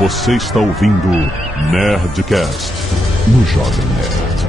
Você está ouvindo Nerdcast no Jovem Nerd.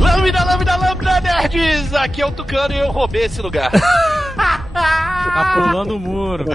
Lambda, lambda, lambda, nerds! Aqui é o Tucano e eu roubei esse lugar. Tá pulando o muro.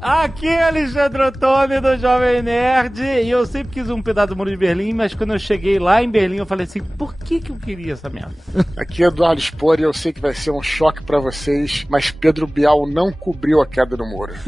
Aqui é Alexandre Ottoni do Jovem Nerd e eu sempre quis um pedaço do Muro de Berlim, mas quando eu cheguei lá em Berlim eu falei assim, por que que eu queria essa merda? Aqui é Eduardo Spor e eu sei que vai ser um choque pra vocês, mas Pedro Bial não cobriu a queda do muro.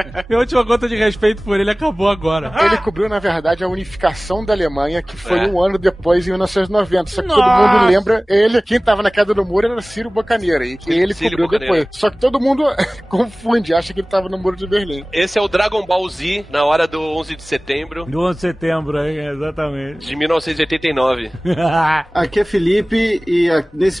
Minha última gota de respeito por ele acabou agora. Ele cobriu, na verdade, a unificação da Alemanha, que foi É. um ano depois, em 1990. Só que todo Nossa! mundo lembra ele, quem tava na queda do muro era Ciro Bocaneira, e que ele Círio cobriu Bocaneira. depois. Só que todo mundo confunde, acha que ele tava no muro de Berlim. Esse é o Dragon Ball Z na hora do 11 de setembro Do 11 de setembro, hein? Exatamente. de 1989. Aqui é Felipe e a- nesse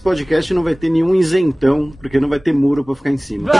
podcast não vai ter nenhum isentão, porque não vai ter muro pra ficar em cima.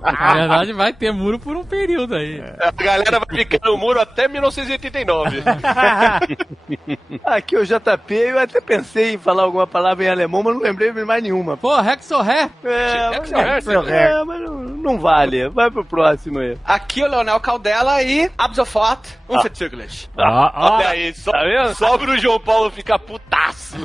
Na verdade, vai ter muro por um período aí. A galera vai ficar no muro até 1989. Aqui é o JP, eu até pensei em falar alguma palavra em alemão, mas não lembrei de mais nenhuma. Pô, Rexorré. É, É é, é, mas não, não vale. Vai pro próximo aí. Aqui o Leonel Caldela e ab sofort unverzüglich. Olha aí, só, Tá vendo? sobra o João Paulo ficar putaço.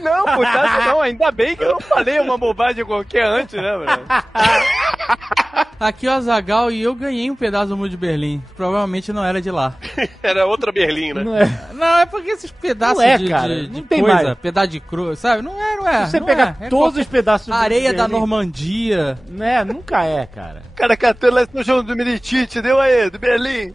Não, putaço não, ainda bem que eu não falei uma bobagem qualquer antes, né, velho? Aqui o Azagal e eu ganhei um pedaço do muro de Berlim. Provavelmente não era de lá. Era outra Berlim, né? Não é. Não, é porque esses pedaços Não é, de, cara, de, não de tem coisa, mais. pedaço de sabe? Não é, não é. Se você não pegar é. É todos qualquer- os pedaços do Areia da Normandia. Né? Nunca é, cara. O cara catando lá no jogo do Militite, deu aí, do Berlim.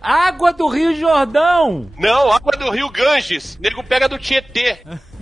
Água do Rio Jordão! Não, água do rio Ganges. Nego pega do Tietê.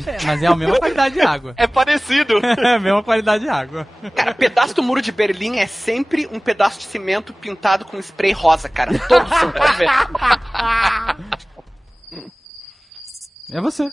É, mas é a mesma qualidade de água. É parecido. É a mesma qualidade de água. Cara, pedaço do muro de Berlim é sempre um pedaço de cimento pintado com spray rosa, cara. Todos são, pode ver. É você.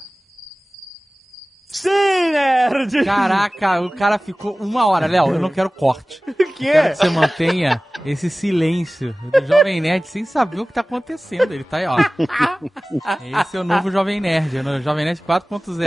Sim, nerd! Caraca, o cara ficou uma hora. Léo, eu não quero corte. O Quero quê? que você mantenha esse silêncio do Jovem Nerd sem saber o que tá acontecendo. Ele tá aí, ó. Esse é o novo Jovem Nerd, é o Jovem Nerd 4.0.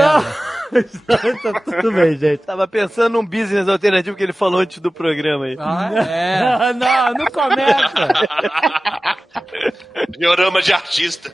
tá tudo bem, gente. Tava pensando num business alternativo que ele falou antes do programa aí. Ah, é. Não, não começa! Diorama de artista.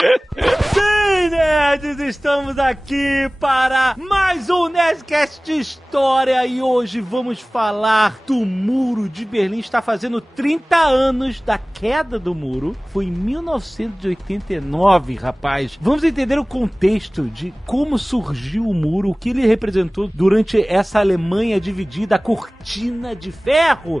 Sim, nerds, estamos aqui para mais um Nerdcast de História e hoje vamos falar do Muro de Berlim. Está fazendo 30 anos da queda do muro. Foi em 1989, rapaz. Vamos entender o contexto de como surgiu o muro, o que ele representou durante essa Alemanha dividida, a cortina de ferro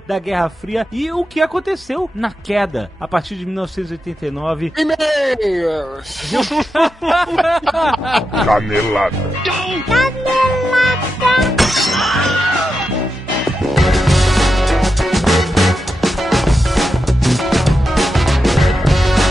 da Guerra Fria e o que aconteceu na queda a partir de 1989. E-mails! Canelada.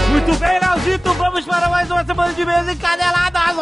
Muito bem, Leozito, vamos para mais uma semana de mesa encadelada, Soldado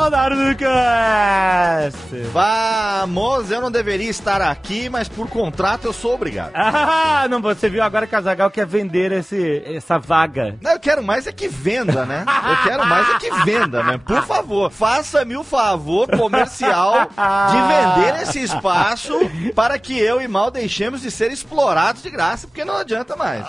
do Cast. Vamos, eu não deveria estar aqui, mas por contrato eu sou obrigado. Ah, não, você viu agora que a Zagal quer vender esse, essa vaga. Não, eu quero mais é que venda, né? Eu quero mais é que venda, né? Por favor, faça-me o favor comercial de vender esse espaço para que eu e Mal deixemos de ser explorados de graça, porque não adianta mais.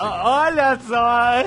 Olha só.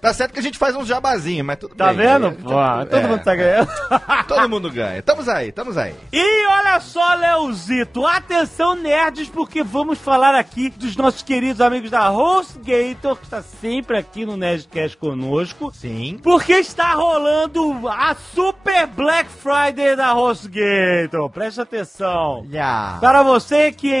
Tá certo que a gente faz uns jabazinhos, mas tudo Tá bem. vendo? É, Pô, todo é, mundo tá ganhando. Todo mundo ganha. Tamo aí, tamo aí. E olha só, Leozito, atenção nerds, porque vamos falar aqui dos nossos queridos amigos da HostGator, que está sempre aqui no Nerdcast conosco. Sim. Porque está rolando a Super Black Friday da HostGator. Preste atenção. Já. Para você que é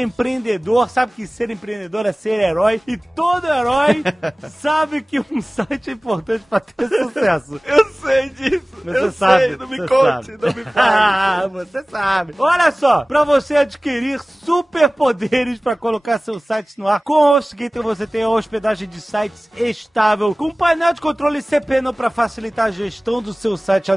empreendedor, sabe que ser empreendedor é ser herói, e todo herói sabe que um site é importante para ter sucesso. Eu sei disso. Você eu sabe, sei, não me você conte, sabe. não me fale. Ah, você sabe. Olha só, para você adquirir superpoderes para colocar seu site no ar, com o HostGator você tem a hospedagem de sites estável, com painel de controle CPNO para facilitar a gestão do seu site, a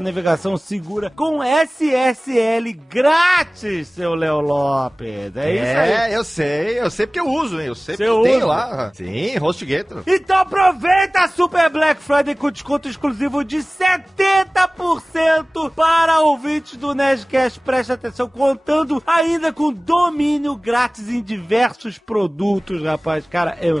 navegação segura, com SSL grátis, seu Léo Lopes. É, isso aí. É, eu sei, eu sei porque eu uso, hein? Eu sei Você porque tem usa? lá. Sim, HostGator. Então aproveita a Super Black Friday com desconto exclusivo de 70% exclusivo para ouvintes do Nerdcast. Preste atenção, contando ainda com domínio grátis em diversos produtos, rapaz. Cara, é, o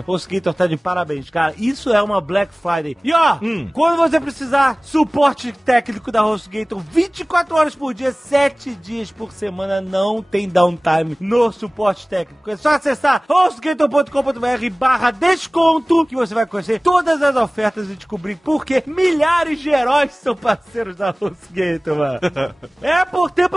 Hostgator tá de parabéns, cara. Isso é uma Black Friday. E ó, quando você precisar, suporte técnico da HostGator 24 horas por dia, 7 dias por semana, não tem downtime no suporte técnico. É só acessar hostgator.com.br barra desconto que você vai conhecer todas as ofertas e descobrir por que milhares de heróis são parceiros da HostGator, mano. é por tempo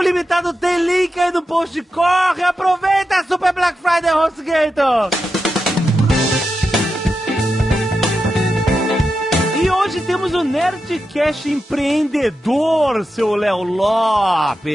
limitado, tem link aí no post. Corre, aproveita a Super Black Friday HostGator! E hoje temos o Nerdcast empreendedor, seu Léo Lopes.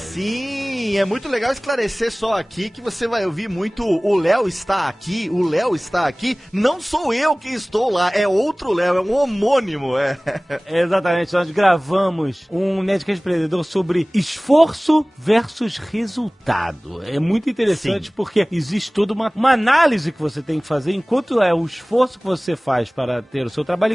Sim, é muito legal esclarecer só aqui que você vai ouvir muito o Léo está aqui, o Léo está aqui. Não sou eu que estou lá, é outro Léo, é um homônimo, é. Exatamente, nós gravamos um Nerdcast empreendedor sobre esforço versus resultado. É muito interessante Sim. porque existe toda uma, uma análise que você tem que fazer enquanto é o esforço que você faz para ter o seu trabalho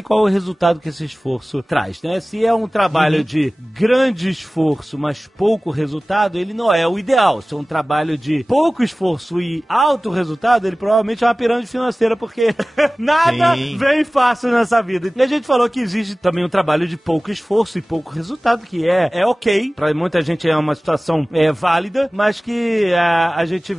e qual é o resultado que esse esforço traz, né? Se é um trabalho de grande esforço, mas pouco resultado, ele não é o ideal. Se é um trabalho de pouco esforço e alto resultado, ele provavelmente é uma pirâmide financeira, porque nada Sim. vem fácil nessa vida. E a gente falou que existe também um trabalho de pouco esforço e pouco resultado, que é, é ok. Pra muita gente é uma situação é, válida, mas que a, a gente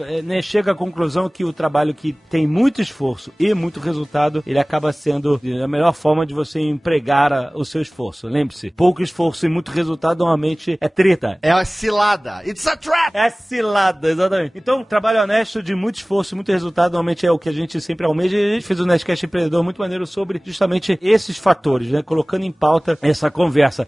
é, né, chega à conclusão que o trabalho que tem muito esforço e muito resultado, ele acaba sendo a melhor forma de você empregar a- o seu esforço. Lembre-se, pouco esforço e muito resultado normalmente é treta. É a cilada. It's a trap! É cilada, exatamente. Então, trabalho honesto de muito esforço e muito resultado normalmente é o que a gente sempre almeja. E a gente fez um Nerdcast Empreendedor muito maneiro sobre justamente esses fatores, né? Colocando em pauta essa conversa.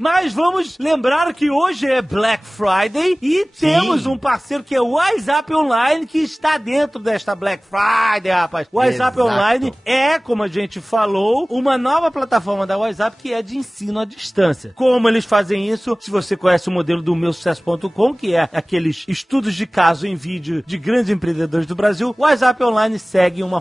Mas vamos lembrar que hoje é Black Friday e temos um parceiro que é o WhatsApp Online que está dentro desta Black Friday, rapaz. O WhatsApp Exato. Online é, como a gente falou, uma nova plataforma da WhatsApp que é de ensino à distância. Como eles fazem isso? Se você conhece o modelo do meusucesso.com, que é aqueles estudos de caso em vídeo de grandes empreendedores do Brasil, o WhatsApp Online segue uma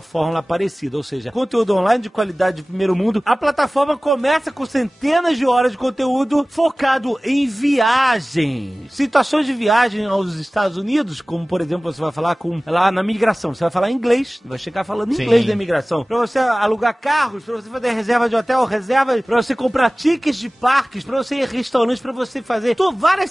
fórmula parecida, ou seja, conteúdo online de qualidade de primeiro mundo. A plataforma começa com centenas de horas de conteúdo focado em viagem. Situações de viagem aos Estados Unidos, como por exemplo, você vai falar com lá na migração, você vai falar inglês, vai chegar falando Sim. inglês da imigração. Pra você alugar carros, pra você fazer reserva de hotel, reserva, pra você comprar tickets de parques, pra você ir a restaurantes, pra você fazer to- várias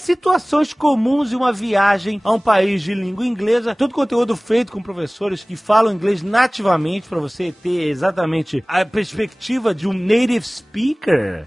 situações comuns de uma viagem a um país de língua inglesa. Todo conteúdo feito com professores que falam inglês nativamente pra você ter exatamente a perspectiva de um native speaker.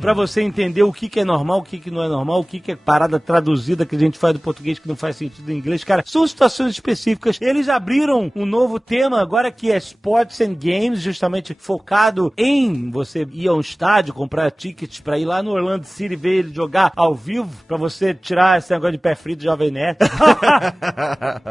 Pra você entender o que, que é normal, o que, que não é normal, o que, que é parada traduzida que a gente faz do português que não faz sentido em inglês. Cara, são situações específicas. Eles abriram um novo tema agora que é Sports and Games, justamente focado em você ir a um estádio, comprar tickets pra ir lá no Orlando City ver ele jogar ao vivo, pra você tirar esse negócio de pé frio do Jovem Nerd.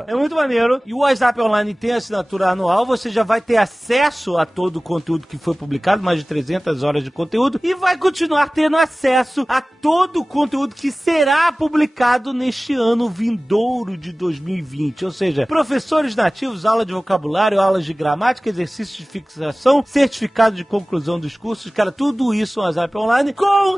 É muito maneiro. E o WhatsApp Online tem assinatura anual. Você já vai ter acesso a todo o conteúdo que foi publicado, mais de 300 horas de conteúdo. E vai continuar tendo acesso a todo o conteúdo que será publicado neste ano vindouro de 2020. Ou seja, professores nativos, aula de vocabulário, aulas de gramática, exercícios de fixação, certificado de conclusão dos cursos. Cara, tudo isso no WhatsApp Online com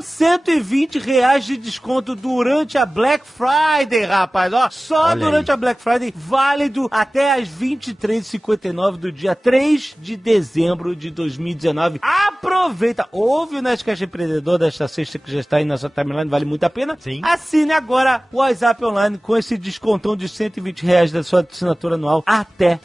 120 reais de desconto durante a Black Friday, rapaz. Ó, só Olha durante a Black Friday, válido até as 23h59 do dia 3 de dezembro de 2019. Aproveita! Ouve o Nerdcast Empreendedor desta sexta que já está aí na sua timeline, vale muito a pena. Sim. Assine agora o WhatsApp Online com esse descontão de 120 reais da sua assinatura anual até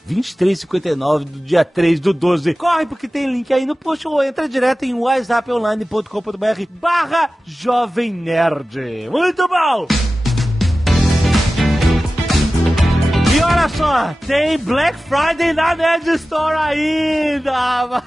23h59 do dia 3 do 12. Corre porque tem link aí no post ou entra direto em whatsapponline.com.br barra Jovem Nerd. Muito bom! E olha só, tem Black Friday na Nerd Store ainda!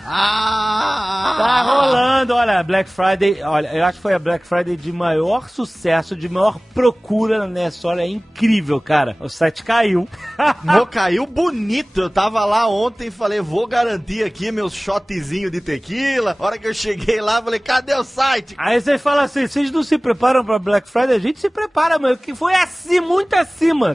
Ah! Tá rolando, olha, Black Friday, olha, eu acho que foi a Black Friday de maior sucesso, de maior procura na Nerd Store, é incrível, cara. O site caiu. Mo caiu bonito. Eu tava lá ontem e falei, vou garantir aqui meus shotzinho de tequila. A hora que eu cheguei lá, falei, cadê o site? Aí você fala assim, vocês não se preparam pra Black Friday? A gente se prepara, mano, que foi assim, muito acima,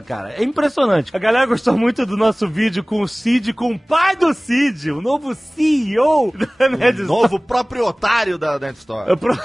cara. É impressionante. A galera gostou muito do nosso vídeo com o Cid, com o pai do Cid, o novo CEO da Nerd Store. Novo proprietário da Net Store. Eu pro-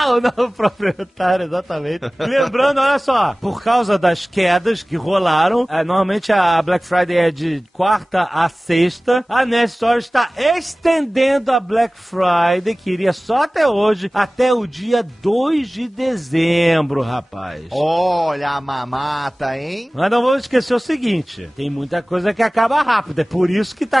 o novo proprietário, exatamente. Lembrando, olha só, por causa das quedas que rolaram, é, normalmente a Black Friday é de quarta a sexta, a Nerd Store está estendendo a Black Friday, que iria só até hoje, até o dia 2 de dezembro, rapaz. Olha a mamata, hein? Mas não vamos esquecer o seguinte: tem muita coisa que acaba rápido. É por isso que tá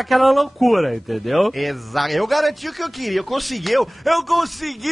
aquela loucura, entendeu? Exato. Eu garanti o que eu queria. Eu consegui. Eu, eu consegui!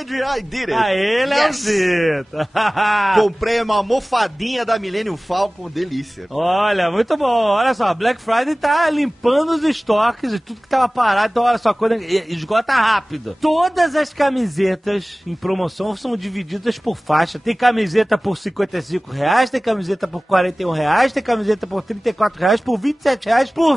Adrian, I did it! Aê, Leozito! Comprei uma almofadinha da Millennium Falcon, delícia. Olha, muito bom. Olha só, Black Friday tá limpando os estoques e tudo que tava parado. Então, olha só, quando esgota rápido. Todas as camisetas em promoção são divididas por faixa. Tem camiseta por 55 reais, tem camiseta por 41 reais, tem camiseta por 34 reais, por 27 reais, por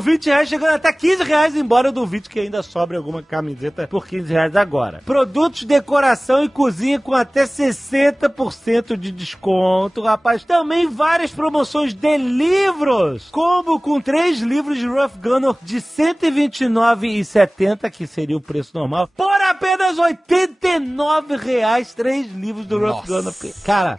20 reais, chegando até 15 reais, embora eu duvide que ainda sobre alguma camiseta por 15 reais agora. Produtos, decoração e cozinha com até 60% de desconto, rapaz. Também várias promoções de livros. Combo com três livros de Rough Gunner de R$ 129,70, que seria o preço normal, por apenas 89 reais, três livros do Rough Gunner. Cara,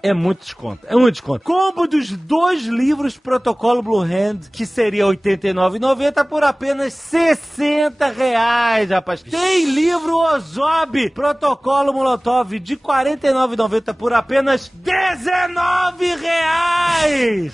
é muito desconto. É muito desconto. Combo dos dois livros Protocolo Blue Hand, que seria R$ 89,90 por apenas 60 reais, rapaz. Tem livro Ozob, Protocolo Molotov de R$ 49,90 por apenas 19 reais.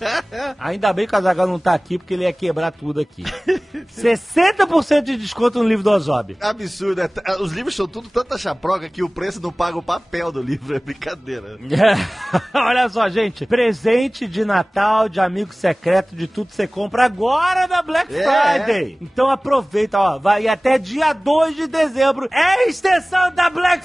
Ainda bem que o Azaghal não tá aqui, porque ele ia quebrar tudo aqui. 60% de desconto no livro do Ozob. Absurdo. é t- Os livros são tudo tanta chaproca que o preço não paga o papel do livro. É brincadeira. Olha só, gente. Presente de Natal, de amigo secreto, de tudo que você compra agora na Black É. Friday. Então aproveita, ó. Vai até dia 2 de dezembro. É a extensão da Black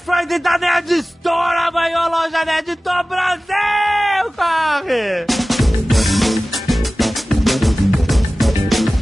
Friday da Nerd Store, a maior loja nerd do Brasil. Corre!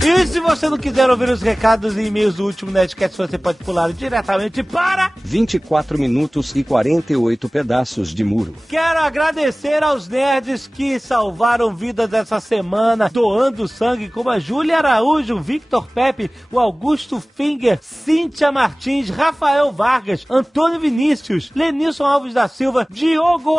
E se você não quiser ouvir os recados e e-mails do último Nerdcast, você pode pular diretamente para 24 minutos e 48 pedaços de muro. Quero agradecer aos nerds que salvaram vidas essa semana, doando sangue, como a Júlia Araújo, o Victor Pepe, o Augusto Finger, Cíntia Martins, Rafael Vargas, Antônio Vinícius, Lenilson Alves da Silva, Diogo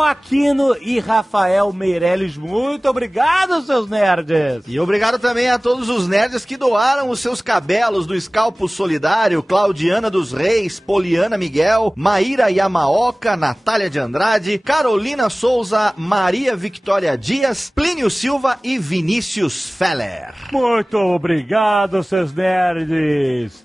Aquino e Rafael Meirelles. Muito obrigado, seus nerds! E obrigado também a todos os nerds que doaram os seus cabelos do Escalpo Solidário, Claudiana dos Reis, Poliana Miguel, Maíra Yamaoka, Natália de Andrade, Carolina Souza, Maria Victoria Dias, Plínio Silva e Vinícius Feller. Muito obrigado, seus nerds!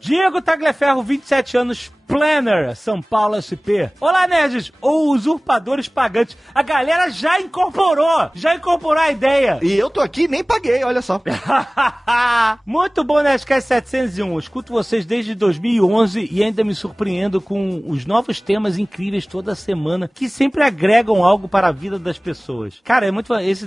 Diego Tagliaferro, 27 anos, Planner, São Paulo SP. Olá, nerds! Ou usurpadores pagantes. A galera já incorporou! Já incorporou a ideia! E eu tô aqui e nem paguei, olha só. Muito bom, Nerdcast 701. Eu escuto vocês desde 2011 e ainda me surpreendo com os novos temas incríveis toda semana que sempre agregam algo para a vida das pessoas. Cara, é muito esse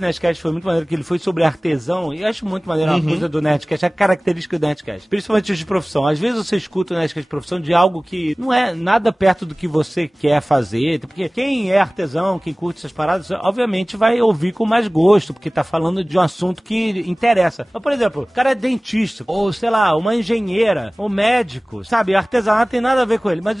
Nerdcast foi muito maneiro que ele foi sobre artesão e eu acho muito maneiro uma coisa do Nerdcast, a característica do Nerdcast. Principalmente os de profissão. Às vezes você escuta o Nerdcast de profissão de algo que não é nada perto do que você quer fazer, porque quem é artesão, quem curte essas paradas, obviamente vai ouvir com mais gosto, porque tá falando de um assunto que interessa. Mas, por exemplo, o cara é dentista, ou sei lá, uma engenheira, ou médico, sabe? Artesanato tem nada a ver com ele, mas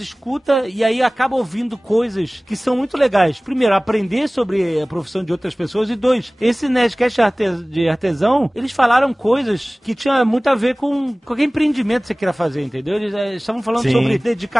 escuta e aí acaba ouvindo coisas que são muito legais. Primeiro, aprender sobre a profissão de outras pessoas, e dois, esse Nerdcast de artesão, eles falaram coisas que tinham muito a ver com qualquer empreendimento que você queira fazer, entendeu? Eles eh, estavam falando Sim. sobre dedicação,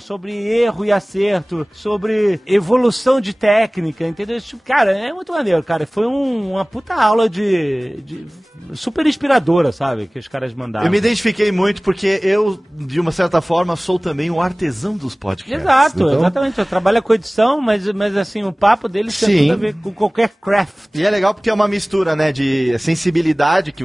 sobre erro e acerto, sobre evolução de técnica, entendeu? Tipo- Cara, é muito maneiro, cara. Foi um- uma puta aula de, de- super inspiradora, sabe? Que os caras mandaram. Eu me identifiquei muito porque eu, de uma certa forma, sou também um artesão dos podcasts. Exato, Então- exatamente. Eu trabalho com edição, mas, mas assim, o papo deles tem tudo a ver com qualquer craft. E é legal porque é uma mistura, né, de sensibilidade que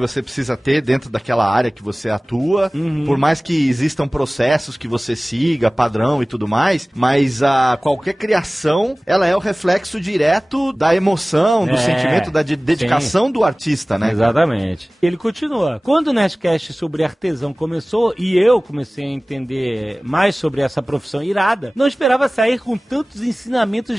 você precisa ter dentro daquela área que você atua, Uhum. por mais que existam processos que você siga, padrão e tudo mais, mas a qualquer criação, ela é o reflexo direto da emoção, do É, sentimento, da de- dedicação do artista, né? Exatamente. Ele continua. Quando o Nerdcast sobre artesão começou e eu comecei a entender mais sobre essa profissão irada, não esperava sair com tantos ensinamentos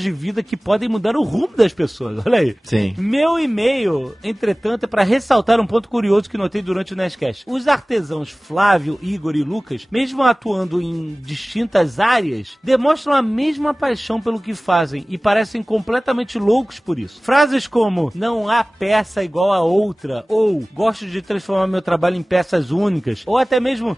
de vida que podem mudar o rumo das pessoas. Olha aí. Sim. Meu e-mail, entretanto, é para ressaltar um ponto curioso que notei durante o Nerdcast. Os artesãos Flávio, Igor e Lucas, mesmo atuando em distintas áreas demonstram a mesma paixão pelo que fazem e parecem completamente loucos por isso. Frases como não há peça igual a outra, ou gosto de transformar meu trabalho em peças únicas, ou até mesmo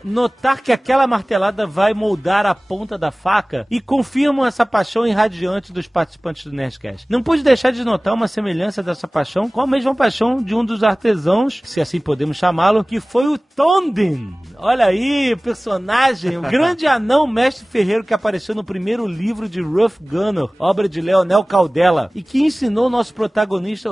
notar que aquela martelada vai moldar a ponta da faca e confirmam essa paixão irradiante dos participantes do Nerdcast. Não pude deixar de notar uma semelhança dessa paixão com a mesma paixão de um dos artesãos, se assim podemos chamá-lo, que foi o Tondin. Olha aí, personagem, o grande anão mestre ferreiro que apareceu no primeiro livro de Ruff Gunner, obra de Leonel Caldela, e que ensinou nosso protagonista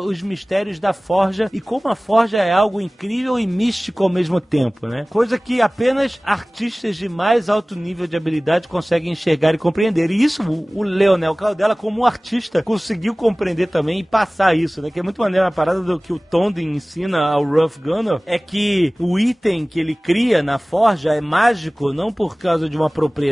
os mistérios da forja e como a forja é algo incrível e místico ao mesmo tempo, né? Coisa que apenas artistas de mais alto nível de habilidade conseguem enxergar e compreender. E isso o Leonel Caldela, como artista, conseguiu compreender também e passar isso, né? Que é muito maneiro a parada do que o Tondin ensina ao Ruff Gunner, é que o item que ele cria na forja é mágico, não por causa de uma propriedade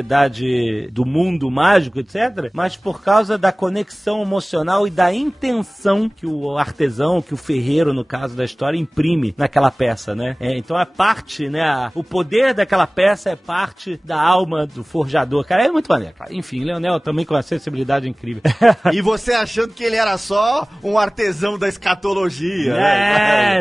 do mundo mágico, etc., mas por causa da conexão emocional e da intenção que o artesão, que o ferreiro, no caso da história, imprime naquela peça, né? É, então é parte, né? a- o poder daquela peça é parte da alma do forjador. Cara, é muito maneiro, cara. Enfim, Leonel também com uma sensibilidade incrível. E você achando que ele era só um artesão da escatologia, É, né?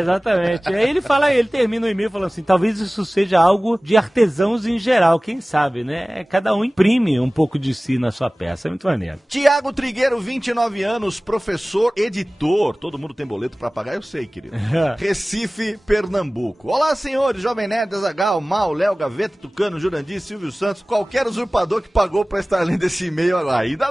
exatamente. Aí ele fala, ele termina o e-mail falando assim: talvez isso seja algo de artesãos em geral, quem sabe, né? Cada um imprime um pouco de si na sua peça. É muito maneiro. Tiago Trigueiro, 29 anos, professor, editor. Todo mundo tem boleto pra pagar, eu sei, querido. Recife, Pernambuco. Olá, senhores, Jovem Nerd, Azagal, Mal, Léo, Gaveta, Tucano, Jurandir, Silvio Santos, qualquer usurpador que pagou pra estar lendo esse e-mail agora. Ainda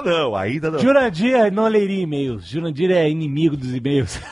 não, ainda não. Jurandir não leria e-mails. Jurandir é inimigo dos e-mails.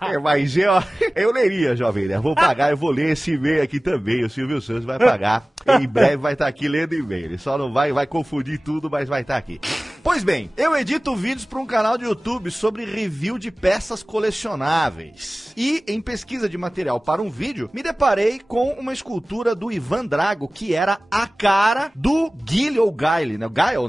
É, mas eu, eu leria, Jovem Nerd. Vou pagar, eu vou ler esse e-mail aqui também. O Silvio Santos vai pagar. Em breve vai estar aqui lendo Ele só não vai, vai confundir tudo, mas vai estar aqui. Pois bem, eu edito vídeos para um canal de YouTube sobre review de peças colecionáveis. E em pesquisa de material para um vídeo, me deparei com uma escultura do Ivan Drago, que era a cara do Guile ou Guile, né? Guile,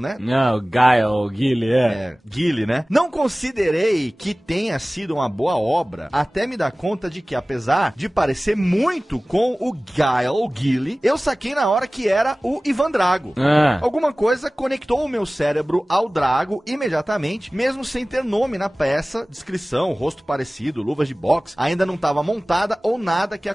né? não, Gael, Guile, é. É, Guile, né? Não considerei que tenha sido uma boa obra, até me dar conta de que, apesar de parecer muito com o Guile, ou Guile, eu saquei na hora que era o Ivan Drago. Ah. Alguma coisa conectou o meu cérebro ao Drago imediatamente, mesmo sem ter nome na peça, descrição, rosto parecido, luvas de boxe, ainda não estava montada ou nada que a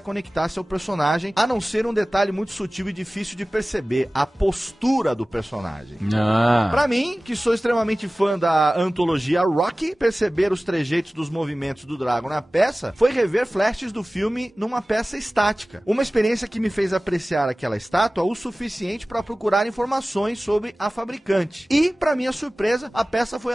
conectasse ao personagem, a não ser um detalhe muito sutil e difícil de perceber, a postura do personagem. Ah. Pra mim, que sou extremamente fã da antologia Rocky, perceber os trejeitos dos movimentos do Drago na peça foi rever flashes do filme numa peça estática. Uma experiência que me fez apreciar aquela estátua o suficiente para procurar informações sobre a fabricante. E, pra minha surpresa, a peça foi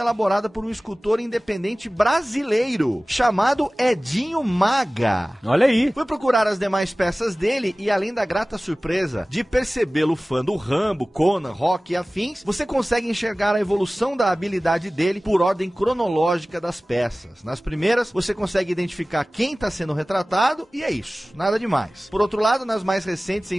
elaborada por um escultor independente brasileiro chamado Edinho Maga. Olha aí. Fui procurar as demais peças dele e além da grata surpresa de percebê-lo fã do Rambo, Conan, Rock e afins, você consegue enxergar a evolução da habilidade dele por ordem cronológica das peças. Nas primeiras, você consegue identificar quem está sendo retratado e é isso, nada demais. Por outro lado, nas mais recentes, em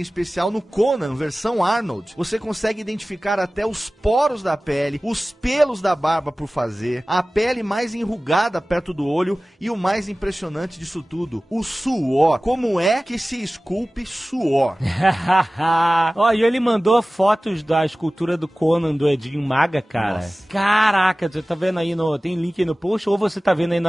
especial no Conan versão Arnold, você consegue identificar até os poros da pele, os pelos da barba por fazer, a pele mais enrugada perto do olho e o mais impressionante disso tudo, o suor. Como é que se esculpe suor? Ó, e ele mandou fotos da escultura do Conan do Edinho Maga, cara. Nossa. Caraca, você tá vendo aí no. Tem link aí no post, ou você tá vendo aí no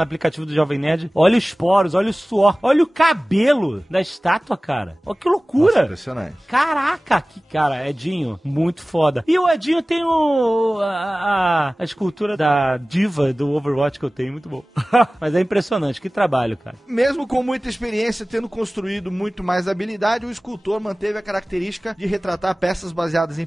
aplicativo do Jovem Nerd. Olha os poros, olha o suor, olha o cabelo da estátua, cara. Ó, que Nossa, loucura! impressionante. Caraca, que cara, Edinho, muito foda. E o Edinho tem o, a, a- a escultura da diva do Overwatch que eu tenho, muito bom. Mas é impressionante, que trabalho, cara. Mesmo com muita experiência, tendo construído muito mais habilidade, o escultor manteve a característica de retratar peças baseadas em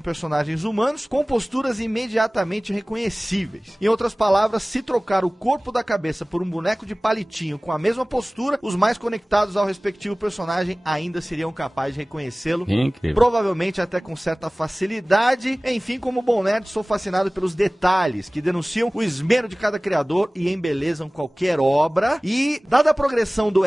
personagens humanos com posturas imediatamente reconhecíveis. Em outras palavras, se trocar o corpo da cabeça por um boneco de palitinho com a mesma postura, os mais conectados ao respectivo personagem ainda seriam capazes de reconhecê-lo Incrível. Provavelmente até com certa facilidade. Enfim, como bom nerd, sou fascinado pelos detalhes que denunciam o esmero de cada criador e embelezam qualquer obra. E, dada a progressão do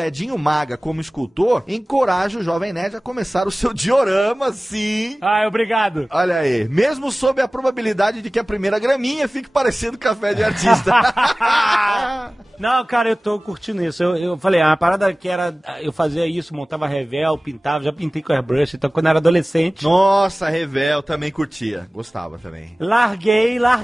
Edinho Maga como escultor, encoraja o Jovem Nerd a começar o seu diorama, sim. Ai, obrigado. Olha aí, mesmo sob a probabilidade de que a primeira graminha fique parecendo café de artista. Não, cara, eu tô curtindo isso. Eu, eu falei, a parada que era. Eu fazia isso, montava revel, pintava, já pintei com airbrush. Então, quando eu era adolescente. Nossa, Revel também curtia. Gostava também. Larguei, larguei,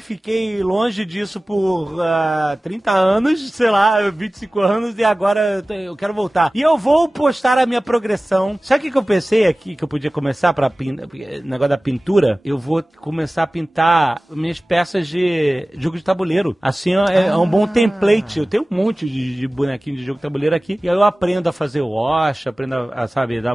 fiquei longe disso por ah, 30 anos, sei lá, 25 anos, e agora eu quero voltar. E eu vou postar a minha progressão. Sabe o que, eu pensei aqui que eu podia começar pra pintar? Negócio da pintura? Eu vou começar a pintar minhas peças de jogo de tabuleiro. Assim é, é um bom template. Eu tenho um monte de, de bonequinho de jogo de tabuleiro aqui. E aí eu aprendo a fazer wash, aprendo a, a, sabe, dar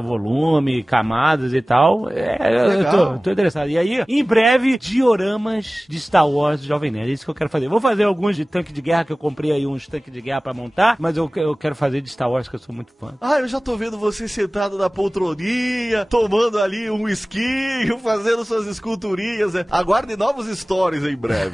volume, camadas e tal. É, eu- tô, tô interessado. E aí, em breve, dioramas de Star Wars Jovem Nerd. É isso que eu quero fazer. Vou fazer alguns de tanque de guerra, que eu comprei aí uns tanques de guerra pra montar, mas eu, eu quero fazer de Star Wars, que eu sou muito fã. Ah, eu já tô vendo você sentado na poltroninha, tomando ali um esquinho, fazendo suas esculturinhas. É. Aguarde novos stories em breve.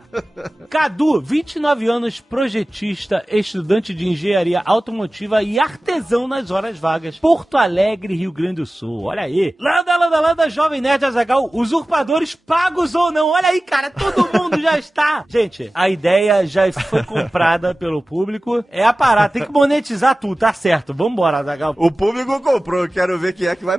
Cadu, 29 anos, projetista, estudante de engenharia automotiva e artesão nas horas vagas. Porto Alegre, Rio Grande do Sul. Olha aí. Landa, landa, landa, Jovem Nerd Azagal, usurpadores pagos ou não. Olha aí, cara, todo mundo já está. Gente, a ideia já foi comprada pelo público. É a parada, tem que monetizar tudo, tá certo. Vambora, Azagal. o público comprou, quero ver quem é que vai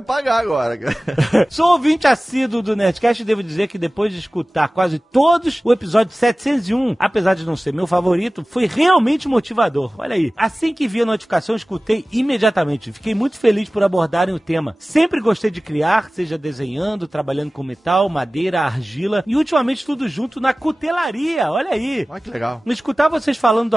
pagar agora. Sou ouvinte assíduo do Nerdcast e devo dizer que depois de escutar quase todos, o episódio 701, apesar de não ser meu favorito, foi realmente motivador. Olha aí. Assim que vi a notificação, escutei imediatamente. Fiquei muito feliz por abordarem o tema. Sempre gostei de criar, seja desenhando, trabalhando com metal, madeira, argila e ultimamente tudo junto na cutelaria. Olha aí. Olha que legal. Escutar vocês falando do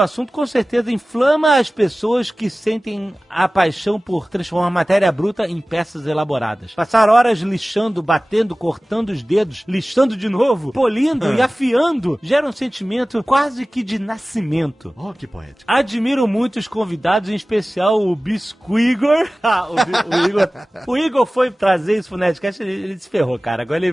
assunto com certeza inflama as pessoas que sentem a paixão por transformar matéria bruta em peças elaboradas. Passar horas lixando, batendo, cortando os dedos, lixando de novo, polindo e afiando gera um sentimento quase que de nascimento. Oh, que poético. Admiro muito os convidados, em especial o Bisco Igor. Ah, o, o Igor. O Igor foi trazer isso pro Nerdcast, ele, ele se ferrou, cara. Agora ele,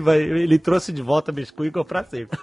vai, ele trouxe de volta o Bisco Igor sempre.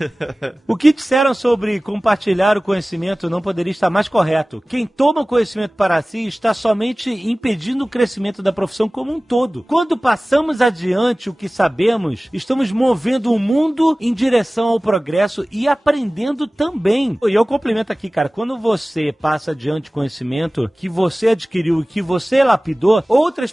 o que disseram sobre compartilhar o conhecimento não poderia estar mais correto. Quem toma o conhecimento para si está somente impedindo o crescimento da profissão como um todo. Quando passamos adiante o que sabemos, estamos movendo o mundo em direção ao progresso e aprendendo também. E eu complemento aqui, cara, quando você passa adiante conhecimento que você adquiriu e que você lapidou, outras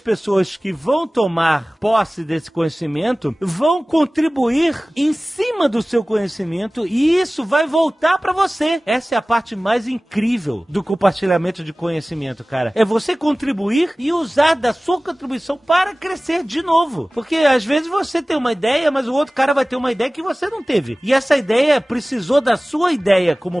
pessoas que vão tomar posse desse conhecimento vão contribuir em cima do seu conhecimento e isso vai voltar pra você. Essa é a parte mais incrível do compartilhamento de conhecimento, cara. É você contribuir e usar da sua contribuição para crescer de novo. Porque às vezes você tem uma ideia, mas o outro cara vai ter uma ideia que você não teve. E essa ideia precisou da sua ideia como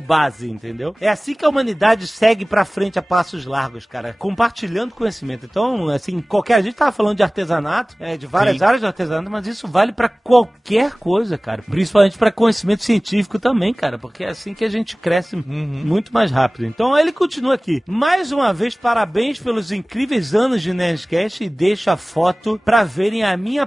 base, entendeu? É assim que a humanidade segue pra frente a passos largos, cara, compartilhando conhecimento. Então, assim, qualquer a gente tava falando de artesanato, é, de várias Sim. áreas de artesanato, mas isso vale pra qualquer coisa, cara. Principalmente pra conhecimento científico também, cara, porque é assim que a gente cresce muito mais rápido. Então, ele continua aqui. Mais uma vez, parabéns pelos incríveis anos de Nerdcast e deixa a foto pra verem a minha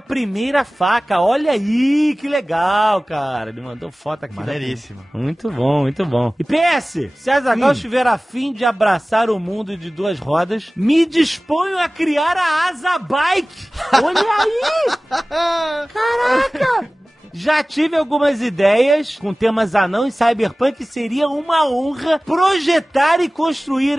primeira faca. Olha aí, que legal, cara. Ele mandou foto aqui. da- Maneiríssimo. muito bom, muito bom. E PS, se a Zagal estiver afim de abraçar o mundo de duas rodas, me disponho a criar a Asa Bike. Olha aí! Caraca! Já tive algumas ideias com temas anão e cyberpunk. Seria uma honra projetar e construir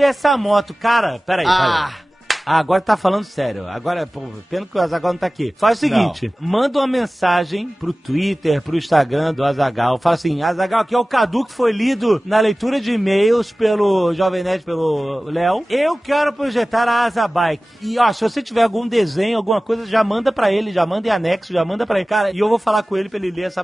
essa moto. Cara, peraí, Ah. peraí. Ah, agora tá falando sério. Agora, pô, pena que o Azagal não tá aqui. Faz o seguinte: manda uma mensagem pro Twitter, pro Instagram do Azagal. Fala assim: Azagal, aqui é o Cadu que foi lido na leitura de e-mails pelo Jovem Nerd, pelo Léo. Eu quero projetar a Asa Bike. E ó, se você tiver algum desenho, alguma coisa, já manda pra ele, já manda em anexo, já manda pra ele. Cara, e eu vou falar com ele pra ele ler essa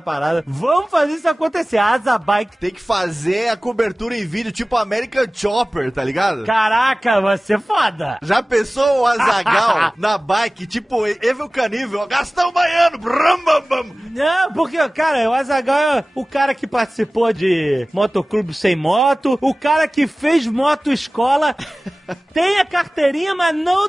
parada. Vamos fazer isso acontecer. A Asa Bike. Tem que fazer a cobertura em vídeo tipo American Chopper, tá ligado? Caraca, vai ser foda. Já pensou pensou o Azagal na bike, tipo Evil Canível, Gastão Baiano, brum, bum, bum. Não, porque, cara, o Azagal é o cara que participou de motoclube sem moto, o cara que fez moto escola, tem a carteirinha, mas não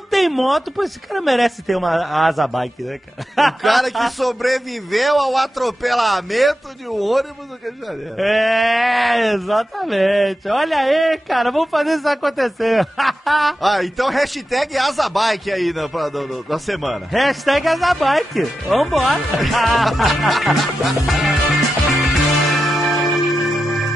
tem moto, pô, esse cara merece ter uma asa bike, né, cara? O cara que sobreviveu ao atropelamento de um ônibus do Rio de Janeiro. É, exatamente. Olha aí, cara, vamos fazer isso acontecer. Ah, então hashtag Azabike aí na, pra- do- do- da semana. Hashtag Azabike. Vambora.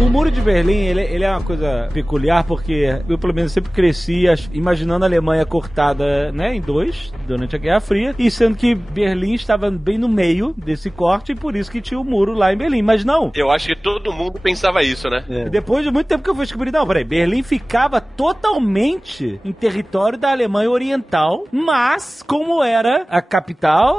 O Muro de Berlim, ele, ele é uma coisa peculiar porque eu, pelo menos, sempre cresci imaginando a Alemanha cortada né, em dois durante a Guerra Fria e sendo que Berlim estava bem no meio desse corte e por isso que tinha o muro lá em Berlim. Mas não, Eu acho que todo mundo pensava isso, né? e Depois de muito tempo que eu fui descobrir, não, peraí, Berlim ficava totalmente em território da Alemanha Oriental, mas, como era a capital,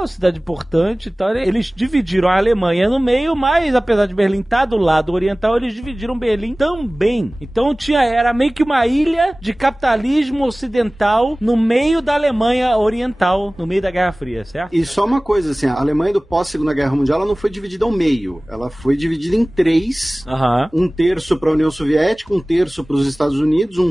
a cidade importante e tal, eles dividiram a Alemanha no meio, mas apesar de Berlim estar do lado oriental, eles dividiram Berlim também. Então tinha, era meio que uma ilha de capitalismo ocidental no meio da Alemanha Oriental, no meio da Guerra Fria, certo? E só uma coisa, assim, a Alemanha do pós-Segunda Guerra Mundial ela não foi dividida ao meio. Ela foi dividida em três. Aham. Um terço para a União Soviética, um terço para os Estados Unidos, um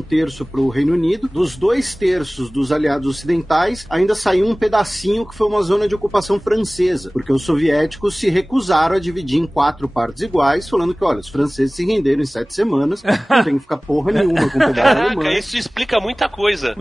terço para o Reino Unido. Dos dois terços dos aliados ocidentais, ainda saiu um pedacinho que foi uma zona de ocupação francesa, porque os soviéticos se recusaram a dividir em quatro partes iguais, falando que, olha, os franceses se renderam em sete semanas, não tem que ficar porra nenhuma com o pedaço Caraca, alemão. isso explica muita coisa.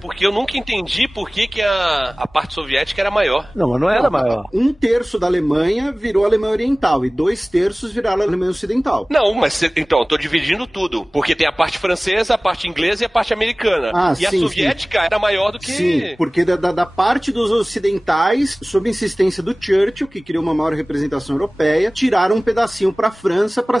Porque eu nunca entendi por que, que a, a parte soviética era maior. Não, mas não era maior. Um terço da Alemanha virou Alemanha Oriental e dois terços viraram Alemanha Ocidental. Não, mas cê- então, eu tô dividindo tudo. Porque tem a parte francesa, a parte inglesa e a parte americana. Ah, e a sim, soviética era maior do que. Sim, porque da, da, da parte dos ocidentais, sob insistência do Churchill, que criou uma maior representação europeia, tiraram um pedacinho para a França para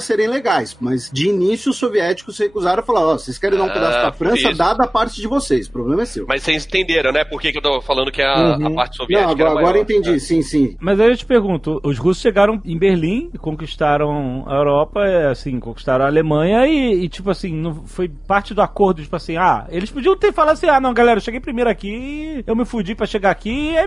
serem legais. Mas de início os soviéticos se recusaram a falar: ó, vocês querem dar um Ah, pedaço para a por França, isso. dá da parte de vocês. O problema é seu. Mas vocês entenderam, né? Por que, que eu tô falando que a, a parte soviética Uhum. Não, agora, era agora maior. entendi, sim, sim. Mas aí eu te pergunto, os russos chegaram em Berlim, conquistaram a Europa, é, assim, conquistaram a Alemanha e, e, tipo assim, não foi parte do acordo, tipo assim, ah, eles podiam ter falado assim, ah, não, galera, eu cheguei primeiro aqui, eu me fudi pra chegar aqui, é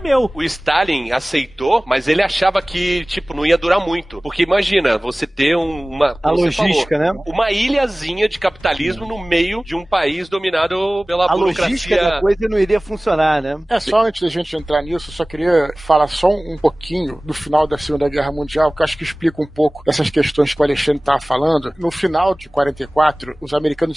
meu. O Stalin aceitou, mas ele achava que, tipo, não ia durar muito. Porque imagina, você ter um- uma. A você logística, né? Uma ilhazinha de capitalismo no meio de um país dominado pela A logística burocracia. da coisa não iria funcionar, né? É, só antes da gente entrar nisso, eu só queria falar só um pouquinho do final da Segunda Guerra Mundial, que eu acho que explica um pouco essas questões que o Alexandre estava falando. No final de 44, os americanos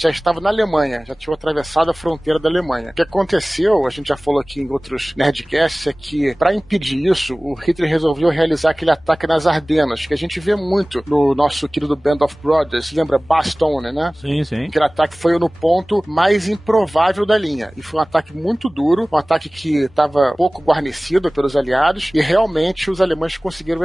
já estavam na Alemanha, já tinham atravessado a fronteira da Alemanha. O que aconteceu, a gente já falou aqui em outros Nerdcasts, é que, para impedir isso, o Hitler resolveu realizar aquele ataque nas Ardenas, que a gente vê muito no nosso querido Band of Brothers, lembra Bastogne, né? Sim, sim. Aquele ataque foi no ponto mais improvável da linha. E foi um ataque muito duro, um ataque que estava pouco guarnecido pelos aliados, e realmente os alemães conseguiram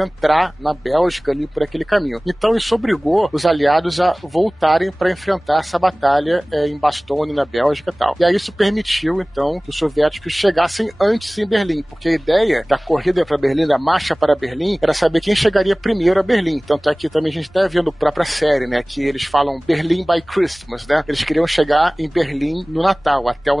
entrar na Bélgica ali por aquele caminho. Então isso obrigou os aliados a voltarem para enfrentar essa batalha eh, em Bastogne, na Bélgica e tal. E aí isso permitiu, então, que os soviéticos chegassem antes em Berlim, porque a ideia da corrida para Berlim, da marcha para Berlim, era saber quem chegaria primeiro a Berlim. Tanto é que também a gente está vendo a própria série, né, que eles falam Berlim by Christmas, né? Eles queriam chegar em Berlim no Natal, até o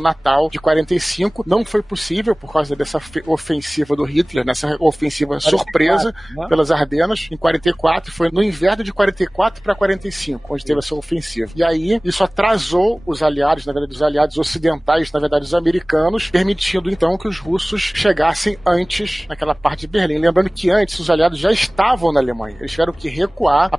Natal de 45. Não foi possível por causa dessa fe- ofensiva do Hitler, nessa ofensiva surpresa né? pelas Ardenas em 44. Foi no inverno de 44 para 45, onde teve essa ofensiva. E aí isso atrasou os aliados, na verdade, os aliados ocidentais, na verdade, os americanos, permitindo então que os russos chegassem antes naquela parte de Berlim. Lembrando que antes os aliados já estavam na Alemanha. Eles tiveram que recuar a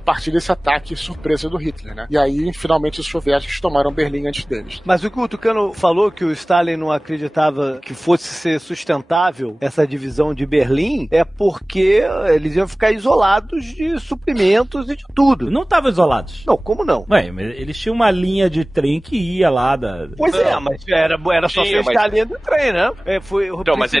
partir desse ataque surpresa do Hitler, né? E aí, finalmente, os soviéticos tomaram Berlim antes deles. Mas o que o Tucano falou que o Stalin não acreditava que fosse ser sustentável essa divisão de Berlim é porque eles iam ficar isolados de suprimentos e de tudo. Não estavam isolados. Não, como não? Ué, mas eles tinham uma linha de trem que ia lá da. Pois é, Não. mas era, era só Tinha, fechar mas- a linha do trem, né? É, foi, Então, mas é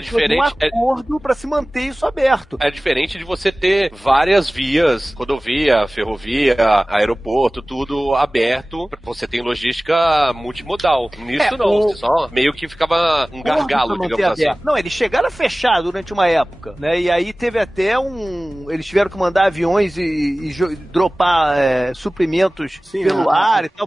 diferente, um é- acordo pra se manter isso aberto. É diferente de você ter várias vias, rodovia, ferrovia, aeroporto, tudo aberto, você tem logística multimodal. Nisso É, não, o- você só meio que ficava um gargalo, digamos assim. aberto. Não, eles chegaram a fechar durante uma época, né? E aí teve até um. Eles tiveram que mandar aviões e, e dropar é, suprimentos Sim, pelo a- ar e tal,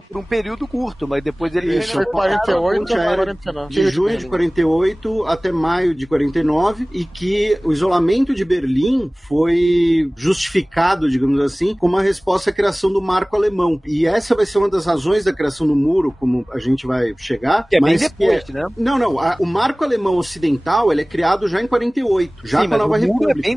por um período curto, mas depois eles. Isso, Foi 48 ponte ou aérea 49. de junho de 48 até maio de 49 e que o isolamento de Berlim foi justificado, digamos assim, como uma resposta à criação do marco alemão. E essa vai ser uma das razões da criação do muro, como a gente vai chegar. Que é bem mas depois, que né? Não, não. a- o marco alemão ocidental ele é criado já em 48, já Sim, com a Nova o muro República. é bem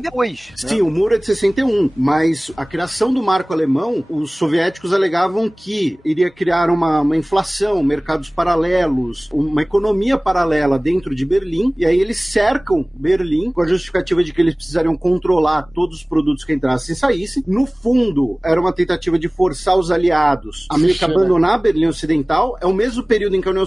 depois. né? Sim, o muro é de 61, mas a criação do marco alemão, os soviéticos alegavam que iria criar uma, uma inflação, mercados paralelos, uma economia paralela dentro de Berlim, e aí eles cercam Berlim com a justificativa de que eles precisariam controlar todos os produtos que entrassem e saíssem. No fundo, era uma tentativa de forçar os aliados a meio que né? abandonar Berlim Ocidental. É o mesmo período em que a União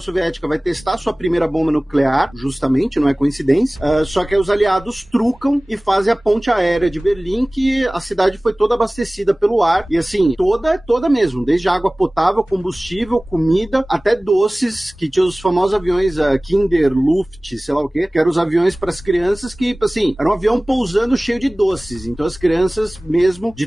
Soviética vai testar sua primeira bomba nuclear, justamente, não é coincidência. Ah, só que aí os aliados trucam e fazem a ponte aérea de Berlim, que a cidade foi toda abastecida pelo ar. E assim, toda, toda mesmo. Desde água potável, combustível, comida, até doces, que tinha os famosos aviões ah, Kinder, Luft, sei lá o quê, que eram os aviões para as crianças que, assim, era um avião pousando cheio de doces. Então as crianças mesmo de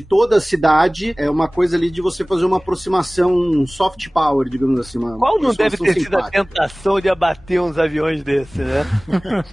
toda a cidade, é uma coisa ali de você fazer uma aproximação soft power, digamos assim. Uma Qual não deve ter sido a simpática. tentação de abater uns aviões desse, né?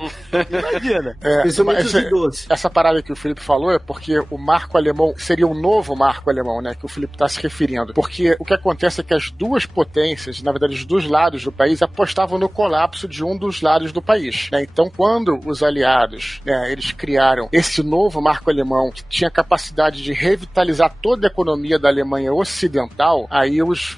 Imagina. É, Especialmente mas os doce. essa parada que o Felipe falou é porque o marco alemão seria o novo marco alemão, né? Que o Felipe está se referindo. Porque o que acontece é que as duas potências, na verdade, os dois lados do país, apostavam no colapso de um dos lados do país. né? Então, quando os aliados, né, eles criaram esse novo marco alemão que tinha capacidade de revitalizar toda a economia da Alemanha Ocidental, aí os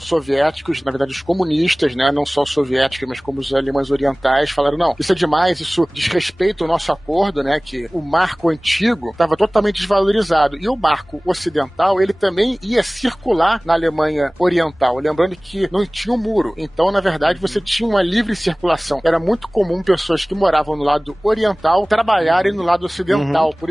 soviéticos, na verdade, os comunistas, né, não só os soviéticos, mas como os alemães orientais, falaram: não, isso é demais, isso desrespeita o nosso acordo, né? Que o marco antigo estava totalmente desvalorizado. E o marco ocidental, ele também ia circular na Alemanha Oriental. Lembrando que não tinha um muro. Então, na verdade, você tinha uma livre circulação. Era muito comum pessoas que moravam no lado oriental trabalharem no lado ocidental, por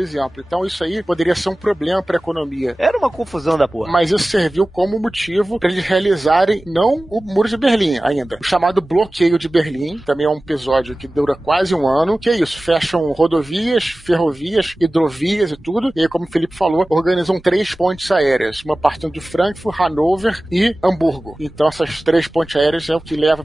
exemplo. Então, isso aí poderia ser um problema para a economia. Era uma confusão da porra. Mas isso serviu como motivo para eles realizarem não o Muro de Berlim ainda, o chamado bloqueio de Berlim, também é um episódio que dura quase um ano, que é isso, fecham rodovias, ferrovias, hidrovias e tudo, e aí, como o Felipe falou, organizam três pontes aéreas, uma partindo de Frankfurt, Hannover e Hamburgo. Então essas três pontes aéreas é o que leva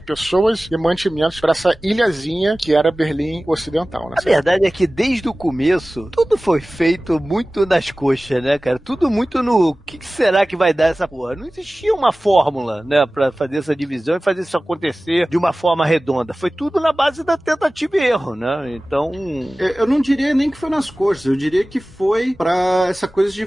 pessoas e mantimentos para essa ilhazinha que era Berlim Ocidental, né? A verdade é que desde o começo, tudo foi feito muito nas coxas, né, cara? Tudo muito no. O que, que será que vai dar essa porra? Não existia uma fórmula, né, pra fazer essa divisão e fazer isso acontecer de uma forma redonda. Foi tudo na base da tentativa e erro, né? Então. Eu eu não diria nem que foi nas coxas, eu diria que foi pra essa coisa de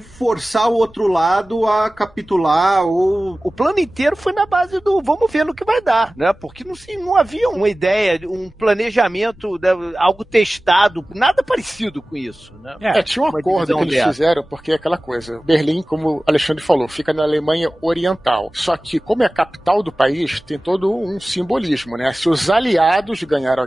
forçar o outro lado a capitular ou. O plano inteiro foi na base do vamos ver no que vai dar, né? Porque não, se, não havia uma ideia, um planejamento, né, algo testado, nada parecido com isso, né? É, tinha um acordo que eles fizeram, porque é aquela coisa. Berlim, como o Alexandre falou, fica na Alemanha Oriental. Só que, como é a capital do país, tem todo um simbolismo, né? Se os aliados ganharam a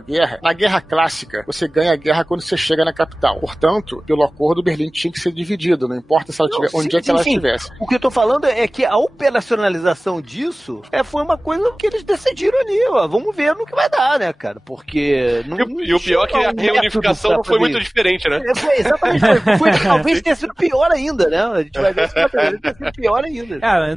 guerra, na guerra clássica, você ganha a guerra quando você chega na capital. Portanto, pelo acordo, Berlim tinha que ser dividido, não importa se ela Não, tiver, sim, onde é que sim, ela sim. estivesse. O que eu tô falando é que a operacionalização disso é, foi uma coisa que eles decidiram ali, ó. Vamos ver no que vai dar, né, cara? Porque. Não, E o, e o pior é que a reunificação não foi muito diferente, né? É, foi, exatamente, foi, foi, talvez tenha sido pior ainda, né? A gente vai ver se vai ter sido pior ainda. Cara,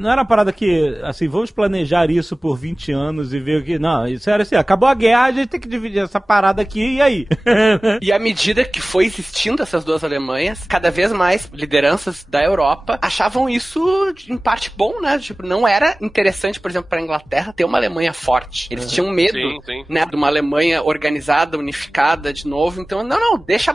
não era uma parada que, assim, vamos planejar isso por 20 anos e ver o que. Não, isso era assim, acabou a guerra, a gente tem que dividir essa parada aqui, e aí? E à medida que foi existindo essas duas Alemanhas, cada vez mais lideranças da Europa achavam isso em parte bom, né? Tipo, não era interessante, por exemplo, para a Inglaterra ter uma Alemanha forte. Eles tinham medo, Sim, sim. né, de uma Alemanha organizada, unificada de novo. Então, não, não, deixa a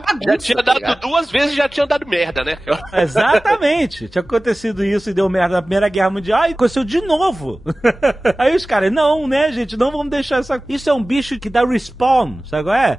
bagunça. Já tinha tá dado ligado? duas vezes já tinha dado merda, né? Exatamente. Tinha acontecido isso e deu merda na Primeira Guerra Mundial e aconteceu de novo. Aí os caras, não, né, gente, não vamos deixar essa. Isso é um bicho que dá respawn, sabe qual é?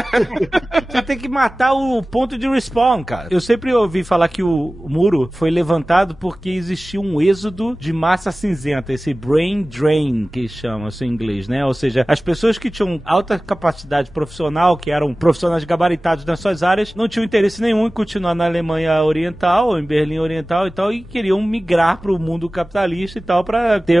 Você tem que matar o ponto de respawn, cara. Eu sempre ouvi falar que o muro foi levantado porque existia um êxodo de massa cinzenta, esse brain drain que chama isso em inglês, né? Ou seja, as pessoas que tinham alta capacidade profissional, que eram profissionais gabaritados nas suas áreas, não tinham interesse nenhum em continuar na Alemanha Oriental, ou em Berlim Oriental e tal, e queriam migrar para o mundo capitalista e tal pra ter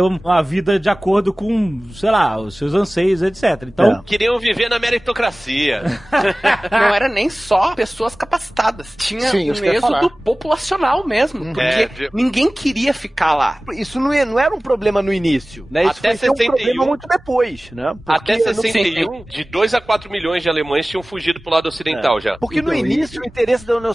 uma vida de acordo com, sei lá, os seus anseios, etc. Então, Queriam viver na meritocracia. Não era nem só pessoas capacitadas. Tinha Sim, um isso êxodo populacional mesmo. Porque É, ninguém queria ficar lá. Isso não, é- não era um problema no início, né? Isso Até foi ser um 61. problema muito depois, né? Porque Até no- 61, de 2 a 4 milhões de alemães tinham fugido pro lado ocidental já. Porque no Então, início o interesse da União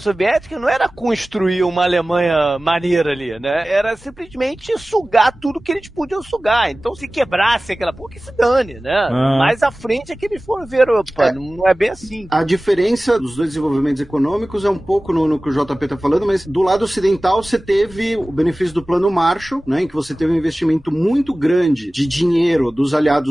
Soviética não era construir uma Alemanha maneira ali, né? Era simplesmente sugar tudo que eles podiam sugar. Então se quebrasse aquela porra, que se dane, né? Ah. Mais à frente é que eles foram ver, opa, É. não é bem assim. A diferença dos dois desenvolvimentos econômicos é um pouco no, no que o JP está falando, mas do lado ocidental você teve o benefício do plano Marshall, né, em que você teve um investimento muito grande de dinheiro dos aliados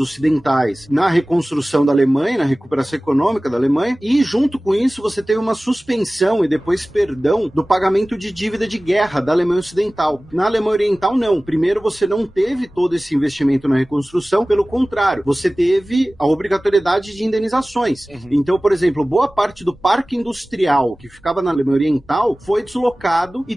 ocidentais na reconstrução da Alemanha, na recuperação econômica da Alemanha, e junto com isso você teve uma suspensão e depois perdão do pagamento de dívida de guerra da Alemanha Ocidental. Na Alemanha Oriental, não. Primeiro, você não teve todo esse investimento na reconstrução, pelo contrário, você teve a obrigatoriedade de indenizações. Então, por exemplo, boa parte do parque industrial que ficava na Alemanha Oriental foi deslocado e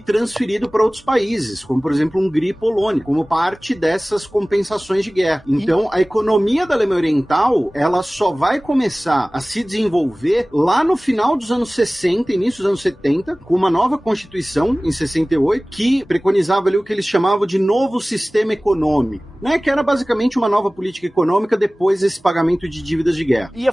transferido para outros países, como por exemplo Hungria e Polônia, como parte dessas compensações de guerra. Então, a economia da Alemanha Oriental, ela só vai começar a se desenvolver lá no final dos anos 60, início dos anos 70, com uma nova constituição em 68 que preconizava ali o que eles chamavam de novo sistema econômico, né, que era basicamente uma nova política econômica depois desse pagamento de dívidas de guerra. E a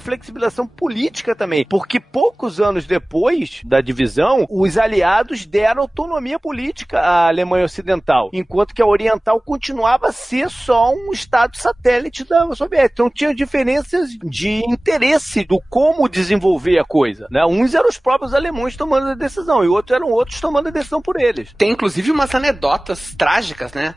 flexibilização política também, porque poucos anos depois da divisão, os aliados deram autonomia política à Alemanha Ocidental, enquanto que a Oriental continuava a ser só um estado satélite da Soviética. Então tinha diferenças de interesse do como desenvolver a coisa. Né? Uns eram os próprios alemães tomando a decisão, e outros eram outros tomando a decisão por eles. Tem inclusive umas anedotas trágicas, né?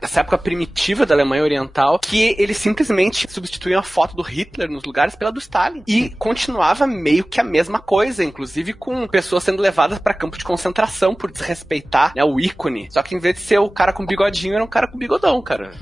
Dessa época primitiva da Alemanha Oriental, que eles simplesmente substituíam a foto do Hitler nos lugares pela do Stalin. E continuava meio que a mesma coisa, inclusive com pessoas sendo levadas pra campo de concentração por desrespeitar né, o ícone. Só que em vez de ser o cara com bigodinho, era um cara com bigodão, cara.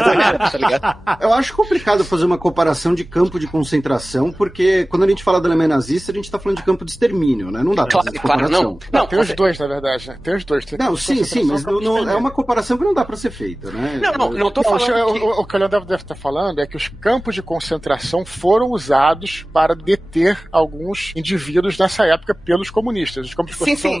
Tá ligado? Eu acho complicado fazer uma comparação de campo de concentração, porque quando a gente fala da Alemanha nazista, a gente tá falando de campo de extermínio, né? Não dá pra Claro, fazer claro, comparação. não. Não, Não, tem os dois, na verdade, né? Tem os dois. Tem Não, sim, sim, mas não, é uma comparação que não dá pra ser feita, né? Não, não, não tô Não, falando o, que... o, o que o Leandro deve estar falando é que os campos de concentração foram usados para deter alguns indivíduos nessa época pelos comunistas. Os campos de Sim, concentração sim.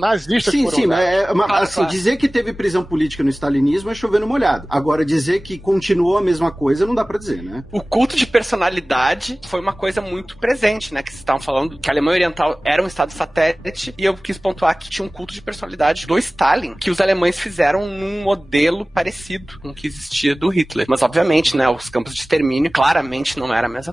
nazistas Sim, foram sim, mas usados. é uma- Claro, assim, claro. dizer que teve prisão política no stalinismo é chover no molhado. Agora, dizer que continuou a mesma coisa não dá pra dizer, né? O culto de personalidade foi uma coisa muito presente, né? Que vocês estavam falando que a Alemanha Oriental era um estado satélite, e eu quis pontuar que tinha um culto de personalidade do Stalin, que os alemães fizeram num modelo parecido com o que existia do Hitler. Mas, obviamente, né? Os campos de extermínio claramente não era a mesma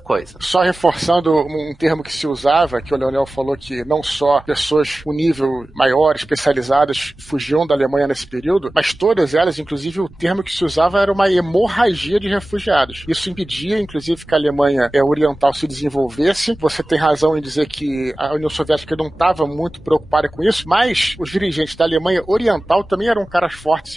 coisa. Só reforçando um termo que se usava, que o Leonel falou que não só pessoas com nível maior, especializadas, fugiam da Alemanha nesse período, mas todas elas, inclusive o termo que se usava era uma hemorragia de refugiados. Isso impedia, inclusive, que a Alemanha eh, Oriental se desenvolvesse. Você tem razão em dizer que a União Soviética não estava muito preocupada com isso, mas os dirigentes da Alemanha Oriental também eram caras fortes,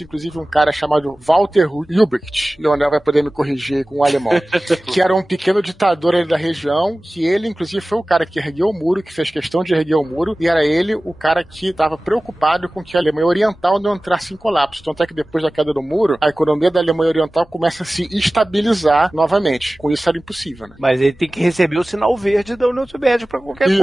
inclusive um cara chamado Walter Lübrecht. Leonel vai poder me corrigir com o alemão. que era um pequeno ditador ali da região, que ele, inclusive, foi o cara que ergueu o muro, que fez questão de erguer o muro, e era ele o cara que estava preocupado com que a Alemanha Oriental não entrasse em colapso. Tanto é que depois da queda do muro, a economia da Alemanha Oriental começa a se estabilizar novamente. Com isso era impossível, né? Mas ele tem que receber o sinal verde da União Soviética pra qualquer Isso,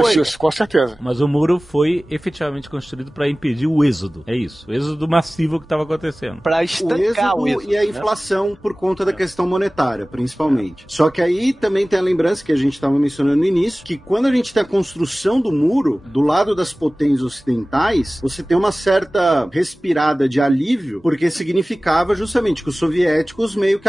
coisa. isso, com certeza. Mas o muro foi efetivamente construído para impedir o êxodo. É isso. O êxodo massivo que estava acontecendo. Pra O estancar o êxodo êxodo. e a né? inflação por conta da questão monetária, principalmente. Só que aí também tem a lembrança que a gente estava mencionando no início, que quando a gente tem a construção do muro, do lado das potências ocidentais, você tem uma certa respirada de alívio, porque significava justamente que os soviéticos meio que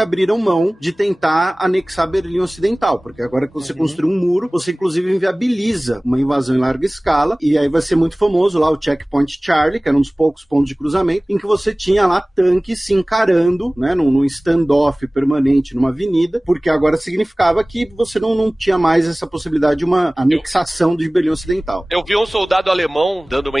abriram mão de tentar anexar Berlim Ocidental, porque agora que você construiu um muro, você inclusive inviabiliza uma invasão em larga escala, e aí vai ser muito famoso lá o Checkpoint Charlie, que era um dos poucos pontos de cruzamento, em que você tinha lá tanques se encarando, né, num, num standoff permanente numa avenida, porque agora significava que você não, não tinha mais essa possibilidade de uma anexação de Berlim Ocidental. Eu vi um soldado alemão dando uma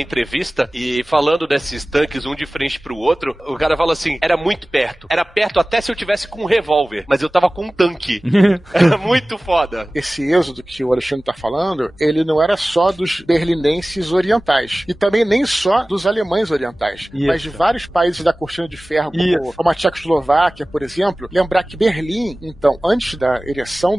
entrevista e falando desses tanques um de frente pro outro. O cara fala assim: era muito perto. Era perto até se eu tivesse com um revólver, mas eu tava com um tanque. era muito foda. Esse êxodo que o Alexandre tá falando, ele não era só dos berlinenses orientais. E também nem só dos alemães orientais. Isso. Mas de vários países da cortina de ferro, como, como a Tchecoslováquia, por exemplo. Lembrar que Berlim, então, antes da ereção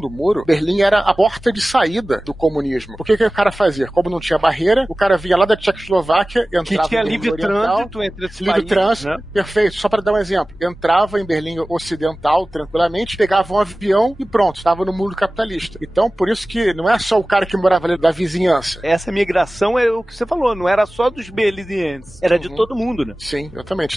do muro, Berlim era a porta de saída do comunismo. O que, que o cara fazia? Como não tinha barreira, o cara vinha lá da Tchecoslováquia, entrava Que tinha Berlim livre Oriental, trânsito entre esses Livre países, trânsito, né? perfeito. Só para dar um exemplo. Entrava em Berlim Ocidental tranquilamente, pegava um avião e pronto, estava no mundo capitalista. Então, por isso que não é só o cara que morava ali da vizinhança. Essa migração é o que você falou, não era só dos berlinienses, era de Uhum. todo mundo, né? Sim, exatamente.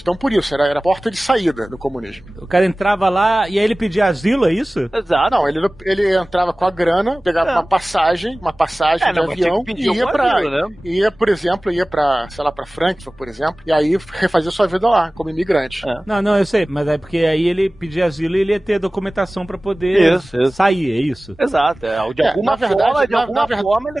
Então, por isso, era, era a porta de saída do comunismo. O cara entrava lá e aí ele pedia asilo, é isso? Exato. Não, ele, ele entrava com a grana, pegava É. uma passagem, uma passagem É, de não, avião e ia pra. asilo, né? Ia, por exemplo, ia pra, sei lá, pra Frankfurt, por exemplo, e aí refazia sua vida lá, como imigrante. É. Não, não, eu sei, mas é porque aí ele pedia asilo e ele ia ter documentação pra poder Isso, isso. sair, é isso? Exato. é. De É, alguma na verdade- forma, de na- alguma na verdade- forma ele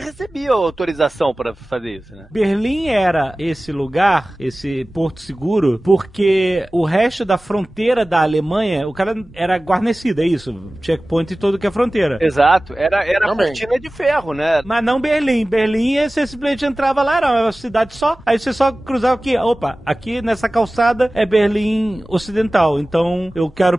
recebia autorização pra fazer isso, né? Berlim era esse lugar, esse porto seguro, porque o resto da fronteira da Alemanha, o cara era guarnecido, é isso? Checkpoint e tudo que é fronteira. Exato. Era, era Também. cortina de ferro, né? Mas não Berlim. Berlim, você simplesmente entrava lá, era uma cidade só. Aí você só cruzava aqui. Opa, aqui nessa calçada é Berlim Ocidental. Então eu quero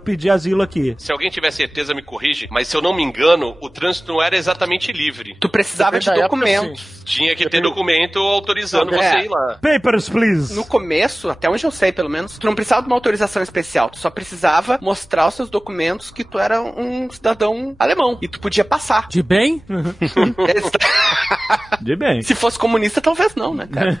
pedir asilo aqui. Se alguém tiver certeza, me corrige, mas se eu não me engano, o trânsito não era exatamente livre. Tu precisava Depende de da época, documentos. Tinha que ter documento autorizando É. você ir lá. Papers, please. No começo, até onde eu sei, pelo menos, tu não precisava de uma autorização especial. Tu só precisava mostrar os seus documentos que tu era um cidadão alemão. E tu podia passar. De bem? De bem. Se fosse comunista, talvez não, né, cara?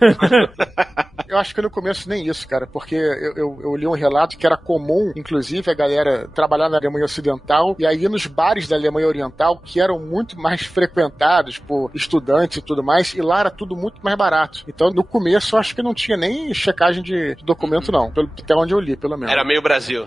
Eu acho que no começo nem isso, cara, porque eu, eu, eu li um relato que era comum, inclusive, a galera trabalhar na Alemanha Ocidental e aí nos bares da Alemanha Oriental, que eram muito mais frequentados por estudantes e tudo mais, e lá era tudo muito mais barato. Então, no começo, eu acho que não tinha nem checagem de documento, não, pelo, até onde eu li, pelo menos. Era meio Brasil.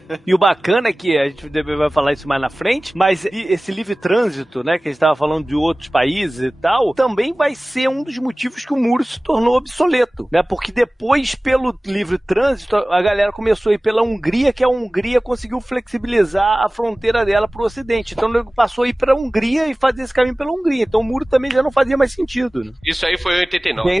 E o bacana é que a gente deve- vai falar isso mais na frente, mas esse livre trânsito, né, que a gente estava falando de outros países e tal, também vai ser um dos motivos que o muro se tornou obsoleto, né? Porque depois, pelo livre trânsito, a galera começou a ir pela Hungria, que a Hungria conseguiu flexibilizar a fronteira dela para o Ocidente. Então, o nego passou a ir para a Hungria e fazer esse caminho pela Hungria. Então, o muro também já não fazia mais sentido. Né? Isso aí foi em 89. Bem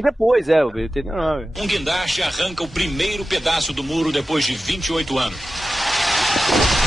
depois, é, o 89. Um guindaste arranca o primeiro pedaço do muro depois de 28 anos. you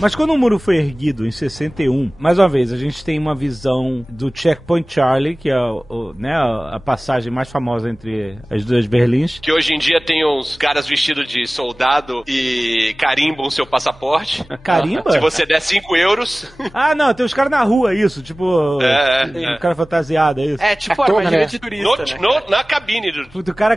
Mas quando o muro foi erguido em 61, mais uma vez, a gente tem uma visão do Checkpoint Charlie, que é o, né, a passagem mais famosa entre as duas Berlins. Que hoje em dia tem uns caras vestidos de soldado e carimbam seu passaporte. Carimba? Se você der 5 euros. Ah, não, tem os caras na rua, isso, tipo. É, é, tem é. um cara fantasiado, é isso. É, tipo Ator, armadilha né? de no- turista, né? no- na cabine do. Puta, o cara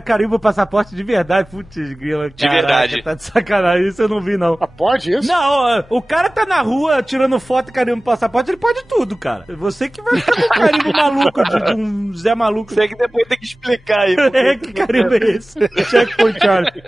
carimba o passaporte de verdade. Putz, grila, De verdade. Tá de sacanagem, isso eu não vi, não. Ah, pode isso? Não, o cara tá na rua tirando foto e carimbo o passaporte, ele pode tudo, cara. Você que vai ficar com um carimbo maluco de, de um Zé maluco. Você que depois tem que explicar aí. É, que carimbo é esse? Checkpoint Charlie.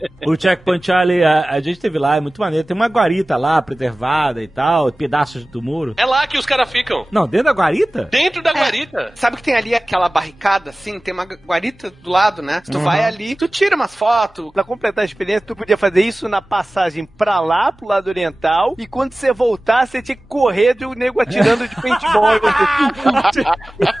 O Checkpoint Charlie, a, a gente teve lá, é muito maneiro. Tem uma guarita lá, preservada e tal, pedaços do muro. É lá que os caras ficam. Não, dentro da guarita? Dentro da guarita. Sabe que tem ali aquela barricada, assim? Tem uma guarita do lado, né? Se tu vai ali, tu tira umas fotos. Pra completar a experiência, tu podia fazer isso na passagem pra lá, pro lado oriental, e quando você voltar, você tinha que correr um nego atirando de paintball.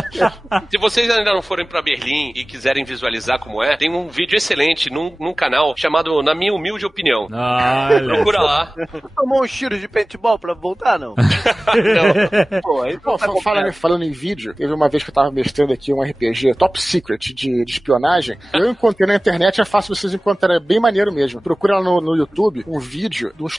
Se vocês ainda não forem pra Berlim e quiserem visualizar como é, tem um vídeo excelente num, num canal chamado Na Minha Humilde Opinião. Olha. Procura lá. Tomou um tiro de paintball pra voltar, não? Pô, aí Pô, não tá fa- falando, falando em vídeo, teve uma vez que eu tava mestrando aqui um RPG top secret de, de espionagem. Eu encontrei na internet, é fácil vocês encontrarem, é bem maneiro mesmo. Procura lá no, no YouTube um vídeo de uns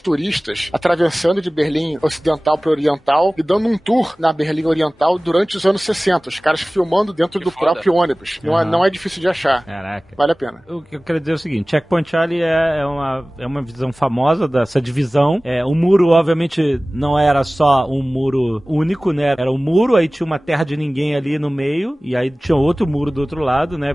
turistas atravessando de Berlim Ocidental para Oriental e dando um tour na Berlim Oriental durante os anos 60. Foto, os caras filmando dentro Que do foda. próprio ônibus. Não, é, não é difícil de achar. Caraca. Vale a pena. O que eu quero dizer é o seguinte: Checkpoint Charlie é, é uma, é uma visão famosa dessa divisão. É, o muro, obviamente, não era só um muro único, né? Era um muro, aí tinha uma terra de ninguém ali no meio, e aí tinha outro muro do outro lado, né?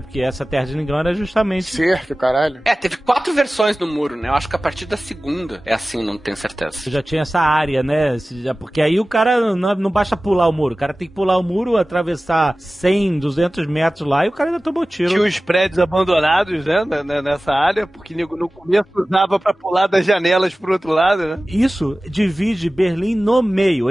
Porque essa terra de ninguém era justamente. Cerca, caralho. É, teve quatro versões do muro, né? Eu acho que a partir da segunda é assim, não tenho certeza. Já tinha essa área, né? Porque aí o cara não, não basta pular o muro. O cara tem que pular o muro, atravessar 100, 200 metros lá e o cara ainda tomou tiro. Tinha os prédios abandonados, né, na- na- nessa área, porque nego no começo usava pra pular das janelas pro outro lado, né? Isso divide Berlim no meio,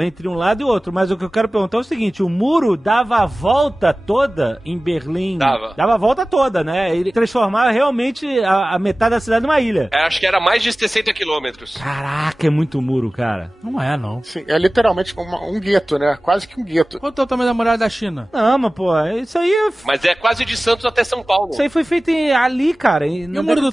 entre um lado e outro. Mas o que eu quero perguntar é o seguinte: o muro dava a volta toda em Berlim. Dava. Dava a volta toda, né? Ele transformava realmente a, a metade da cidade numa ilha. É, acho que era mais de 60 quilômetros. Caraca, é muito muro, cara. Não é, não. Sim, é literalmente uma- um gueto, né? Quase que um gueto. Quanto é o tamanho da muralha da China? Não, mas, pô, isso aí é. Mas é quase de Santos até São Paulo. Isso aí foi feito em- ali, cara. E E o muro do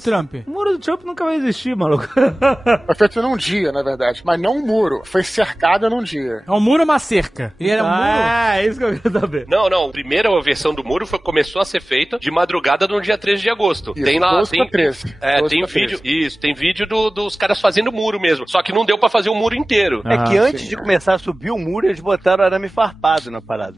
Trump? O muro do Trump nunca vai existir, maluco. Foi feito num dia, na verdade. Mas não um muro. Foi cercado num dia. É um muro ou uma cerca? Ele era um muro. ah, é isso que eu quero saber. Não, não. A primeira versão do muro foi, começou a ser feita de madrugada no dia 13 de agosto. Isso, tem lá. 12 Tem, pra 13. É, 12 tem pra 13. vídeo. Isso, tem vídeo do- dos caras fazendo muro mesmo. Só que não deu pra fazer o muro inteiro. É que Ah, antes sim, de é. começar a subir o muro, eles botaram arame farpado na parada.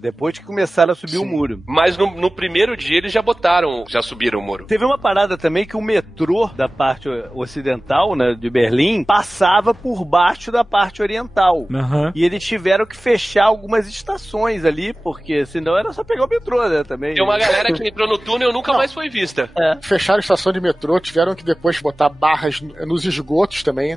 Depois que começaram a subir o muro. Mas no, no primeiro dia eles já botaram, já subiram o muro. Teve uma parada também que o metrô da parte ocidental, né, de Berlim, passava por baixo da parte oriental. Aham. E eles tiveram que fechar algumas estações ali, porque senão era só pegar o metrô, né, também. Tem uma galera que entrou no túnel e nunca mais foi vista. Fecharam a estação de metrô, tiveram que depois botar barras nos esgotos também,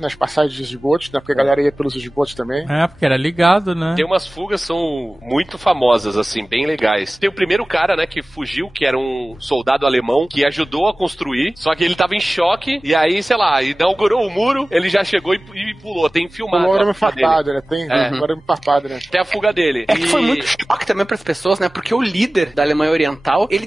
nas passagens de esgotos, né? Porque a galera ia pelos esgotos também. É, porque era ligado, né? Tem umas fugas são muito famosas, assim, bem legais. Tem o primeiro cara, né, que fugiu, que era um soldado alemão, que ajudou a construir, só que ele tava em choque, e aí, sei lá, inaugurou o muro, ele já chegou e, e pulou. Tem filmado. Pulou a arame fuga dele. farpado, né? Tem É. um arame farpado, né? Até a fuga dele. É que foi E- muito choque também pras pessoas, né? Porque o líder da Alemanha Oriental, ele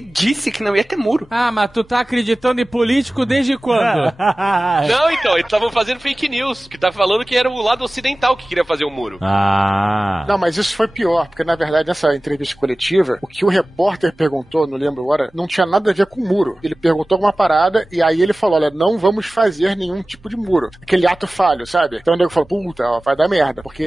disse que não ia ter muro. Ah, mas tu tá acreditando em político desde quando? Não, então, eles estavam fazendo fake news, que tá falando que era o lado ocidental que queria fazer o muro. ah. Não, mas isso foi pior, porque na verdade nessa entrevista coletiva, o que o repórter perguntou, não lembro agora, não tinha nada a ver com o muro. Ele perguntou alguma parada e aí ele falou: olha, não vamos fazer nenhum tipo de muro. Aquele ato falho, sabe? Então o nego falou: puta, ó, vai dar merda. Porque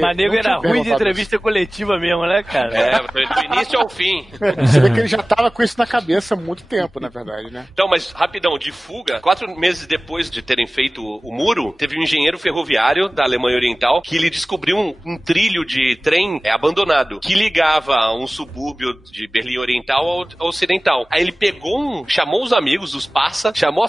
Mas nego era ruim de entrevista coletiva mesmo, né, cara? É, foi do início ao fim. isso. Você vê que ele já tava com isso na cabeça há muito tempo, na verdade, né? Então, mas rapidão, de fuga, quatro meses depois de terem feito o muro, teve um engenheiro ferroviário da Alemanha Oriental que ele descobriu um, um trilho de trem é, abandonado que ligava um subúrbio de Berlim Oriental ao, ao Ocidental. Aí ele pegou um, chamou os amigos, os passa, chamou a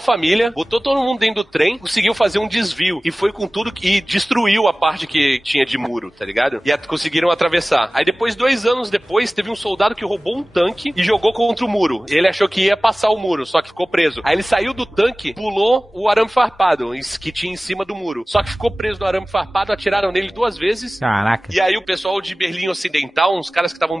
família, botou todo mundo dentro do trem, conseguiu fazer um desvio e foi com tudo e destruiu a parte que tinha de muro, tá ligado? E a- conseguiram atravessar. Aí depois, dois anos depois, teve um soldado que roubou um tanque e jogou contra o muro. Ele achou que ia passar o muro, só que ficou preso. Aí ele saiu do tanque, pulou o arame farpado que tinha em cima do muro. Só que ficou preso no arame farpado, atiraram nele duas vezes. Caraca. E aí o pessoal de Berlim Ocidental, uns caras que estavam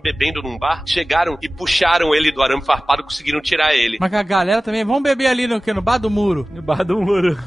bebendo num bar, chegaram e puxaram ele do arame farpado, conseguiram tirar ele. Mas a galera também, vamos beber ali no, que, no bar do muro. No bar do muro.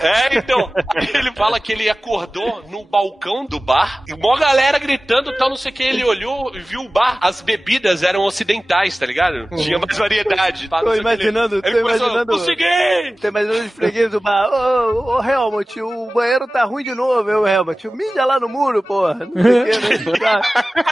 É, então, ele fala que ele acordou no balcão do bar, e mó galera gritando tal, não sei o que, ele olhou e viu o bar, as bebidas eram ocidentais, tá ligado? Tinha mais variedade. tá, Tô sei o que, ele- imaginando, ele tô começou, imaginando. Consegui! Tem mais um freguês do bar. Ô, ô, Helmut, o banheiro tá ruim de novo, eu, Helmut. Mídia lá no muro, porra. Não sei o que, né?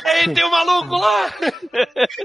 Ei, tem um maluco lá!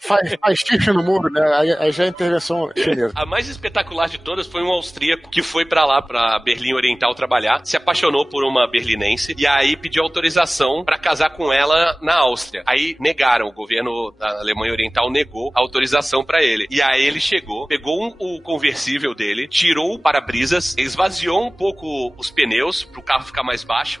Faz, faz xixi no muro, né? Aí, aí já é intervenção chinesa. A mais espetacular de todas foi um austríaco que foi pra lá, pra Berlim Oriental trabalhar, se apaixonou por uma berlinense e aí pediu autorização pra casar com ela na Áustria. Aí negaram, o governo da Alemanha Oriental negou a autorização pra ele. E aí ele chegou, pegou um- o conversível dele, tirou o para-brisas, esvaziou um pouco os pneus pro carro ficar mais baixo,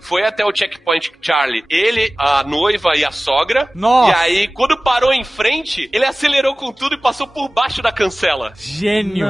foi até o checkpoint Charlie, ele, a noiva e a sogra. Nossa. E aí, quando parou em frente, ele acelerou com tudo e passou por baixo da cancela. Gênio.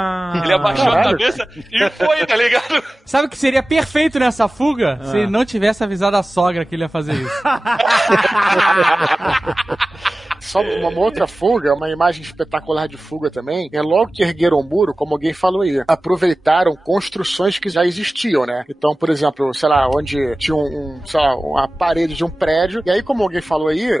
Ele abaixou a Caralho. cabeça e foi, tá ligado? Sabe o que seria perfeito nessa fuga? Se ele não tivesse avisado a sogra que ele ia fazer isso. Só uma, uma outra fuga, uma imagem espetacular de fuga também, é logo que ergueram o muro, como alguém falou aí, aproveitaram construções que já existiam, né? Então, por exemplo, sei lá, onde tinha um, um, sei lá, uma parede de um prédio, e aí, como alguém falou aí,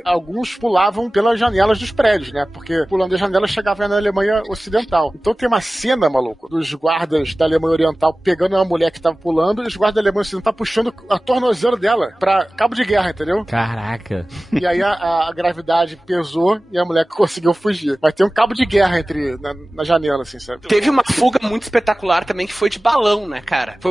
alguns pulavam pelas janelas dos prédios, né? Porque pulando as janelas chegava na Alemanha Ocidental. Então tem uma cena, maluco, dos guardas da Alemanha Oriental pegando uma mulher que tava pulando e os guardas da Alemanha Ocidental puxando a tornozela dela pra cabo de guerra, entendeu? Caraca. E aí a, a gravidade pesou e a mulher conseguiu fugir. Mas tem um cabo de guerra entre na, na janela, assim, sabe? Teve uma fuga muito espetacular também que foi de balão, né, cara? Foi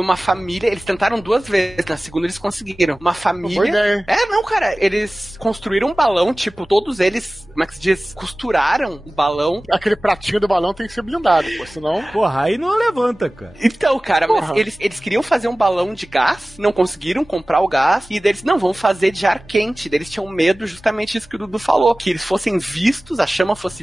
uma família, eles tentaram duas vezes, na segunda eles conseguiram. Uma família. Boa ideia. É, não, cara, eles construíram um balão, tipo, todos eles, como é que se diz? Costuraram o balão. Aquele pratinho do balão tem que ser blindado, pô, senão. Porra, aí não levanta, cara. Então, cara, mas Porra. eles, eles queriam fazer um balão de gás, não conseguiram comprar o gás, e deles, não, vamos fazer de ar quente. Daí Eles tinham medo justamente isso que o Dudu falou, que eles fossem vistos, a chama fosse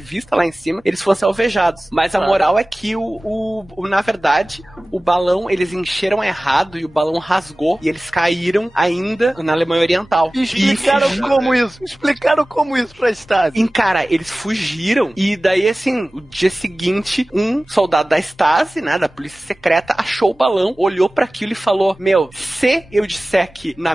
vista lá em cima, eles fossem alvejados. Mas a moral é que o, o, o- na verdade, o balão, eles encheram errado e o balão rasgou e eles caíram ainda na Alemanha Oriental. Explicaram E- como isso. Explicaram como isso pra Stasi. e, cara, eles fugiram. E daí, assim, o dia seguinte, um soldado da Stasi, né, da polícia secreta, achou o balão, olhou pra aquilo e falou: Meu, se eu disser que na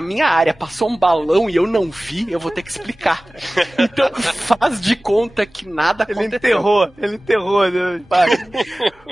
minha área passou um balão e eu não vi, eu vou ter que explicar. então, faz de conta que nada Ele aconteceu. enterrou, ele enterrou. Né? Pai.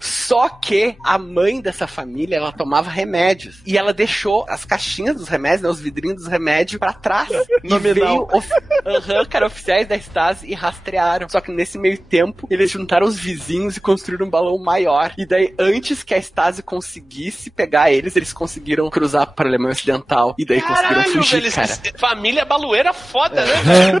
Só que a mãe dessa família, ela tomava remédios. E ela deixou as caixinhas dos remédios, né, os vidrinhos dos remédios pra trás. E Nominal. veio of... Aham, cara, oficiais da Stasi e rastrearam. Só que nesse meio tempo, eles juntaram os vizinhos e construíram um balão maior. E daí, antes que a Stasi conseguisse pegar eles, eles conseguiram cruzar para a Alemanha Ocidental. E daí conseguiram Caralho, fugir, velho, cara. família balueira foda, né? velho?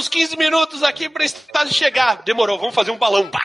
Temos 15 minutos aqui pra Stasi chegar. Demorou, vamos fazer um balão. Pá!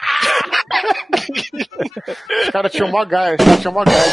Os caras tinham mó gás, os caras tinham mó gás.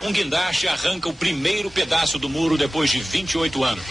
Um guindaste arranca o primeiro pedaço do muro depois de 28 anos.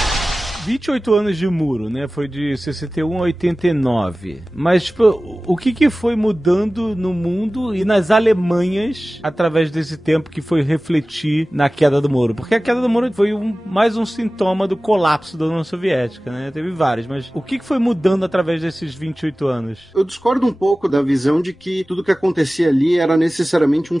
28 anos de muro, né? Foi de 61 a 89. Mas, tipo, o que que foi mudando no mundo e nas Alemanhas através desse tempo que foi refletir na queda do muro? Porque a queda do muro foi um- mais um sintoma do colapso da União Soviética, né? Teve vários, mas o que que foi mudando através desses 28 anos? Eu discordo um pouco da visão de que tudo que acontecia ali era necessariamente um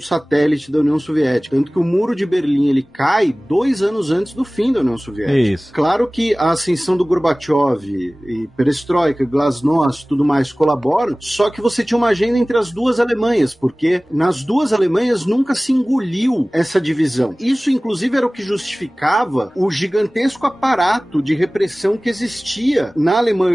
satélite da União Soviética. Tanto que o muro de Berlim ele cai dois anos antes do fim da União Soviética. Isso. Claro que a ascensão do Gorbachev e Perestroika, Glasnost, tudo mais colaboram, só que você tinha uma agenda entre as duas Alemanhas, porque nas duas Alemanhas nunca se engoliu essa divisão. Isso, inclusive, era o que justificava o gigantesco aparato de repressão que existia na Alemanha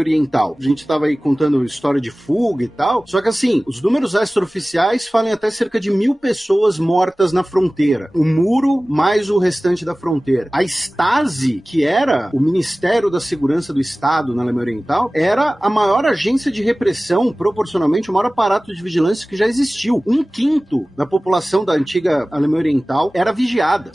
Oriental. A gente estava aí contando história de fuga e tal, só que assim, os números extraoficiais falam até cerca de mil pessoas mortas na fronteira. O muro mais o restante da fronteira. A Stasi, que era o Ministério da Segurança do Estado na Alemanha Oriental, era a maior agência de repressão, proporcionalmente, o maior aparato de vigilância que já existiu. Um quinto da população da antiga Alemanha Oriental era vigiada,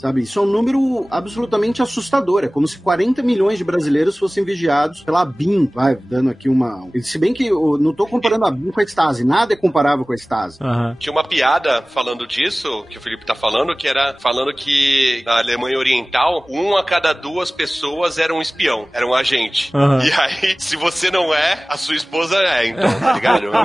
sabe? Isso é um número absolutamente assustador. É como se 40 milhões de brasileiros fossem vigiados pela BIM, vai, dando aqui uma... Se bem que eu não tô comparando a BIM com a Stasi, nada é comparável com a Stasi. Aham. Tinha uma piada falando disso, que o Felipe tá falando, que era falando que na Alemanha Oriental, um a cada duas pessoas era um espião, era um agente. Aham. E aí, se você não é, a sua esposa é, então, tá ligado?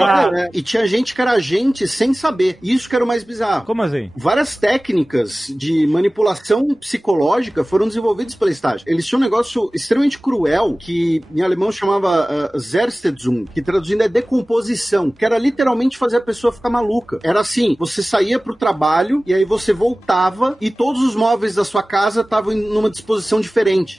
É, é. E tinha gente que era agente sem saber. Isso que era o mais bizarro. Como assim? Várias técnicas de manipulação psicológica foram desenvolvidas pela Stasi. Eles tinham um negócio extremamente cruel que em alemão chamava uh, Zerstedzung, que traduzindo é decomposição, que era literalmente fazer a pessoa ficar maluca. Era assim, você saía pro trabalho e aí você voltava e todos os móveis da sua casa estavam em numa disposição diferente.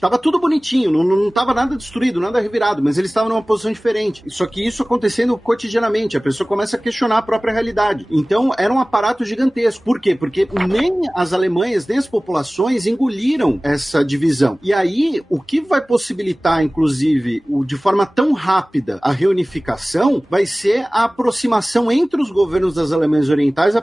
Tava tudo bonitinho, não, não tava nada destruído, nada revirado, mas eles estavam numa posição diferente. Só que isso acontecendo cotidianamente, a pessoa começa a questionar a própria realidade. Então era um aparato gigantesco. Por quê? Porque nem as Alemanhas, nem as populações engoliram essa divisão. E aí, o que vai possibilitar, inclusive, o, de forma tão rápida a reunificação vai ser a aproximação entre os governos das Alemanhas Orientais a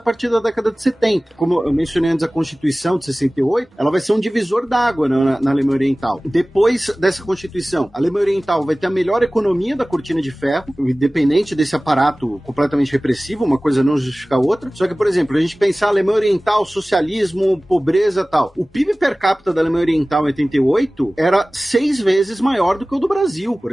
partir da década de 70. Como eu mencionei antes, a Constituição de 68, ela vai ser um divisor d'água na, na Alemanha Oriental. Depois dessa dessa Constituição. A Alemanha Oriental vai ter a melhor economia da cortina de ferro, independente desse aparato completamente repressivo, uma coisa não justifica a outra. Só que, por exemplo, a gente pensar Alemanha Oriental, socialismo, pobreza tal. O PIB per capita da Alemanha Oriental em 88 era seis vezes maior do que o do Brasil, por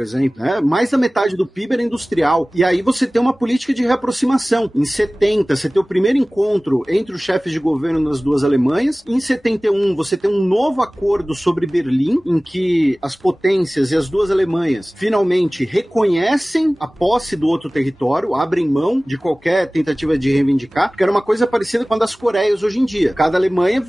exemplo. Né? Mais da metade do PIB era industrial. E aí você tem uma política de reaproximação. Em 70, você tem o primeiro encontro entre os chefes de governo das duas Alemanhas. Em 71, você tem um novo acordo sobre Berlim, em que as potências e as duas Alemanhas finalmente reconhecem a posse do outro território, abrem mão de qualquer tentativa de reivindicar, porque era uma coisa parecida com a das Coreias hoje em dia. Cada Alemanha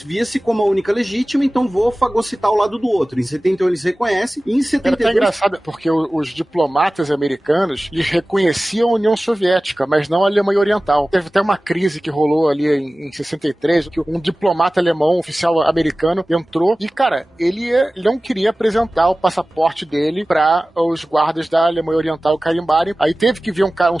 via-se como a única legítima, então vou fagocitar o lado do outro. Em 71 eles reconhecem, e em 72... Era até engraçado, porque os diplomatas americanos, eles reconheciam a União Soviética, mas não a Alemanha Oriental. Teve até uma crise que rolou ali em, em 63, que um diplomata alemão, um oficial americano, entrou e, cara, ele, ele não queria apresentar o passaporte dele para os guardas da Alemanha Oriental carimbarem. Aí teve que vir um, um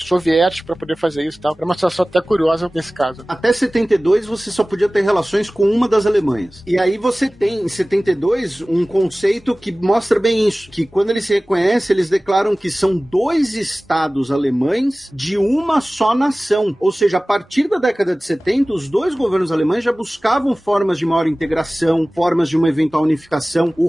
soviético para poder fazer isso e tal. Era uma situação até curiosa nesse caso. Até 72 você só podia ter relações com uma das Alemanhas. E aí você tem em 72 um conceito que mostra bem isso, que quando eles se reconhecem, eles declaram que são dois estados alemães de uma só nação. Ou seja, a partir da década de 70, os dois governos alemães já buscavam formas de maior integração, formas de uma eventual unificação. O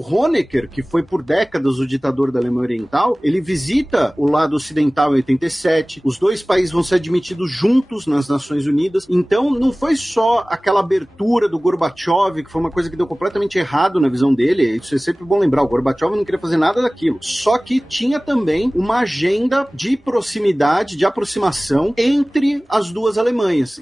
Honecker, que foi por décadas o ditador da Alemanha Oriental, ele visita o lado ocidental em 87. Os dois países vão ser admitidos juntos nas Nações Unidas. Então, não foi só aquela abertura do Gorbachev, que foi uma coisa que deu completamente errado na visão dele. Isso é sempre bom lembrar. O Gorbachev não queria fazer nada daquilo. Só que tinha também uma agenda de proximidade, de aproximação entre as duas Alemanhas.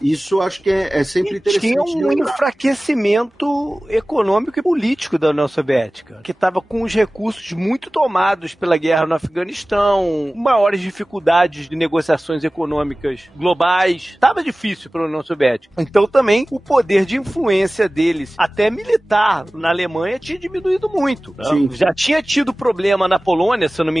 Isso acho que é, é sempre interessante. Tinha um enfraquecimento econômico e político da União Soviética, que estava com os recursos muito tomados pela guerra no Afeganistão, maiores dificuldades de negociações econômicas globais. Estava difícil para a União Soviética. Então também o poder de influência deles, até militar, na Alemanha tinha diminuído muito. Né? Já tinha tido problema na Polônia, se eu não me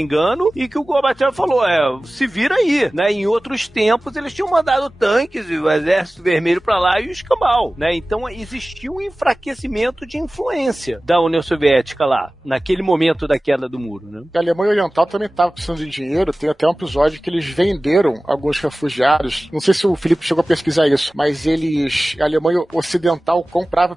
engano, e que o Gorbachev falou: é, se vira aí. Né? Em outros tempos eles tinham mandado tanques e o exército vermelho para lá e o escambau. Né? Então existia um enfraquecimento de influência da União Soviética lá, naquele momento da queda do muro. Né? A Alemanha Oriental também estava precisando de dinheiro. Tem até um episódio que eles venderam alguns refugiados. Não sei se o Felipe chegou a pesquisar isso, mas eles, a Alemanha Ocidental comprava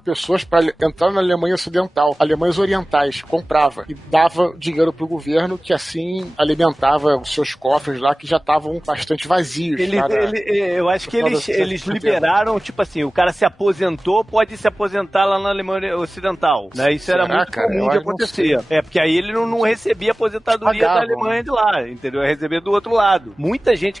pessoas para entrar na Alemanha Ocidental. Alemanhas Orientais comprava e dava dinheiro para o governo que assim alimentava os seus cofres lá que já estavam bastante vazios. Ele, para, ele, eu acho que eles, eles liberaram, tipo assim, o cara se aposentou, pode se aposentar lá na Alemanha Ocidental. Né? Isso era Será, muito cara? comum Eu de acontecer. É, porque aí ele não, não recebia aposentadoria da Pagavam. Alemanha de lá, entendeu? Ia receber do outro lado. Muita gente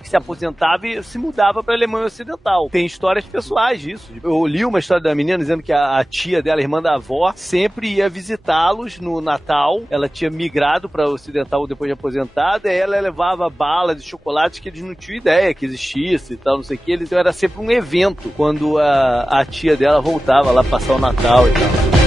que se aposentava e se mudava pra Alemanha Ocidental. Tem histórias pessoais disso. Eu li uma história da menina dizendo que a, a tia dela, a irmã da avó, sempre ia visitá-los no Natal. Ela tinha migrado pra Ocidental depois de aposentada, e ela levava balas e chocolates que eles não tinham ideia que existisse e tal, não sei o que. Então era sempre um evento quando a, a tia dela voltava lá passar o Natal e tal.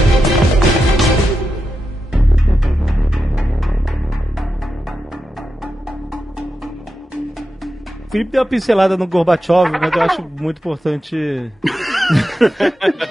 Felipe deu uma pincelada no Gorbachev, mas eu acho muito importante.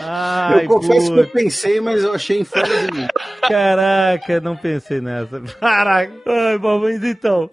Ai, eu confesso que eu pensei, mas eu achei fora de mim. Caraca, não pensei nessa. Caraca. Ai, bom, mas então.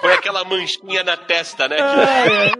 Foi aquela manchinha na testa, né? Ai,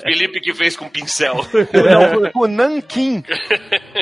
Felipe que fez com pincel. Não, o Nankin.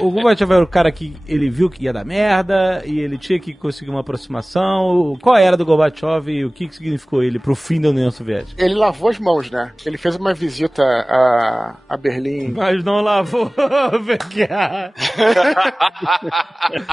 O Gorbachev era o cara que ele viu que ia dar merda e ele tinha que conseguir uma aproximação. Qual era do Gorbachev e o que, que significou ele pro fim da União Soviética? Ele lavou as mãos, né? Ele fez uma visita a, a Berlim. Mas não lavou.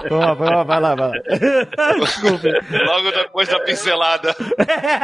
Vamos lá, vamos lá, vai lá, vai lá. Desculpa. Logo depois da pincelada.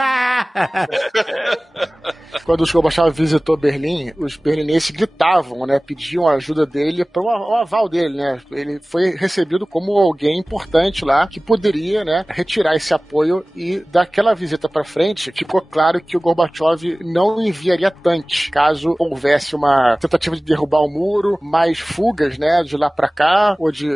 Quando o Gorbachev visitou Berlim, os berlinenses gritavam, né? Pediam a ajuda dele para o aval dele, né? Ele foi recebido como alguém importante lá que poderia, né? Retirar esse apoio e daquela visita para frente ficou claro que o Gorbachev não enviaria tanques caso houvesse uma tentativa de derrubar o muro, mais fugas, né? De lá para cá ou de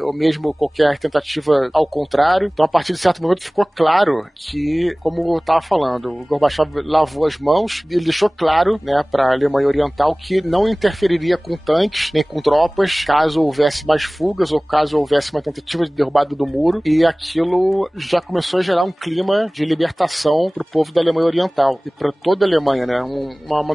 ou mesmo qualquer tentativa ao contrário. Então a partir de certo momento ficou claro que, como eu tava falando o Gorbachev lavou as mãos, ele deixou claro, né, para a Alemanha Oriental que não interferiria com tanques nem com tropas caso houvesse mais fugas ou caso houvesse uma tentativa de derrubada do muro. E aquilo já começou a gerar um clima de libertação para o povo da Alemanha Oriental e para toda a Alemanha, né, um, uma, uma,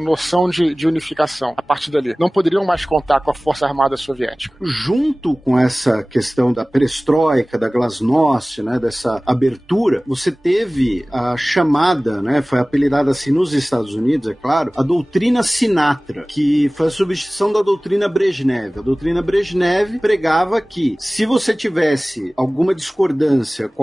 noção de, de unificação a partir dali. Não poderiam mais contar com a Força Armada Soviética. Junto com essa questão da perestroika, da glasnost, né, dessa abertura, você teve a chamada, né, foi apelidada assim nos Estados Unidos, é claro, a doutrina Sinatra, que foi a substituição da doutrina Brezhnev. A doutrina Brezhnev pregava que se você tivesse alguma discordância com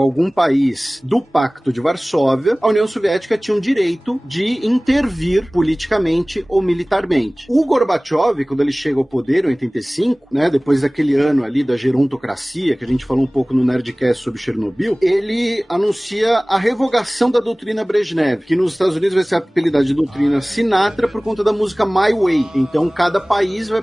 algum país do Pacto de Varsóvia, a União Soviética tinha um direito de intervir politicamente ou militarmente. O Gorbachev, quando ele chega ao poder em 85, né, depois daquele ano ali da gerontocracia, que a gente falou um pouco no Nerdcast sobre Chernobyl, ele anuncia a revogação da doutrina Brezhnev, que nos Estados Unidos vai ser apelidada de doutrina Sinatra por conta da música My Way. Então cada país vai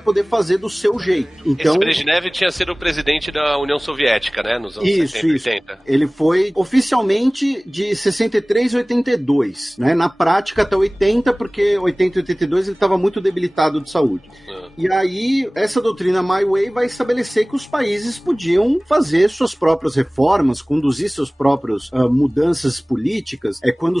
poder fazer do seu jeito. Então, Esse Brezhnev tinha sido o presidente da União Soviética, né, nos anos isso, 70 isso. 80. Ele foi oficialmente de 63 a 82, né? Na prática até 80, porque 80 e 82 ele estava muito debilitado de saúde. Ah. E aí, essa doutrina My Way vai estabelecer que os países podiam fazer suas próprias reformas, conduzir suas próprias ah, mudanças políticas. É quando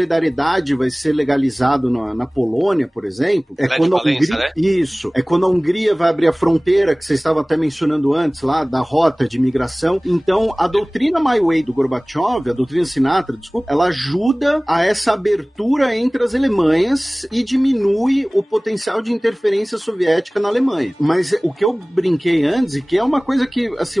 solidariedade vai ser legalizado na, na Polônia, por exemplo. É Lech quando a Hungria. né? Isso. É quando a Hungria vai abrir a fronteira, que vocês estavam até mencionando antes lá, da rota de imigração. Então, a doutrina My Way do Gorbachev, a doutrina Sinatra, desculpa, ela ajuda a essa abertura entre as Alemanhas e diminui o potencial de interferência soviética na Alemanha. Mas o que eu brinquei antes, e que é uma coisa que, assim,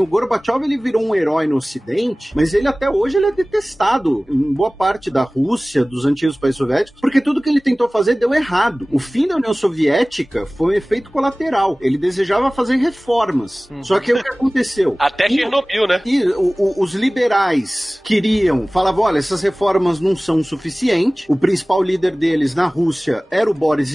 o Gorbachev ele virou um herói no Ocidente, mas ele até hoje ele é detestado em boa parte da Rússia, dos antigos países soviéticos, porque tudo que ele tentou fazer deu errado. O fim da União Soviética foi um efeito colateral. Ele desejava fazer reformas. Só que o que aconteceu? Até Chernobyl, né? e o- o- os liberais queriam, falavam: olha, essas reformas não são suficientes. O principal líder deles na Rússia era o Boris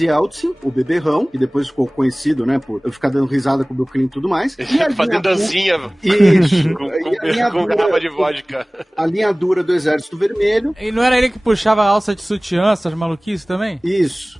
Yeltsin, o beberrão, que depois ficou conhecido, né, por eu ficar dando risada com o Bill Clinton e tudo mais. E a Fazendo dancinha Isso. com, E a linha com, com dura- garrafa de vodka. A linha dura do Exército Vermelho. E não era ele que puxava a alça de sutiã, essas maluquices também? Isso.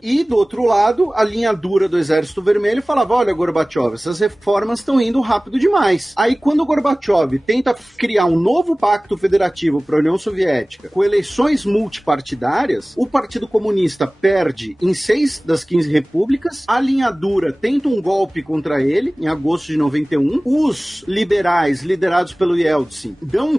E do outro lado, a linha dura do Exército Vermelho falava: olha, Gorbachev, essas reformas estão indo rápido demais. Aí, quando o Gorbachev tenta criar um novo pacto federativo para a União Soviética, com eleições multipartidárias, o Partido Comunista perde em seis das 15 repúblicas, a linha dura tenta um golpe contra ele, em agosto de 91, os liberais, liderados pelo Yeltsin, dão um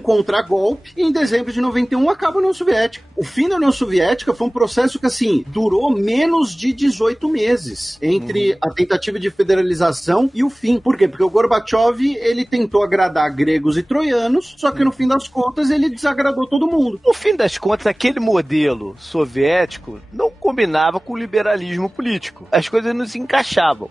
contragolpe, e em dezembro de 91 acaba a União Soviética. O fim da União Soviética foi um processo que, assim, durou menos de 18 meses entre a tentativa de federalização e o fim. Por quê? Porque o Gorbachev, ele tentou agradar gregos e troianos, só que no fim das contas ele desagradou todo mundo. No fim das contas, aquele modelo soviético não combinava com o liberalismo político. As coisas não se encaixavam.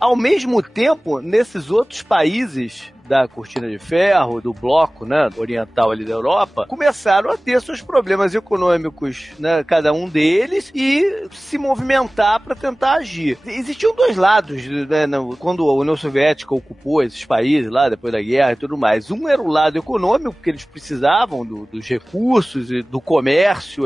Ao mesmo tempo, nesses outros países da cortina de ferro, do bloco, né, oriental ali da Europa, começaram a ter seus problemas econômicos, né, cada um deles e se movimentar para tentar agir. Existiam dois lados, né, quando a União Soviética ocupou esses países lá depois da guerra e tudo mais. Um era o lado econômico, porque eles precisavam do- dos recursos e do comércio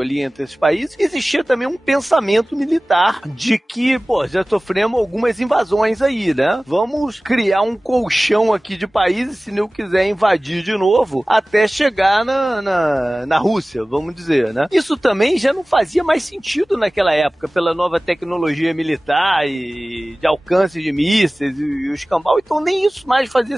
ali entre esses países. Existia também um pensamento militar de que, pô, já sofremos algumas invasões aí, né? Vamos criar um colchão aqui de países se não quiser invadir de novo até chegar na, na, na Rússia, vamos dizer, né? Isso também já não fazia mais sentido naquela época, pela nova tecnologia militar e de alcance de mísseis e, e o escambau, então nem isso mais fazia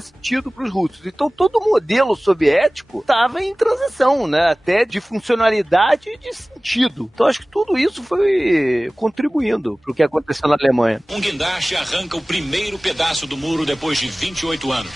sentido para os russos. Então todo o modelo soviético estava em transição, né? Até de funcionalidade e de sentido. Então acho que tudo isso foi contribuindo para o que aconteceu na Alemanha. Um guindaste arranca o primeiro pedaço do muro depois de 28 anos.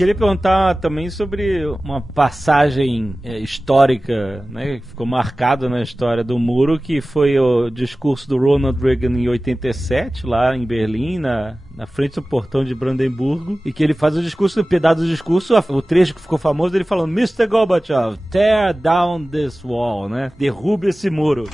Queria perguntar também sobre uma passagem é, histórica, né, que ficou marcada na história do muro, que foi o discurso do Ronald Reagan em 87, lá em Berlim, na, na frente do portão de Brandemburgo, e que ele faz o discurso, pedaço do discurso, o trecho que ficou famoso, ele falando, Mr. Gorbachev, tear down this wall, né, derrube esse muro.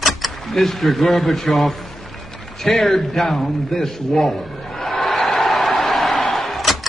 Mr. Gorbachev, tear down this wall.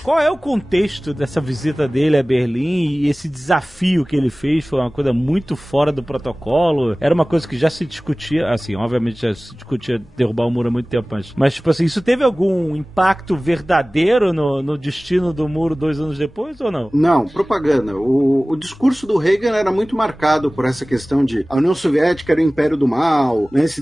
Qual é o contexto dessa visita dele a Berlim e esse desafio que ele fez? Foi uma coisa muito fora do protocolo? Era uma coisa que já se discutia, assim, obviamente já se discutia derrubar o muro há muito tempo antes. Mas, tipo assim, isso teve algum impacto verdadeiro no, no destino do muro dois anos depois ou não? Não, propaganda. O, o discurso do Reagan era muito marcado por essa questão de a União Soviética era o império do mal, né, esse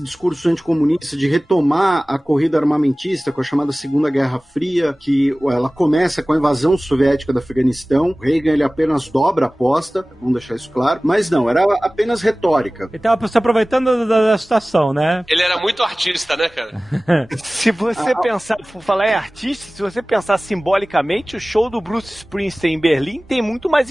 discurso anticomunista de retomar a corrida armamentista com a chamada Segunda Guerra Fria, que ela começa com a invasão soviética do Afeganistão. O Reagan ele apenas dobra a aposta, vamos deixar isso claro, mas não, era apenas retórica. Ele tava se aproveitando da, da situação, né? Ele era muito artista, né, cara? Se você pensar, por falar em artista, se você pensar simbolicamente, o show do Bruce Springsteen em Berlim tem muito mais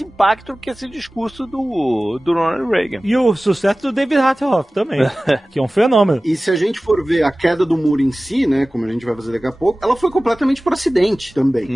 impacto do que esse discurso do, do Ronald Reagan. E o sucesso do David Hasselhoff também, que é um fenômeno. E se a gente for ver a queda do muro em si, né, como a gente vai fazer daqui a pouco, ela foi completamente por acidente também.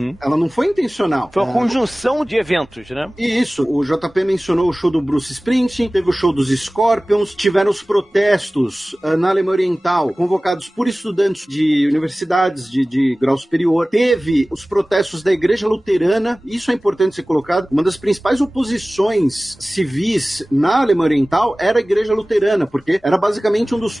Ela não foi intencional. Foi uma É, conjunção de eventos, né? E isso, o JP mencionou o show do Bruce Springsteen, teve o show dos Scorpions, tiveram os protestos ah, na Alemanha Oriental, convocados por estudantes de universidades de, de grau superior, teve os protestos da Igreja Luterana, isso é importante ser colocado, uma das principais oposições civis na Alemanha Oriental era a Igreja Luterana, porque era basicamente um dos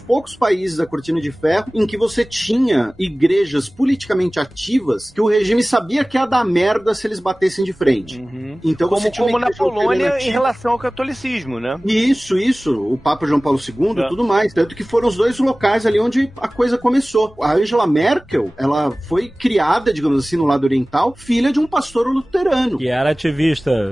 poucos países da Cortina de Ferro em que você tinha igrejas politicamente ativas que o regime sabia que ia dar merda se eles batessem de frente. Então Como, você tinha uma como na Polônia em relação ao catolicismo, né? Isso, isso. O Papa João Paulo II e É. tudo mais. Tanto que foram os dois locais ali onde a coisa começou. A Angela Merkel, ela foi criada, digamos assim, no lado oriental, filha de um pastor luterano. Que era ativista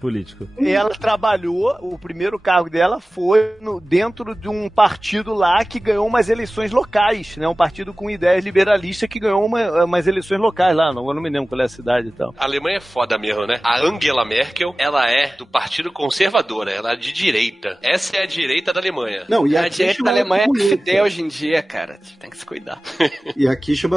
político. E ela trabalhou, o primeiro cargo dela foi no- dentro de um partido lá que ganhou umas eleições locais, né? Um partido com ideias liberalistas que ganhou uma- umas eleições locais lá, não, eu não me lembro qual é a cidade e tal. A Alemanha é foda mesmo, né? A Angela Merkel, ela é do Partido Conservador, ela é de direita. Essa é a direita da Alemanha. Não, e a aqui direita da Alemanha é feder hoje em dia, cara. Tem que se cuidar. E aqui chama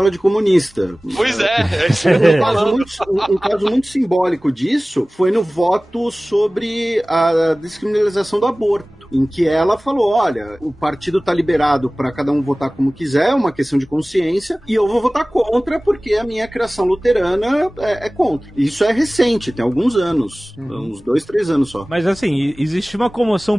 ela de comunista. Pois é, é isso que eu tô Um caso, muito, um- um caso muito simbólico disso foi no voto sobre a descriminalização do aborto. Em que ela falou: olha, o partido tá liberado para cada um votar como quiser, é uma questão de consciência, e eu vou votar contra porque a minha criação luterana é, é contra. Isso é recente, tem alguns anos, uns dois, três anos só. Mas assim, e- existia uma comoção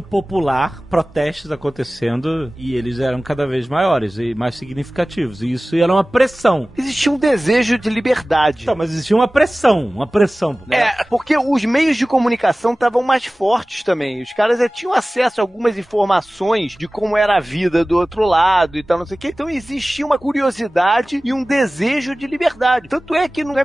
popular, protestos acontecendo, e eles eram cada vez maiores e mais significativos. E isso era uma pressão. Existia um desejo de liberdade. Então, mas existia uma pressão, uma pressão. né? É, porque os meios de comunicação estavam mais fortes também. Os caras eh, tinham acesso algumas informações de como era a vida do outro lado e tal, não sei o quê. Então existia uma curiosidade e um desejo de liberdade. Tanto é que não é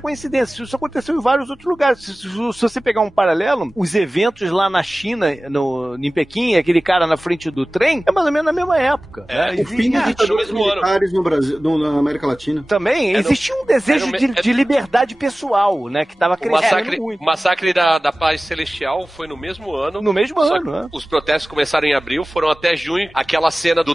coincidência. Isso aconteceu em vários outros lugares. Se, se- se você pegar um paralelo, os eventos lá na China, no, em Pequim, aquele cara na frente do trem, é mais ou menos na mesma época. É, né? O fim dos ditadores mesmo ano. militares no Brasil, no- na América Latina. também Era existia um desejo era de, era- de liberdade pessoal, né? Que estava crescendo massacre, muito. o massacre da, da Paz Celestial foi no mesmo ano. No mesmo ano, que né? Os protestos começaram em abril, foram até junho. Aquela cena do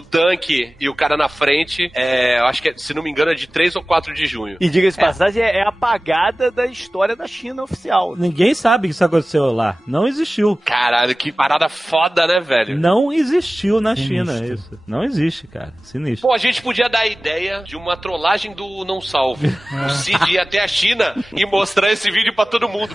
tanque e o cara na frente, é, eu acho que, é, se não me engano, é de 3 ou 4 de junho. E diga-se de passagem, é, é apagada da história da China oficial. Ninguém sabe que isso aconteceu lá. Não existiu. Caralho, que parada foda, né, velho? Não existiu na China Sinistro. isso. Não existe, cara. Sinistro. Pô, a gente podia dar a ideia de uma trollagem do Não Salve. O Cid ir até a China e mostrar esse vídeo pra todo mundo.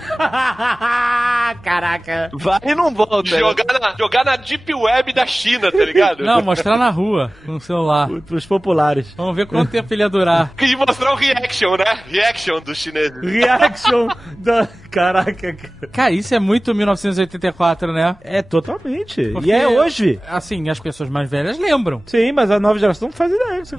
Caraca. Vai e não volta. né? Jogar na, jogar na Deep Web da China, tá ligado? Não, mostrar na rua, com o celular. Pros populares. Vamos ver quanto tempo ele ia durar. E mostrar o reaction, né? Reaction dos chineses. Reaction da. Caraca, cara. Cara, isso é muito 1984, né? É totalmente. Porque, E é hoje. Assim, as pessoas mais velhas lembram. Sim, mas a nova geração não faz ideia disso E,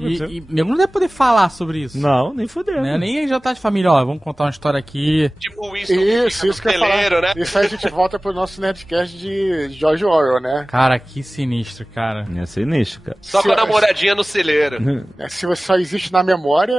aconteceu. e nego não deve poder falar sobre isso. Não, nem fudeu. Né? Nem já tá de família, ó, vamos contar uma história aqui. Tipo Isso, que isso que eu falar. né? Isso aí a gente volta pro nosso Nerdcast de George Orwell, né? Cara, que sinistro, cara. É sinistro, cara. Só Se- com a namoradinha no celeiro. É, Se você só existe na memória,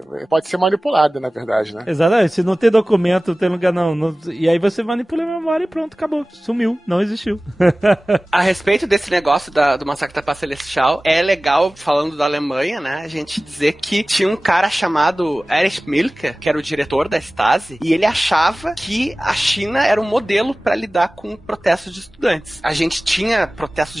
pode ser manipulado, na verdade, né? Exatamente. Se não tem documento, não tem lugar, não, não- e aí você manipula a memória e pronto, acabou. Sumiu, não existiu. A respeito desse negócio da- do massacre da Paz Celestial, é legal, falando da Alemanha, né, a gente dizer que tinha um cara chamado Erich Milker, que era o diretor da Stasi, e ele achava que a China era um modelo para lidar com protestos de estudantes. A gente tinha protestos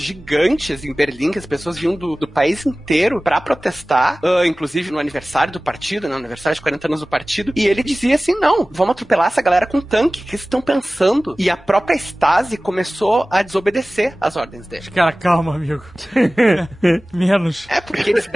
gigantes em Berlim, que as pessoas vinham do, do país inteiro para protestar, ah, inclusive no aniversário do partido, né, no aniversário de 40 anos do partido, e ele dizia assim, não, vamos atropelar essa galera com tanque, o que vocês estão pensando? E a própria Stasi começou a desobedecer as ordens dele. Cara, calma, amigo. Menos. É porque eles...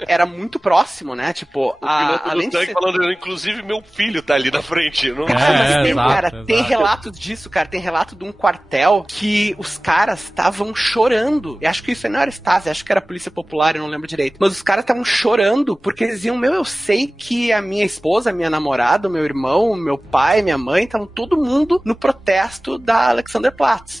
era muito próximo, né? Tipo, O a, além do de tanque ser... falando, inclusive meu filho tá ali na frente. Não... Cara, mas É, tem, exato, cara, tem exato. relatos disso, cara. Tem relato de um quartel que os caras estavam chorando. Eu acho que isso não era Stasi, acho que era Polícia Popular, eu não lembro direito. Mas os caras estavam chorando porque eles diziam: Meu, eu sei que a minha esposa, a minha namorada, o meu irmão, o meu pai, minha mãe, estavam todo mundo no protesto da Alexanderplatz.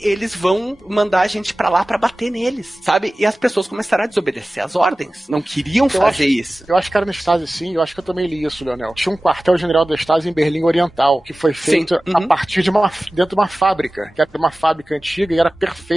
Eles vão mandar a gente pra lá pra bater neles, sabe? E as pessoas começaram a desobedecer as ordens. Não queriam Eu fazer acho- isso. Eu acho que era na Stasi sim, eu acho que eu também li isso, Leonel. Tinha um quartel-general da Stasi em Berlim Oriental, que foi feito a uhum. partir de uma dentro de uma fábrica, que era uma fábrica antiga e era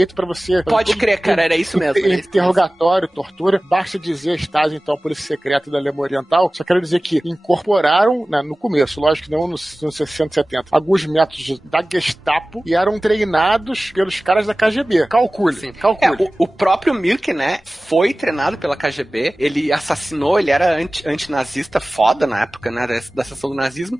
perfeito pra você. Pode todo- crer, cara, era isso mesmo. Mesmo. Interrogatório, tortura. Basta dizer Stasi, então, a Polícia Secreta da Alemanha Oriental. Só quero dizer que incorporaram, né, no começo, lógico que não nos, nos 60, 70, alguns métodos da Gestapo e eram treinados pelos caras da KGB. Calcule, Sim. calcule. É, o, o próprio Milk, né, foi treinado pela KGB, ele assassinou, ele era anti- antinazista foda na época, né, da, da seção do nazismo,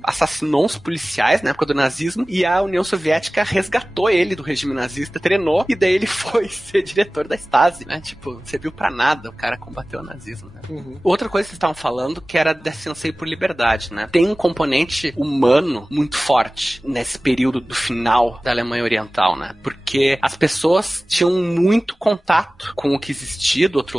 assassinou uns policiais na época do nazismo, e a União Soviética resgatou ele do regime nazista, treinou, e daí ele foi ser diretor da Stasi, né, tipo, serviu pra nada, o cara combateu o nazismo, né. Uhum. Outra coisa que vocês estavam falando que era desse anseio por liberdade, né? Tem um componente humano muito forte nesse período do final da Alemanha Oriental, né? Porque as pessoas tinham muito contato com o que existia do outro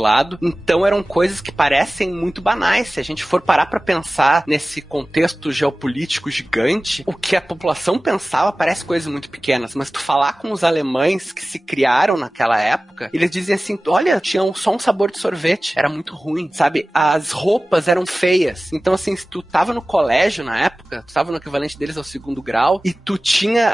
lado, então eram coisas que parecem muito banais. Se a gente for parar pra pensar nesse contexto geopolítico gigante, o que a população pensava parece coisas muito pequenas, mas tu falar com os alemães que se criaram naquela época, eles dizem assim: olha, tinham só um sabor de sorvete, era muito ruim, sabe? As roupas eram feias. Então, assim, se tu tava no colégio na época, tu tava no equivalente deles ao segundo grau, e tu tinha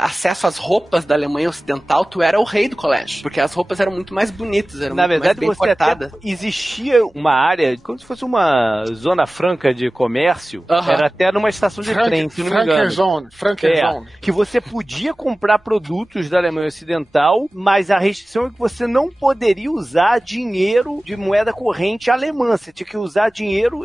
acesso às roupas da Alemanha Ocidental, tu era o rei do colégio. Porque as roupas eram muito mais bonitas, eram Na muito verdade, mais bem cortadas. existia uma área, como se fosse uma zona franca de comércio. Aham. Era até numa estação de Frank- trem, se não me engano. Frankerzone. É, que você podia comprar produtos da Alemanha Ocidental, mas a restrição é que você não poderia usar dinheiro de moeda corrente alemã. Você tinha que usar dinheiro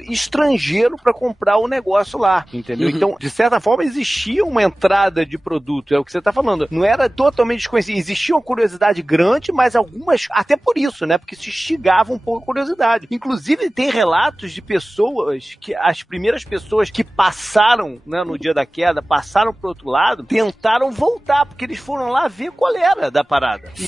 estrangeiro para comprar o negócio lá, entendeu? Uhum. Então, de certa forma, existia uma entrada de produto, é o que você tá falando. Não era totalmente desconhecido. Existia uma curiosidade grande, mas algumas, até por isso, né? Porque se instigava um pouco a curiosidade. Inclusive, tem relatos de pessoas que as primeiras pessoas que passaram, né, no dia da queda, passaram pro outro lado, tentaram voltar, porque eles foram lá ver qual era da parada. E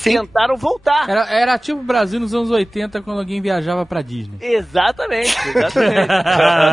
Sim. Tentaram voltar. Era, era tipo o Brasil nos anos 80, quando alguém viajava pra Disney. Exatamente, exatamente.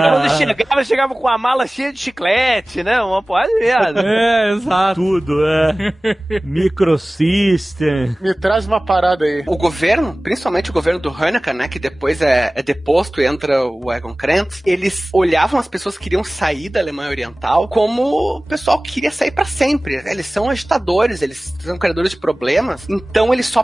Quando chegava, chegava com a mala cheia de chiclete, né? Uma porrada de merda. É, exato. Tudo, é. Microsystem. Me traz uma parada aí. O governo, principalmente o governo do Honecker, né, que depois é, é deposto e entra o Egon Krenz, eles olhavam as pessoas que queriam sair da Alemanha Oriental como o pessoal que queria sair pra sempre. Eles são agitadores, eles são criadores de problemas, então eles só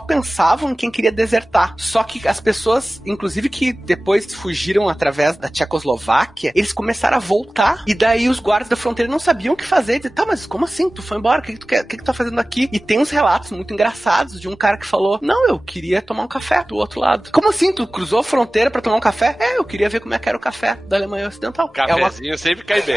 pensavam em quem queria desertar. Só que as pessoas, inclusive que depois fugiram através da Tchecoslováquia, eles começaram a voltar e daí os guardas da fronteira não sabiam o que fazer. Dizer, tá, mas como assim? Tu foi embora? O que, que tu quer? Que, que tu tá fazendo aqui? E tem uns relatos muito engraçados de um cara que falou: Não, eu queria tomar um café do outro lado. Como assim? Tu cruzou a fronteira pra tomar um café? É, eu queria ver como é que era o café da Alemanha Ocidental. É uma sempre cai bem.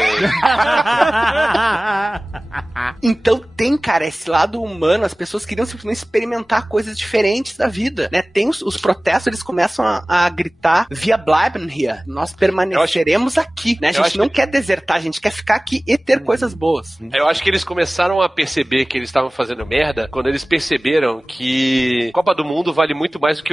Então tem, cara, esse lado humano, as pessoas queriam simplesmente experimentar coisas diferentes da vida, né? Tem os, os protestos, eles começam a, a gritar via bleiben hier, nós permaneceremos aqui, né? A gente acho não que- quer desertar, a gente quer ficar aqui e ter coisas boas. Eu acho que eles começaram a perceber que eles estavam fazendo merda quando eles perceberam que Copa do Mundo vale muito mais do que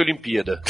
Olimpíada.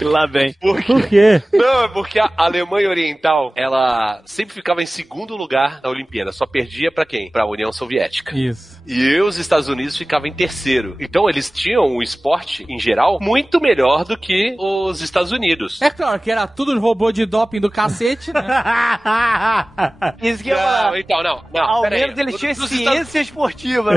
Lá vem. Por quê? Não, é porque a Alemanha Oriental, ela sempre ficava em segundo lugar na Olimpíada, só perdia pra quem? Pra União Soviética. Isso. E os Estados Unidos ficavam em terceiro. Então eles tinham um esporte, em geral, muito melhor do que os Estados Unidos. É claro que era tudo robô de doping do cacete, né? Isso que eu Não, então, não, não. Ao pera aí. menos eles tinham ciência esportiva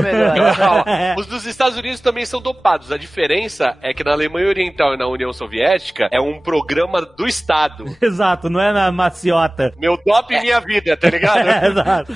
melhor. Não, os dos Estados Unidos também são dopados. A diferença é que na Alemanha Oriental e na União Soviética é um programa do Estado. Exato, não é na maciota. Meu doping, minha vida, tá ligado? É, exato.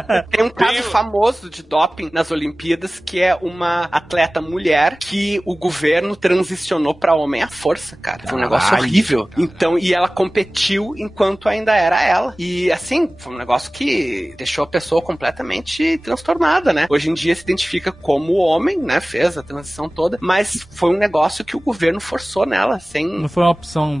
Tem um caso famoso de doping nas Olimpíadas, que é uma atleta mulher que o governo transicionou pra homem à força, cara. Foi um negócio horrível. Então, e ela competiu enquanto ainda era ela. E assim, foi um negócio que deixou a pessoa completamente transtornada, né? Hoje em dia se identifica como homem, né? Fez a transição toda, mas foi um negócio que o governo forçou nela, sem. Não foi uma opção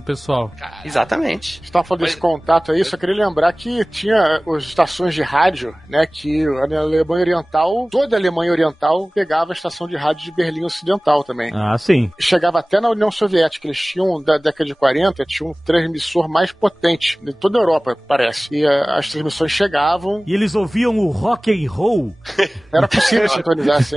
pessoal. Exatamente. Você tava falando desse contato aí, só queria lembrar que tinha as estações de rádio, né? Que a Alemanha Oriental, toda a Alemanha Oriental pegava a estação de rádio de Berlim Ocidental também. Ah, sim. Chegava até na União Soviética, eles tinham, da década de 40, tinha um transmissor mais potente de toda a Europa, parece. E eh, as transmissões chegavam, E eles ouviam o rock and roll. era possível sintonizar assim.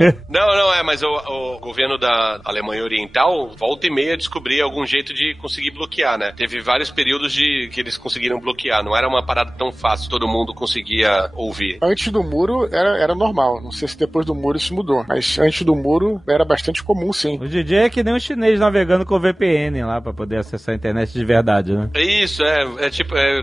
Não, não é, mas o, o governo da Alemanha Oriental volta e meia descobria algum jeito de conseguir bloquear, né? Teve vários períodos de que eles conseguiram bloquear. Não era uma parada tão fácil, todo mundo conseguia ouvir. Antes do muro era, era normal. Não sei se depois do muro isso mudou. Mas antes do muro era bastante comum, sim. Hoje em dia é que nem um chinês navegando com VPN lá pra poder acessar a internet de verdade, né? É Isso, é, é tipo, é,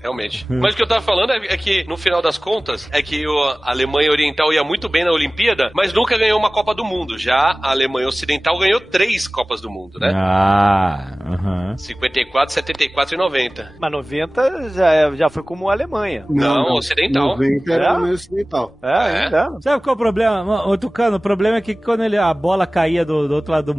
realmente. Mas o que eu tava falando é, é que, no final das contas, é que o- a Alemanha Oriental ia muito bem na Olimpíada, mas nunca ganhou uma Copa do Mundo. Já a Alemanha Ocidental ganhou três Copas do Mundo, né? Ah, aham. 54, 74 e 90. Mas 90 já, já foi como a Alemanha. Não, ocidental. 90 era É? a Alemanha Ocidental. É, É. ainda. Sabe qual é o problema? Ô, Tucano, o problema é que quando ele, a bola caía do, do outro lado do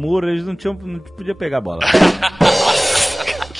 muro, eles não tinham, não podiam pegar a bola.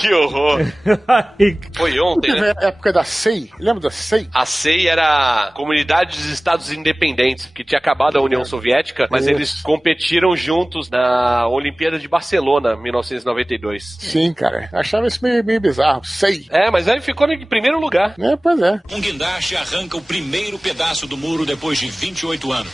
Que horror. Foi ontem, né? a época da SEI, lembra da SEI? A CEI era a Comunidade dos Estados Independentes, que tinha acabado a União Soviética, mas Isso. eles competiram juntos na Olimpíada de Barcelona, 1992. Sim, cara. Achava isso meio, meio bizarro. SEI. É, mas aí ficou em primeiro lugar. É, pois é. Um guindaste arranca o primeiro pedaço do muro depois de 28 anos.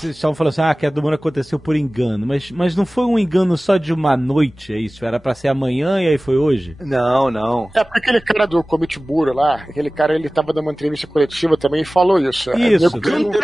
Vocês estavam falando assim, ah, que a do muro aconteceu por engano. Mas, mas não foi um engano só de uma noite, é isso? Era pra ser amanhã e aí foi hoje? Não, não. É porque aquele cara do Comitê Buro lá, aquele cara, ele tava dando uma entrevista coletiva também e falou isso. Isso. Nego perguntou,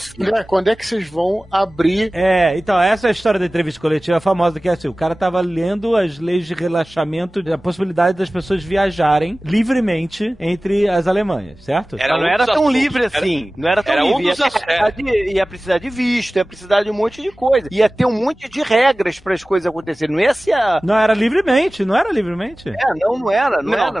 "Né, Quando é que vocês vão abrir É, então, essa é a história da entrevista coletiva famosa, que é assim, o cara tava lendo as leis de relaxamento, a possibilidade das pessoas viajarem livremente entre as Alemanhas, certo? Era não um era tão livre Era- assim. não era tão era um livre. dos ia, ass- precisar de, ia de visto, ia precisar de um monte de coisa. Ia ter um monte de regras para as coisas acontecerem. Não ia ser a. Não era livremente, não era livremente. É, não, não era, não, Não. era, não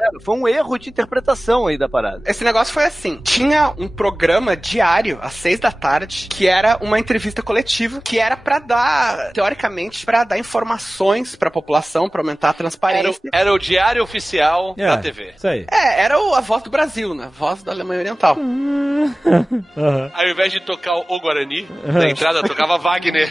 era. Foi um erro de interpretação aí da parada. Esse negócio foi assim: tinha um programa diário, às seis da tarde, que era uma entrevista coletiva, que era pra dar, teoricamente, pra dar informações pra população, pra aumentar a Era, transparência. era o diário oficial É, da TV. Isso aí. É, era o- a voz do Brasil, né? A voz da Alemanha Oriental. Aham. Ao invés de tocar o Guarani, na entrada tocava Wagner.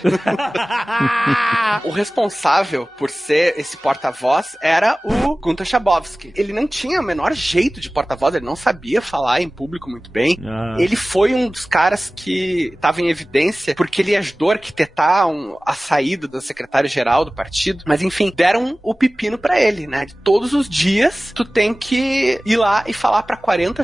o responsável por ser esse porta-voz era o Gunter Schabowski. Ele não tinha o menor jeito de porta-voz, ele não sabia falar em público muito bem. Ah. Ele foi um dos caras que estava em evidência porque ele ajudou a arquitetar um- a saída do secretário-geral do partido. Mas enfim, deram o pepino pra ele, né? De todos os dias, tu tem que ir lá e falar pra 40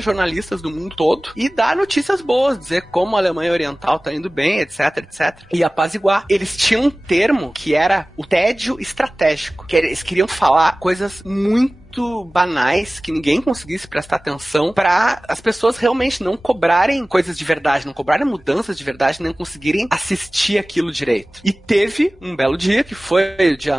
jornalistas do mundo todo e dar notícias boas, dizer como a Alemanha Oriental tá indo bem, etc, etc. E apaziguar. Eles tinham um termo que era o tédio estratégico, que eles queriam falar coisas muito banais que ninguém conseguisse prestar atenção pra as pessoas realmente não cobrarem coisas de verdade, não cobrarem mudanças de verdade, nem conseguirem assistir aquilo direito. E teve um belo dia, que foi o dia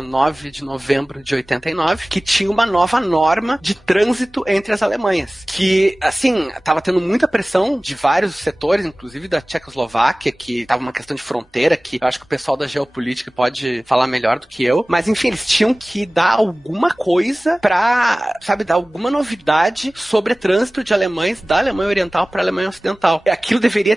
9 de novembro de 89, que tinha uma nova norma de trânsito entre as Alemanhas. Que, assim, tava tendo muita pressão de vários setores, inclusive da Tchecoslováquia, que tava uma questão de fronteira, que eu acho que o pessoal da geopolítica pode falar melhor do que eu. Mas, enfim, eles tinham que dar alguma coisa pra sabe, dar alguma novidade sobre trânsito de alemães da Alemanha Oriental para a Alemanha Ocidental. Aquilo deveria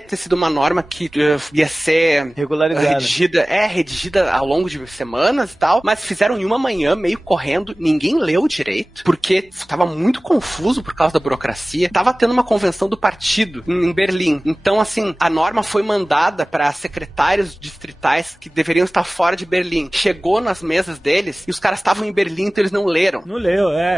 ter sido uma norma que uh, ia ser Regularizada. redigida, é, redigida ao longo de semanas e tal, mas fizeram em uma manhã, meio correndo, ninguém leu direito, porque estava muito confuso por causa da burocracia. Tava tendo uma convenção do partido em, em Berlim. Então, assim, a norma foi mandada para secretários distritais que deveriam estar fora de Berlim. Chegou nas mesas deles e os caras estavam em Berlim, então eles não leram. Não leu, é.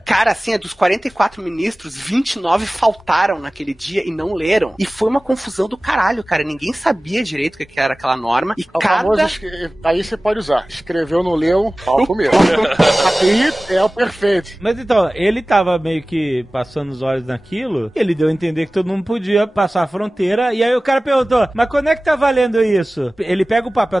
Cara, assim, é dos 44 ministros, 29 faltaram naquele dia e não leram. E foi uma confusão do caralho, cara. Ninguém sabia direito o que era aquela norma. E É o cada. escre- aí você pode usar. Escreveu, não leu, pau comigo. aí é o perfeito. Mas então, ele tava meio que passando os olhos naquilo, e ele deu a entender que todo mundo podia passar a fronteira, e aí o cara perguntou, mas quando é que tá valendo isso? Ele pega o papel,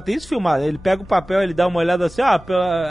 tem isso filmado, ele pega o papel, ele dá uma olhada assim, ah,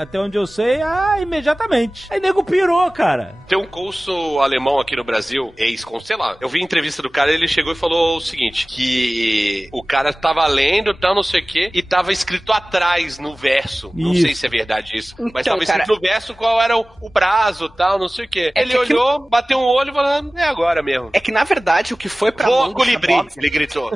até onde eu sei, ah, imediatamente. Aí nego pirou, cara. Tem um cônsul alemão aqui no Brasil, ex-cônsul, sei lá. Eu vi a entrevista do cara, ele chegou e falou o seguinte: que o cara tava lendo, tal, não sei o quê, e tava escrito atrás no verso. Não Isso. sei se é verdade isso. mas Então, tava escrito cara- no verso qual era o, o prazo, tal, não sei o quê. É ele que olhou, bateu um olho e falou: é agora mesmo. É que na verdade o que foi pra Vou mão do colibri, Schabowski- ele gritou.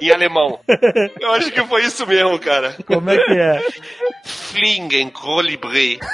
em alemão. Eu acho que foi isso mesmo, cara. Como é que é? Flingen colibri.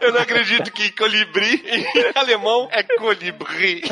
Eu não acredito que colibri em alemão é colibri.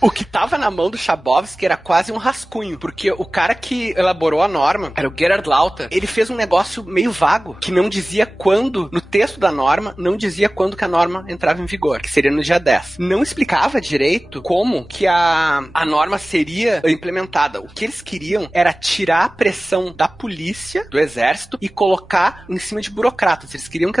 O que tava na mão do Chabovski era quase um rascunho, porque o cara que elaborou a norma era o Gerhard Lauter. Ele fez um negócio meio vago, que não dizia quando, no texto da norma, não dizia quando que a norma entrava em vigor, que seria no dia 10. Não explicava direito como que a, a norma seria implementada. O que eles queriam era tirar a pressão da polícia, do exército, e colocar em cima de burocratas. Eles queriam que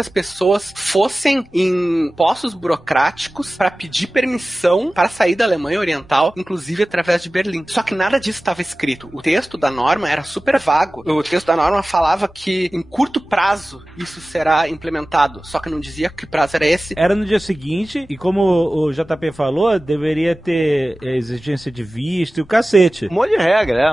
as pessoas fossem em postos burocráticos para pedir permissão para sair da Alemanha Oriental, inclusive através de Berlim. Só que nada disso estava escrito. O texto da norma era super vago. O texto da norma falava que em curto prazo isso será implementado, só que não dizia que prazo era esse. Era no dia seguinte, e como o JP falou, deveria ter é, exigência de visto e o cacete. Um monte de regra,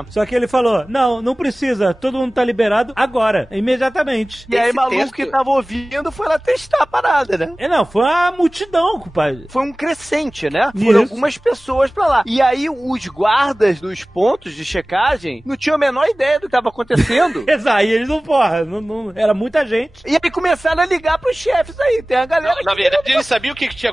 é. Só que ele falou: não, não precisa, todo mundo tá liberado agora, imediatamente. E aí, Esse maluco texto- que tava ouvindo foi lá testar a parada, né? É, não, foi uma multidão, compadre. Foi um crescente, né? Foram Isso. algumas pessoas pra lá. E aí, os guardas dos pontos de checagem não tinham a menor ideia do que tava acontecendo. Exato, e eles não, porra, não, não- era muita gente. e aí começaram a ligar pros chefes aí. Tem a galera Não, na verdade, ele sabia o que que tinha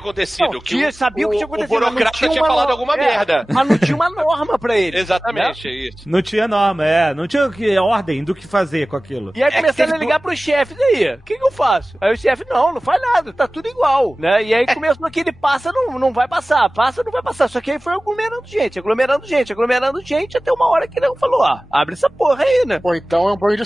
acontecido. Não, que tinha, o, sabia o que tinha acontecido. O burocrata tinha tinha falado no- alguma é, merda. Mas não tinha uma norma pra ele. Exatamente, é isso. Não tinha norma, é, não tinha que- ordem do que fazer com aquilo. E aí É começaram a ligar pros chefes aí. O que, que eu faço? Aí o chefe, não, não faz nada, tá tudo igual. Né? E aí É. começou aquele passa, não, não vai passar, passa, não vai passar. Só que aí foi aglomerando gente, aglomerando gente, aglomerando gente, até uma hora que ele falou, ó, abre essa porra aí, né? Ou então é um banho de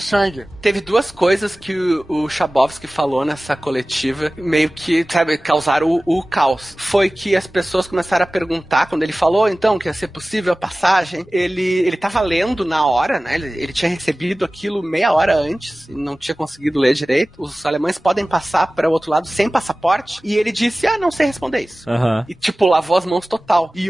sangue. Teve duas coisas que o, o Chabovski falou nessa coletiva, meio que, sabe, causaram o, o caos. Foi que as pessoas começaram a perguntar, quando ele falou, então, que ia ser possível a passagem, ele, ele tava lendo na hora, né? Ele, ele tinha recebido aquilo meia hora antes e não tinha conseguido ler direito. Os alemães podem passar para o outro lado sem passaporte. E ele disse, ah, não sei responder isso. Aham. E, tipo, lavou as mãos total. E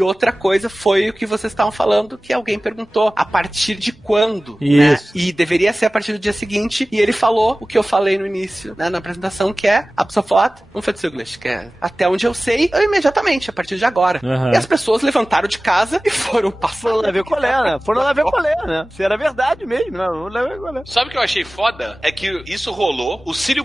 outra coisa foi o que vocês estavam falando, que alguém perguntou a partir de quando, né? Isso. E deveria ser a partir do dia seguinte. E ele falou o que eu falei no início, né, na apresentação, que é ab sofort unverzüglich, que é até onde eu sei, imediatamente, a partir de agora. Aham. E as pessoas levantaram de casa e foram passar. Foram lá ver qual é, né? Foram lá ver qual é, né? Se era verdade mesmo, né? Lá ver é. Sabe o que eu achei foda? É que isso rolou, o Círio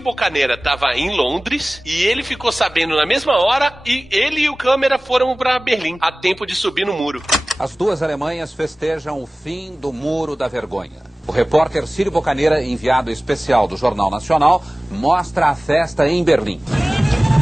Bocaneira tava em Londres e ele ficou sabendo na mesma hora e ele e o câmera foram pra Berlim, a tempo de subir no muro. As duas Alemanhas festejam o fim do Muro da Vergonha. O repórter Círio Bocaneira, enviado especial do Jornal Nacional, mostra a festa em Berlim.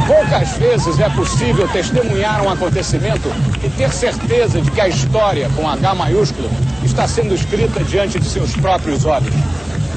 Poucas vezes é possível testemunhar um acontecimento e ter certeza de que a história, com H maiúsculo, está sendo escrita diante de seus próprios olhos.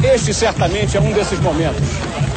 Este certamente é um desses momentos.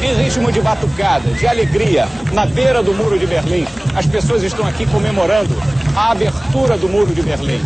Em ritmo de batucada, de alegria, na beira do Muro de Berlim, as pessoas estão aqui comemorando a abertura do Muro de Berlim.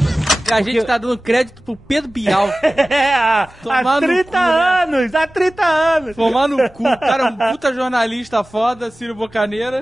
A gente tá dando crédito pro Pedro Bial. É, há, Tomar há no 30 cu, né? anos, há 30 anos. Tomar no cu. Cara, um puta jornalista foda, Ciro Bocaneira.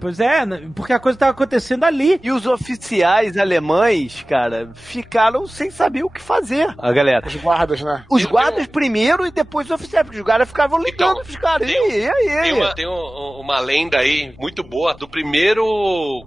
Pois é, né, porque a coisa tava acontecendo ali. E os oficiais alemães, cara, ficaram sem saber o que fazer. A galera. Os guardas, né? Os guardas primeiro e depois os oficiais, porque os guardas ficavam ligando pros caras. E aí, e aí, e aí? Tem, uma, tem um- uma lenda aí muito boa do primeiro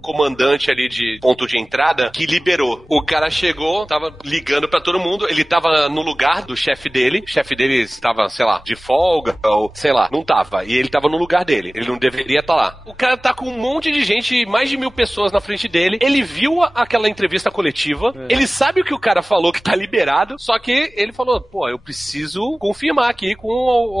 comandante ali de ponto de entrada que liberou. O cara chegou, tava ligando pra todo mundo, ele tava no lugar do chefe dele, o chefe dele estava, sei lá, de folga, ou sei lá, não tava. E ele tava no lugar dele, ele não deveria estar lá. O cara tá com um monte de gente, mais de mil pessoas na frente dele, ele viu aquela entrevista coletiva, ele sabe o que o cara falou que tá liberado, só que ele falou, pô, eu preciso confirmar aqui com al-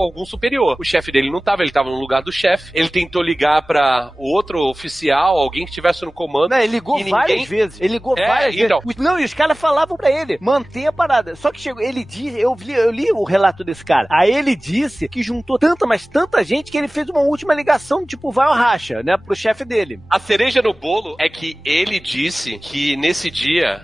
algum superior. O chefe dele não tava, ele tava no lugar do chefe, ele tentou ligar pra outro oficial, alguém que estivesse no comando. Não, ele ligou várias ninguém- vezes. Ele ligou É, várias então. vezes. Não, e os caras falavam pra ele, mantenha a parada. Só que chegou, ele disse, eu li, eu li o relato desse cara. Aí ele disse que juntou tanta, mas tanta gente que ele fez uma última ligação, tipo, vai ao racha, né, pro chefe dele. A cereja no bolo é que ele disse que nesse dia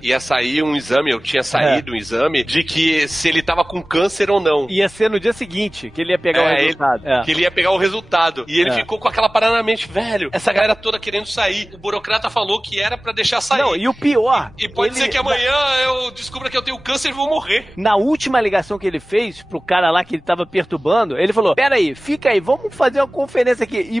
ia sair um exame, eu tinha saído um exame, de que se ele tava com câncer ou não. Ia ser no dia seguinte que ele ia pegar o É, ele- resultado. É. Que ele ia pegar o resultado. E ele É. ficou com aquela parada na mente, velho, essa galera toda querendo sair. O burocrata falou que era pra deixar sair. Não, e o pior. E pode ele- ser que amanhã eu descubra que eu tenho câncer e vou morrer. Na última ligação que ele fez pro cara lá que ele tava perturbando, ele falou: Pera aí, fica aí, vamos fazer uma conferência aqui. E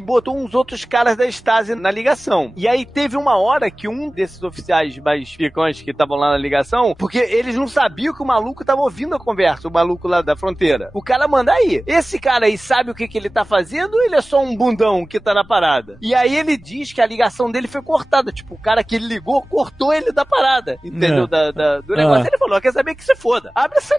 botou uns outros caras da Stasi na ligação. E aí teve uma hora que um desses oficiais mais picões que estavam lá na ligação, porque eles não sabiam que o maluco tava ouvindo a conversa, o maluco lá da fronteira. O cara manda aí, esse cara aí sabe o que, que ele tá fazendo ou ele é só um bundão que tá na parada? E aí ele diz que a ligação dele foi cortada. Tipo, o cara que ele ligou cortou ele da parada. Entendeu? É. Da, da- do negócio. Ah. Ele falou: quer saber que se foda. Abre essa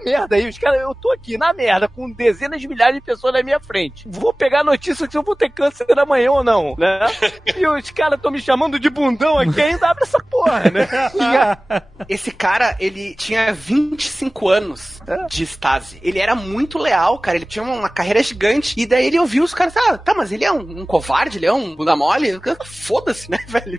merda aí. Os caras, eu tô aqui na merda, com dezenas de milhares de pessoas na minha frente. Vou pegar a notícia se eu vou ter câncer amanhã ou não, né? e os caras estão me chamando de bundão aqui ainda, abre essa porra, né? Esse cara, ele tinha 25 anos de Stasi. Ele era muito leal, cara. Ele tinha uma carreira gigante. E daí ele ouviu os caras, ah, tá, mas ele é um, um covarde, ele é um bunda mole. Foda-se, né, velho?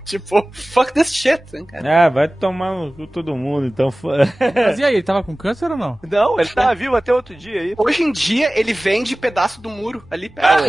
Tipo, fuck this shit, né, cara? Ah, vai tomar no cu todo mundo, então. Mas e aí, ele tava com câncer ou não? Não, ele tava vivo até outro dia aí. Hoje em dia, ele vende pedaço do muro ali perto.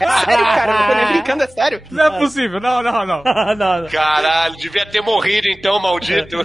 é sério, cara. Eu não tô nem brincando, é sério. Não é possível, não, não, não. não, não. Caralho, devia ter morrido então, maldito.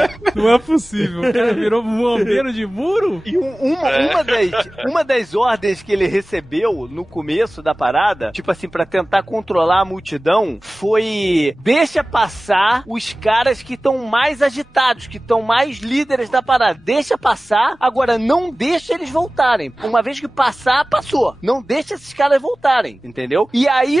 Não é possível. O cara virou bombeiro de muro? E um- uma, É. uma, das, uma das ordens que ele recebeu no começo da parada, tipo assim, pra tentar controlar a multidão, foi deixa passar os caras que estão mais agitados, que estão mais líderes da parada. Deixa passar, agora não deixa eles voltarem. Uma vez que passar, passou. Não deixa esses caras voltarem, entendeu? E aí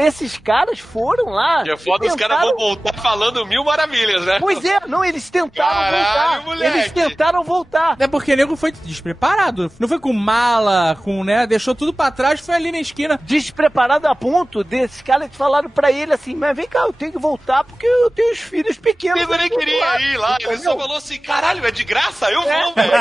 esses caras foram lá. E é foda, e os caras tentaram- vão voltar falando mil maravilhas, né? Pois é, não, eles tentaram Caralho, voltar. moleque. Eles tentaram voltar. É porque o nego foi despreparado. Não foi com mala, com, né? Deixou tudo pra trás, foi ali na esquina. despreparado a ponto desses caras falaram pra ele assim, mas vem cá, eu tenho que voltar porque eu tenho os filhos pequenos. Ele nem queria lado, ir lá, ele só entendeu? falou assim, caralho, é de graça? Eu É. vou, velho.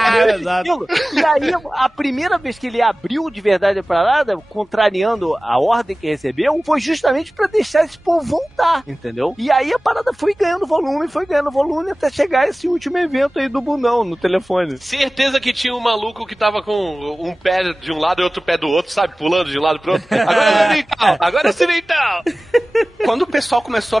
É, exato. E aí, a primeira vez que ele abriu de verdade a parada, contrariando a ordem que recebeu, foi justamente pra deixar esse povo voltar, entendeu? E aí a parada foi ganhando volume, foi ganhando volume até chegar esse último evento aí do Bundão no telefone. Certeza que tinha um maluco que tava com um pé de um lado e outro pé do outro, sabe? Pulando de um lado pro outro. Agora é ocidental, agora é ocidental. Quando o pessoal começou a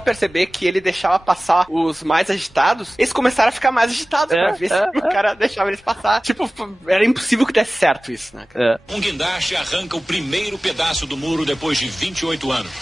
perceber que ele deixava passar os mais agitados, eles começaram a ficar mais agitados É, pra ver é, se o cara deixava eles passar. Tipo, era impossível que desse certo isso, né? cara? É. Um guindaste arranca o primeiro pedaço do muro depois de 28 anos.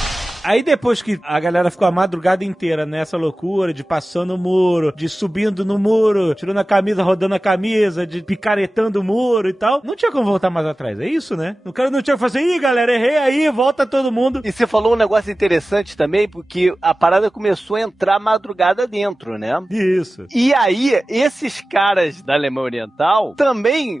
Aí depois que a galera ficou a madrugada inteira nessa loucura de passando o muro, de subindo no muro, tirando a camisa, rodando a camisa, de picaretando o muro e tal, não tinha como voltar mais atrás. É isso, né? O cara não tinha que fazer, ih, galera, errei aí, volta todo mundo. E você falou um negócio interessante também, porque a parada começou a entrar madrugada dentro, né? Isso. E aí, esses caras da Alemanha Oriental também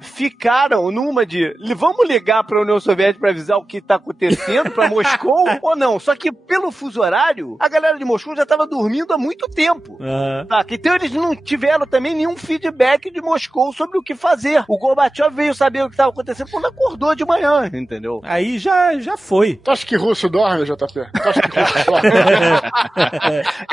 ficaram numa de vamos ligar pra União Soviética pra avisar o que tá acontecendo pra Moscou ou não? Só que pelo fuso horário, a galera de Moscou já tava dormindo há muito tempo. Aham. Saca? Então eles não tiveram também nenhum feedback de Moscou sobre o que fazer. O Gorbachev veio saber o que estava acontecendo quando acordou de manhã, entendeu? Aí já, já foi. Tu acha que russo dorme, JP? Tu acha que russo dorme?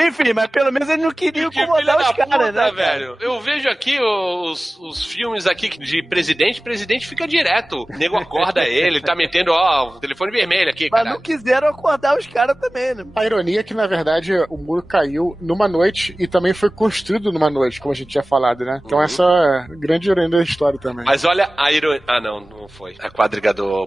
Enfim, mas pelo menos ele não queria incomodar da os caras, né? cara? velho. Eu vejo aqui os, os filmes aqui de presidente, presidente fica direto. O nego acorda ele, tá metendo, ó, o telefone vermelho aqui, Mas cara. não quiseram acordar os caras também, né? A ironia é que, na verdade, o muro caiu numa noite e também foi construído numa noite, como a gente tinha falado, né? Então essa é a grande ironia da história também. Mas olha a ironia. Ah, não, não foi. A quadriga do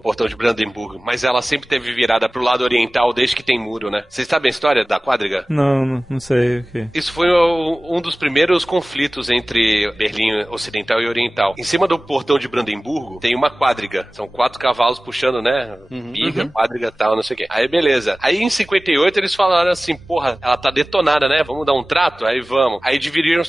portão de Brandenburgo. Mas ela sempre teve virada pro lado oriental desde que tem muro, né? Vocês sabem a história da quadriga? Não, não, não sei o que. Isso foi o- um dos primeiros conflitos entre Berlim Ocidental e Oriental. Em cima do portão de Brandemburgo tem uma quadriga. São quatro cavalos puxando, né? Biga, quadriga tal, não sei o quê. Aí beleza. Aí em 58 eles falaram assim: porra, ela tá detonada, né? Vamos dar um trato? Aí vamos. Aí dividiram os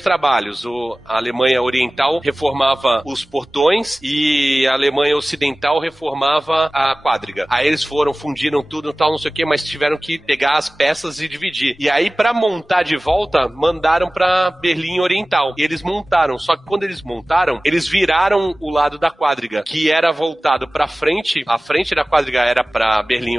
trabalhos. O, a Alemanha Oriental reformava os portões e a Alemanha Ocidental reformava a quadriga. Aí eles foram, fundiram tudo tal, não sei o que, mas tiveram que pegar as peças e dividir. E aí, pra montar de volta, mandaram pra Berlim Oriental. E eles montaram. Só que quando eles montaram, eles viraram o lado da quadriga, que era voltado pra frente. A frente da quadriga era pra Berlim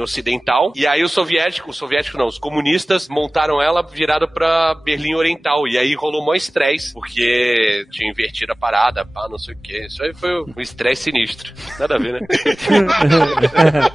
Ocidental. E aí o soviético, o soviético não, os comunistas montaram ela virada pra Berlim Oriental. E aí rolou mó estresse, porque tinha invertido a parada, pá, não sei o que. Isso aí foi um estresse sinistro. Nada a ver, né?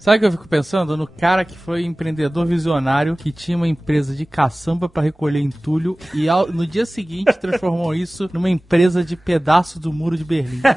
Sabe o que eu fico pensando? No cara que foi empreendedor visionário, que tinha uma empresa de caçamba pra recolher entulho e ao- no dia seguinte transformou isso numa empresa de pedaço do muro de Berlim.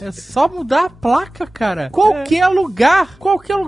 É só mudar a placa, cara. Qualquer lugar, qualquer lugar,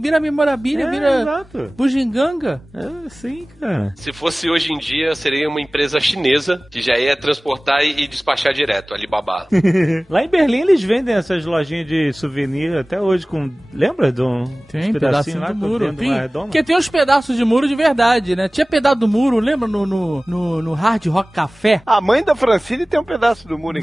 vira memorabilia, É, vira exato. bugiganga. É, sim, cara. Se fosse hoje em dia, seria uma empresa chinesa que já ia transportar e, e despachar direto, Alibaba. Lá em Berlim eles vendem essas lojinhas de souvenir até hoje com. Lembra de um Tem uns pedacinho lá do muro. Tem, porque tem uns pedaços de muro de verdade, né? Tinha pedaço do muro, lembra no, no, no, no Hard Rock Café? A mãe da Francine tem um pedaço do muro em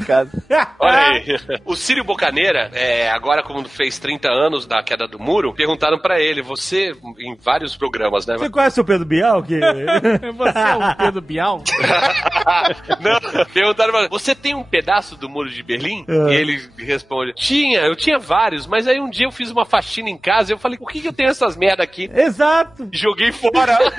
casa. Olha aí. O Círio Bocaneira, é, agora como fez 30 anos da queda do muro, perguntaram pra ele, você, em vários programas, né? Você conhece o Pedro Bial? Que... Você é o Pedro Bial? Não, perguntaram pra ele, você tem um pedaço do muro de Berlim? É. E ele responde, tinha, eu tinha vários, mas aí um dia eu fiz uma faxina em casa e eu falei, por que, que eu tenho essas merda aqui? Exato. Joguei fora.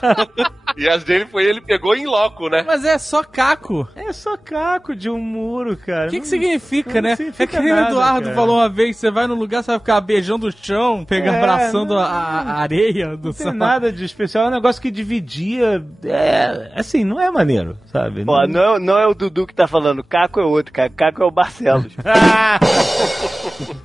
e as dele foi ele pegou em loco, né? Mas é só caco. É só caco de um muro, cara. O que, que Não- significa, não né? significa é que nem o Eduardo cara. falou uma vez: você vai num lugar, você vai ficar beijando o chão, pegar, É, abraçando não- a, a areia do Não tem sal. nada de especial, é um negócio que dividia. É, assim, não é maneiro, sabe? Pô, não, é- não é o Dudu que tá falando, Caco é outro, cara. Caco é o Barcelos.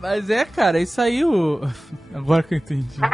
Mas é, cara, isso aí o. Agora que eu entendi. né?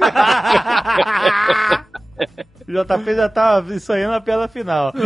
JP já tá ensaiando a piada final.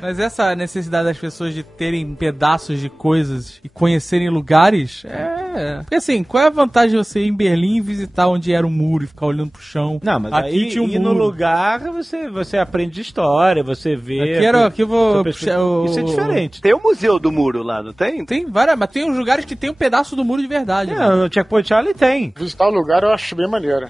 Mas essa necessidade das pessoas de terem pedaços de coisas e conhecerem lugares é. Porque assim, qual é a vantagem de você ir em Berlim e visitar onde era o muro e ficar olhando pro chão? Não, mas aqui aí tinha um ir muro. no lugar você, você aprende história, você vê. Aqui era- aqui eu vou puxar o- Isso é diferente. Tem o Museu do Muro lá, não tem? Tem várias, mas tem uns lugares que tem um pedaço do muro de verdade. Não, no Checkpoint Charlie tem. Visitar o lugar eu acho bem maneiro.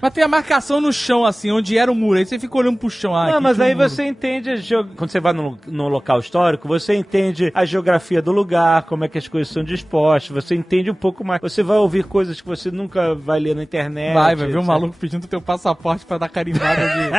Mas tem a marcação no chão, assim, onde era o muro. Aí você fica olhando pro chão. Ah, não, mas um aí muro. você entende, a geo- quando você vai no, no local histórico, você entende a geografia do lugar, como é que as coisas são dispostas, você entende um pouco mais. Você vai ouvir coisas que você nunca vai ler na internet. Vai, vai ver um maluco pedindo teu passaporte pra dar carimbada de.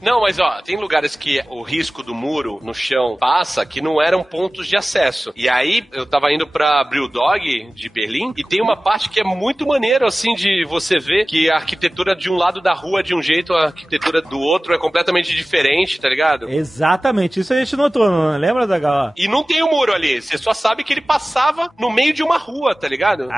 Não, mas ó, tem lugares que o risco do muro no chão passa que não eram pontos de acesso. E aí eu tava indo pra Brewdog de Berlim e tem uma parte que é muito maneiro assim de você ver que a arquitetura de um lado da rua é de um jeito, a arquitetura do outro é completamente diferente, tá ligado? Exatamente, isso a gente notou, não lembra da Galá? E não tem o muro ali, você só sabe que ele passava no meio de uma rua, tá ligado? A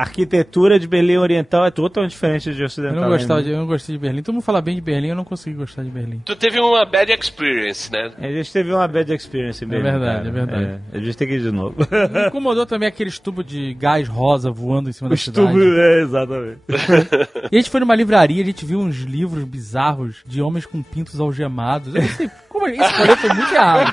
arquitetura de Berlim Oriental é totalmente diferente de Eu ocidental. não gostava né? de, eu não gostei de Berlim. Todo mundo fala bem de Berlim, eu não consegui gostar de Berlim. Tu teve uma bad experience, né? A gente teve uma bad experience em Berlim. verdade, cara. é verdade. É, a gente tem que ir de novo. Me incomodou também aqueles tubos de gás rosa voando em cima da Os cidade. tubos, é, exatamente. E a gente foi numa livraria, a gente viu uns livros bizarros de homens com pintos algemados. Eu não sei como esse rolê foi muito errado,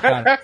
cara.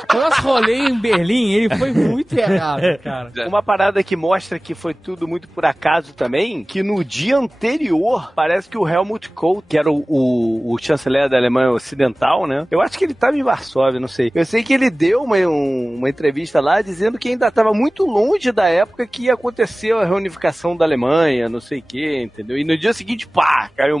O nosso rolê em Berlim, ele foi muito errado, cara. Uma parada que mostra mostra que foi tudo muito por acaso também, que no dia anterior, parece que o Helmut Kohl, que era o, o, o chanceler da Alemanha Ocidental, né? Eu acho que ele estava em Varsóvia, não sei. Eu sei que ele deu uma, um- uma entrevista lá dizendo que ainda estava muito longe da época que ia acontecer a reunificação da Alemanha, não sei o que, entendeu? E no dia seguinte, pá, caiu o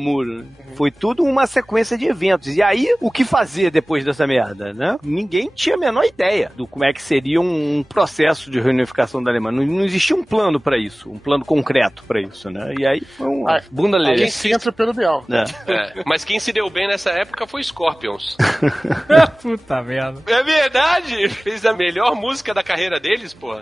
muro. né? Foi tudo uma sequência de eventos. E aí, o que fazer depois dessa merda, né? Ninguém tinha a menor ideia do como é que seria um, um processo de reunificação da Alemanha. Não, não existia um plano pra isso, um plano concreto pra isso, né? E aí foi um Ah, bunda Alguém lelê. se entra pelo Bial. É. É, mas quem se deu bem nessa época foi Scorpions. Puta merda. É verdade! Fez a melhor música da carreira deles, pô.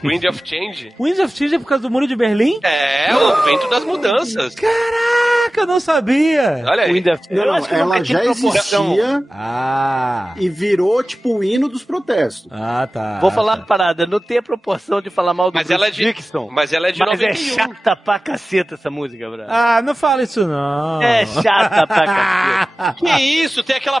Wind of Change. Winds of Change é por causa do Muro de Berlim? É, o vento das mudanças. Caraca, eu não sabia. Olha aí. Windows- Não, Eu acho que ela já proporção. existia Ah. e virou tipo o hino dos protestos. Ah, tá. Vou falar uma parada, não tem a proporção de falar mal do Mas Bruce ela é de, Mas ela é de Mas é 91. chata pra caceta essa música, brother. Ah, não fala isso não. É chata pra caceta. Que isso? Tem aquela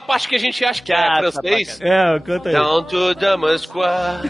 parte que a gente acha que é Chata francês. É, canta aí. Down to Damasqua.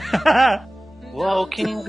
Walking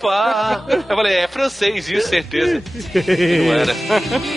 Park. Eu falei, é francês isso, certeza. Não era.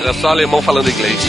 Era só alemão falando inglês.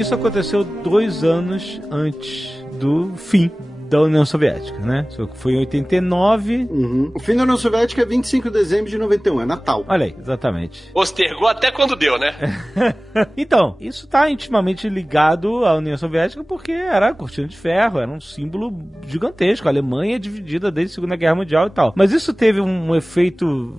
Isso aconteceu dois anos antes do fim da União Soviética, né? Isso foi em 89. Uhum. O fim da União Soviética é 25 de dezembro de 91, é Natal. Olha aí, exatamente. Postergou até quando deu, né? Então, isso está intimamente ligado à União Soviética porque era a cortina de ferro, era um símbolo gigantesco. A Alemanha é dividida desde a Segunda Guerra Mundial e tal. Mas isso teve um efeito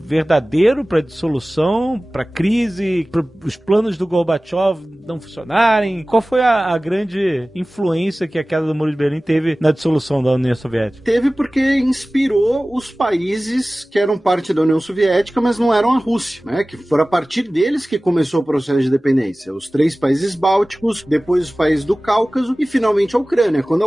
verdadeiro para dissolução, para crise, para os planos do Gorbachev não funcionarem. Qual foi a, a grande influência que a queda do Muro de Berlim teve na dissolução da União Soviética? Teve porque inspirou os países que eram parte da União Soviética, mas não eram a Rússia, né? Que foram a partir deles que começou o processo de independência. Os três países bálticos, depois os países do Cáucaso e finalmente a Ucrânia. Quando a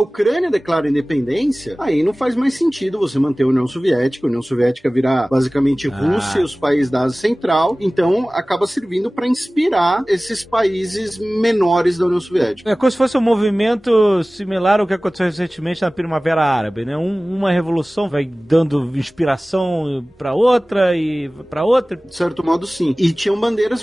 Ucrânia declara independência, aí não faz mais sentido você manter a União Soviética. A União Soviética virar basicamente Rússia e os países da Ásia Central. Então acaba servindo para inspirar esses países menores da União Soviética. É como se fosse um movimento similar ao que aconteceu recentemente na Primavera Árabe, né? Um- uma revolução vai dando inspiração para outra e para outra. De certo modo, sim. E tinham bandeiras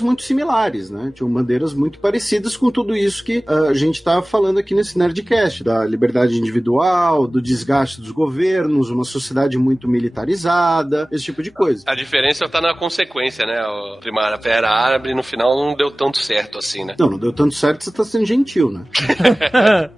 muito similares, né? Tinham bandeiras muito parecidas com tudo isso que ah, a gente tá falando aqui nesse Nerdcast, da liberdade individual, do desgaste dos governos, uma sociedade muito militarizada, esse tipo de coisa. A diferença tá na consequência, né? O Primavera Árabe no final não deu tanto certo assim, né? Não, não deu tanto certo, você tá sendo gentil, né?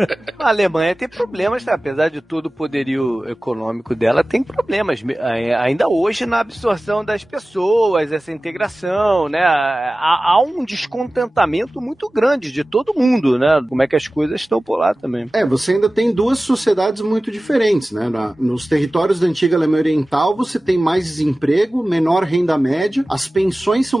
A Alemanha tem problemas, tá? Apesar de todo o poderio econômico dela, tem problemas ai- ainda hoje na absorção das pessoas, essa integração, né? Há, há um descontentamento muito grande de todo mundo, né? Como é que as coisas estão por lá também. É, você ainda tem duas sociedades muito diferentes, né? Na- nos territórios da antiga Alemanha Oriental, você tem mais desemprego, menor renda média, as pensões são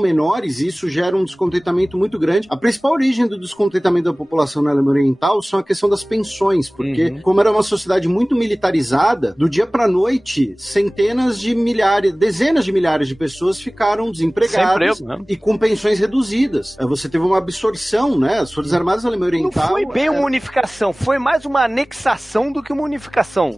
menores e isso gera um descontentamento muito grande. A principal origem do descontentamento da população na Alemanha Oriental são a questão das pensões, porque como era uma sociedade muito militarizada, do dia pra noite, centenas de milhares, dezenas de milhares de pessoas ficaram desempregadas emprego, né? e com pensões reduzidas. É, Você teve uma absorção, né? As Forças Armadas da Alemanha Não Oriental... foi bem é, uma unificação, foi mais uma anexação do que uma unificação.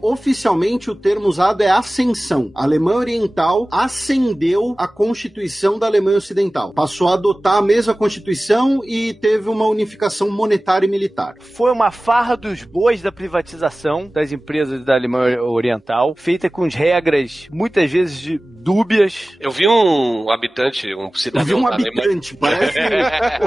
Oficialmente, o termo usado é ascensão. A Alemanha Oriental ascendeu a Constituição da Alemanha Ocidental. Passou a adotar a mesma Constituição e teve uma unificação monetária e militar. Foi uma farra dos bois da privatização das empresas da Alemanha Oriental, feita com regras muitas vezes de- dúbias. Eu vi um habitante, um Eu cidadão vi um da Alemanha. habitante, parece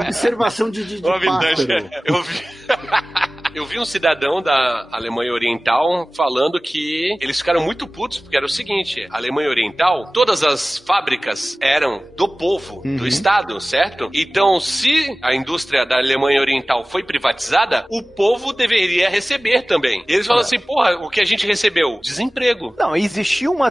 observação de, de, de Um habitante. pássaro. Eu vi... Eu vi um cidadão da Alemanha Oriental falando que eles ficaram muito putos, porque era o seguinte: a Alemanha Oriental, todas as fábricas eram do povo, do Estado, certo? Então, se a indústria da Alemanha Oriental foi privatizada, o povo deveria receber também. Eles falam assim: porra, o que a gente recebeu? Desemprego. Não, existia uma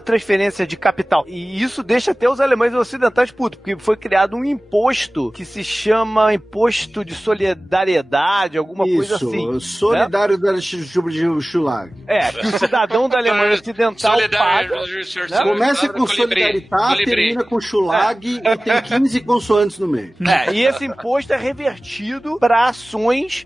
transferência de capital. E isso deixa até os alemães ocidentais putos, porque foi criado um imposto que se chama Imposto de Solidariedade, alguma coisa Isso, assim. Solidário da Schulag. É, que o cidadão da Alemanha Ocidental paga. Né? Começa com Solidaritat, termina com Schulag é. e tem 15 consoantes no meio. É, e esse imposto é revertido para ações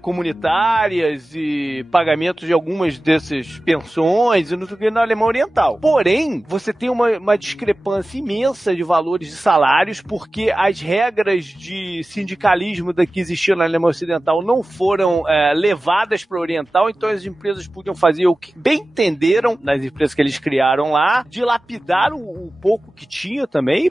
comunitárias e pagamentos de algumas dessas pensões e não sei o que na Alemanha Oriental. Porém, você tem uma, uma discrepância imensa de valores de salários porque as regras de sindicalismo da que existiam na Alemanha Ocidental não foram é, levadas para o Oriental, então as empresas podiam fazer o que bem entenderam nas empresas que eles criaram lá, dilapidar o, o pouco que tinha também,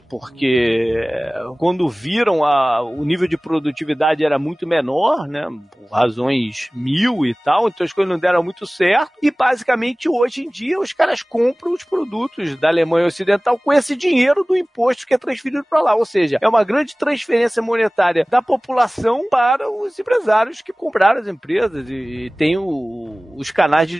porque é, quando viram a, o nível de produtividade era muito menor, né, por razões mil e tal, então as coisas não deram muito certo, e basicamente hoje em dia os caras compram os produtos da Alemanha Ocidental com esse dinheiro do imposto que é transferido para lá, ou seja, é uma grande transferência monetária da população para os empresários que compraram as empresas e, e tem os canais de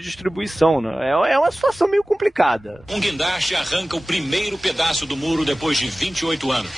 distribuição, né? É, é uma situação meio complicada. Um guindaste arranca o primeiro pedaço do muro depois de 28 anos.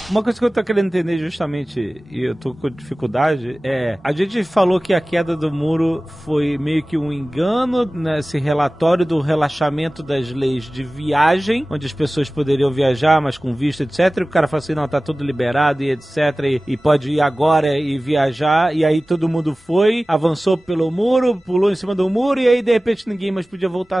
Uma coisa que eu tô querendo entender justamente, e eu tô com dificuldade, é. A gente falou que a queda do muro foi meio que um engano nesse relatório do relaxamento das leis de viagem, onde as pessoas poderiam viajar, mas com visto, etc. E o cara fala assim: não, tá tudo liberado e etc. E, e pode ir agora e viajar. E aí todo mundo foi, avançou pelo muro, pulou em cima do muro, e aí de repente ninguém mais podia voltar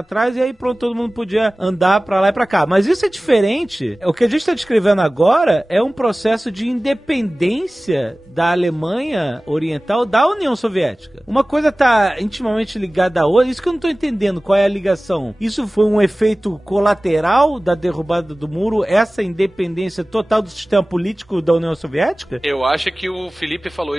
atrás, e aí pronto, todo mundo podia andar pra lá e pra cá. Mas isso é diferente. O que a gente tá descrevendo agora é um processo de independência da Alemanha Oriental da União Soviética. Uma coisa está intimamente ligada à outra. Isso que eu não estou entendendo qual é a ligação. Isso foi um efeito colateral da derrubada do muro, essa independência total do sistema político da União Soviética? Eu acho que o Felipe falou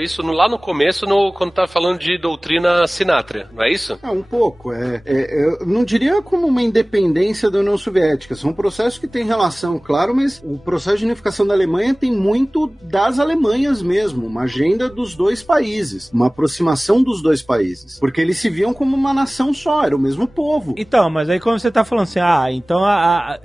isso no, lá no começo, no, quando estava falando de doutrina Sinatra, não é isso? É, um pouco. É, é, eu não diria como uma independência da União Soviética. São processos que têm relação, claro, mas o processo de unificação da Alemanha tem muito das Alemanhas mesmo, uma agenda dos dois países, uma aproximação dos dois países, porque eles se viam como uma nação só, era o mesmo povo. Então, mas aí quando você tá falando assim, ah, então a, a,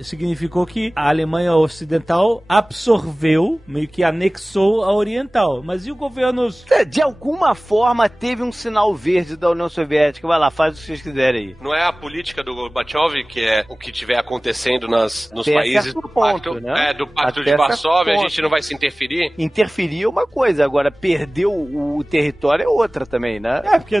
significou que a Alemanha Ocidental absorveu, meio que anexou a Oriental, mas e o governo... De alguma forma teve um sinal verde da União Soviética, vai lá, faz o que vocês quiserem aí. Não é a política do Gorbachev que é o que tiver acontecendo nas, nos Até países do ponto, pacto, né? é, do pacto Até de Varsóvia, a gente não vai se interferir? Interferir é uma coisa, agora perder o, território é outra também, né? É, porque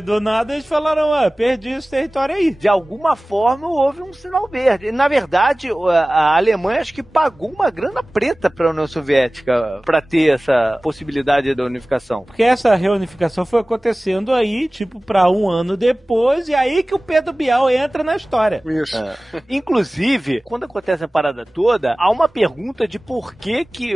do nada eles falaram, ah, perdi esse território aí. De alguma forma houve um sinal verde. Na verdade, a Alemanha acho que pagou uma grana preta para a União Soviética para ter essa possibilidade da unificação. Porque essa reunificação foi acontecendo aí, tipo, para um ano depois, e aí que o Pedro Bial entra na história. Isso. É. Inclusive, quando acontece a parada toda, há uma pergunta de por que que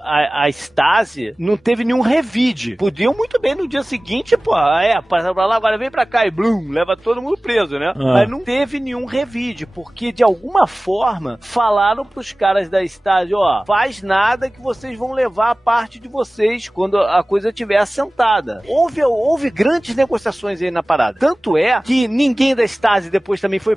a, a Stasi não teve nenhum revide. Podiam muito bem no dia seguinte, pô, é, passa pra lá, agora vem pra cá e blum, leva todo mundo preso, né? Ah. Mas não teve nenhum revide, porque de alguma forma falaram pros caras da Stasi, ó, faz nada que vocês vão levar a parte de vocês quando a coisa estiver assentada. Houve, houve grandes negociações aí na parada. Tanto é que ninguém da Stasi depois também foi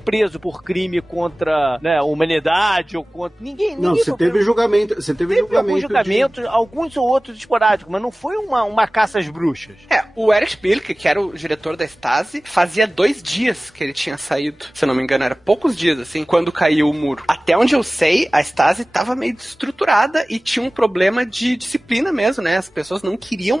preso por crime contra né, a humanidade ou contra. Ninguém. ninguém não, você teve julgamento. Você teve, teve julgamento. julgamentos, de... alguns ou outros esporádicos, mas não foi uma, uma caça às bruxas. É, o Erich Pilke, que era o diretor da Stasi, fazia dois dias que ele tinha saído. Se eu não me engano, era poucos dias, assim, quando caiu o muro. Até onde eu sei, a Stasi tava meio destruturada e tinha um problema de disciplina mesmo, né? As pessoas não queriam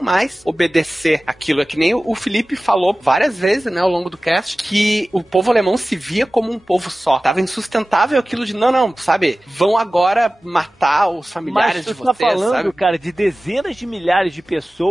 mais obedecer aquilo. É que nem o Felipe falou várias vezes, né, ao longo do cast, que o povo alemão se via como um povo só. Tava insustentável aquilo de, não, não, sabe, vão agora matar os familiares Mas de vocês, tá falando, sabe? cara, de dezenas de milhares de pessoas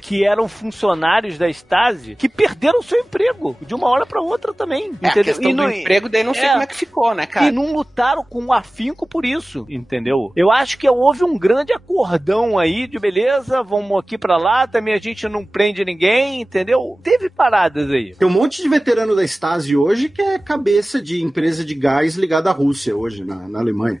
que eram funcionários da Stasi que perderam seu emprego de uma hora para outra também. É, entendeu? a questão e do emprego daí não sei é, como é que ficou, né, cara? E não lutaram com um afinco por isso, entendeu? Eu acho que houve um grande acordão aí de beleza, vamos aqui para lá, também a gente não prende ninguém, entendeu? Teve paradas aí. Tem um monte de veterano da Stasi hoje que é cabeça de empresa de gás ligada à Rússia hoje na, na Alemanha.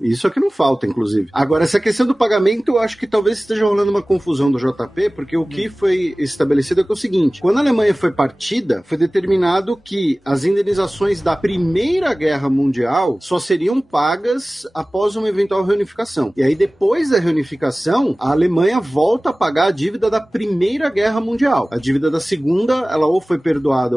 Isso é que não falta, inclusive. Agora, essa questão do pagamento, eu acho que talvez esteja rolando uma confusão do JP, porque porque o que foi estabelecido é, é o seguinte: quando a Alemanha foi partida, foi determinado que as indenizações da Primeira Guerra Mundial só seriam pagas após uma eventual reunificação. E aí, depois da reunificação, a Alemanha volta a pagar a dívida da Primeira Guerra Mundial. A dívida da Segunda, ela ou foi perdoada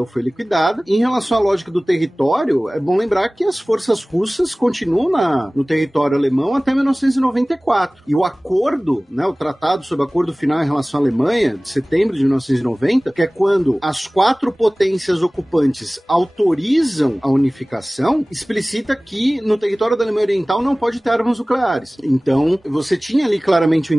ou foi liquidada. Em relação à lógica do território, é bom lembrar que as forças russas continuam na, no território alemão até 1994. E o acordo, né, o tratado sobre acordo final em relação à Alemanha, de setembro de 1990, que é quando as quatro potências ocupantes autorizam a unificação, explicita que no território da Alemanha Oriental não pode ter armas nucleares. Então, você tinha ali claramente o um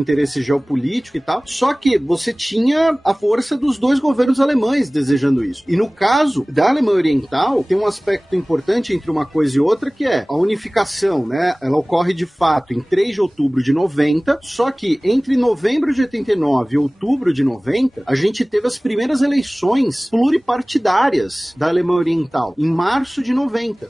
interesse geopolítico e tal, só que você tinha a força dos dois governos alemães desejando isso. E no caso da Alemanha Oriental, tem um aspecto importante entre uma coisa e outra, que é a unificação, né? Ela ocorre de fato em 3 de outubro de 90, só que entre novembro de 89 e outubro de 90, a gente teve as primeiras eleições pluripartidárias da Alemanha Oriental, em março de 90,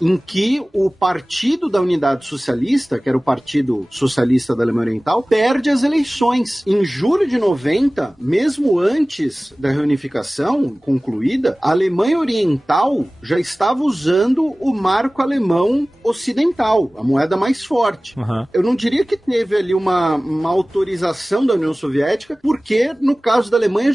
em que o Partido da Unidade Socialista, que era o Partido Socialista da Alemanha Oriental, perde as eleições. Em julho de 90, mesmo antes da reunificação concluída, a Alemanha Oriental já estava usando o marco alemão ocidental, a moeda mais forte. Uhum. Eu não diria que teve ali uma, uma autorização da União Soviética, porque no caso da Alemanha a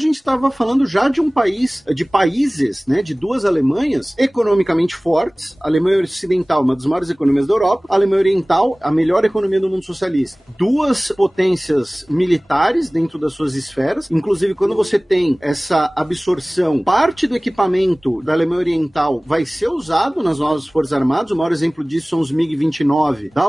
gente estava falando já de um país, de países, né, de duas Alemanhas economicamente fortes. A Alemanha Ocidental, uma das maiores economias da Europa, a Alemanha Oriental, a melhor economia do mundo socialista. Duas potências militares dentro das suas esferas, inclusive quando você tem essa absorção, parte do equipamento da Alemanha Oriental vai ser usado nas novas Forças Armadas. O maior exemplo disso são os MiG-29 da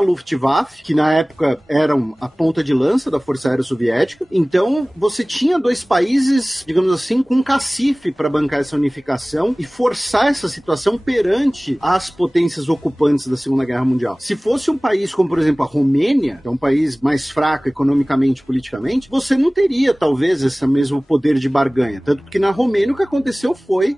Luftwaffe, que na época eram a ponta de lança da Força Aérea Soviética. Então, você tinha dois países, digamos assim, com um cacife para bancar essa unificação e forçar essa situação perante as potências ocupantes da Segunda Guerra Mundial. Se fosse um país como, por exemplo, a Romênia, que é um país mais fraco economicamente e politicamente, você não teria, talvez, esse mesmo poder de barganha. Tanto que na Romênia o que aconteceu foi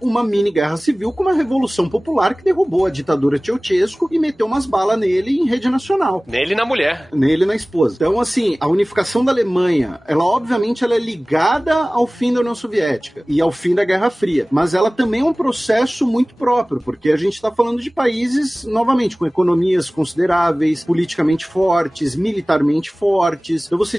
uma mini guerra civil com uma revolução popular que derrubou a ditadura Ceausescu e meteu umas balas nele em rede nacional. Nele e na mulher. Nele e na esposa. Então, assim, a unificação da Alemanha, ela obviamente ela é ligada ao fim da União Soviética e ao fim da Guerra Fria, mas ela também é um processo muito próprio, porque a gente está falando de países, novamente, com economias consideráveis, politicamente fortes, militarmente fortes. Então você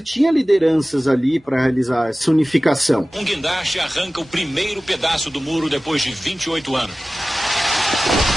tinha lideranças ali para realizar essa unificação. Um guindaste arranca o primeiro pedaço do muro depois de 28 anos.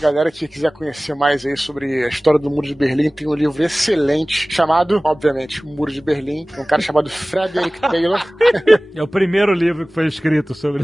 Galera que quiser conhecer mais aí sobre a história do Muro de Berlim, tem um livro excelente chamado, obviamente, Muro de Berlim. Um cara chamado Frederick Taylor. É o primeiro livro que foi escrito sobre.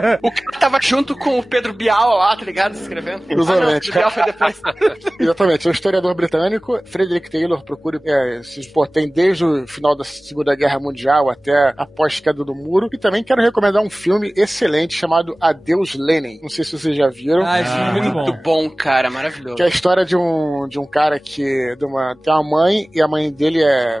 O cara tava junto com o Pedro Bial lá, tá ligado? Escrevendo. Exatamente. Ah, não, o Bial foi depois. Exatamente, é um historiador britânico. Frederick Taylor, procure. É, se, pô, tem desde o final da Segunda Guerra Mundial até a pós-queda do muro. E também quero recomendar um filme excelente chamado Adeus Lenin. Não sei se vocês já viram. Ah, esse filme é muito bom. Muito bom, cara, maravilhoso. Que é a história de um, de um cara que de uma, tem uma mãe e a mãe dele é,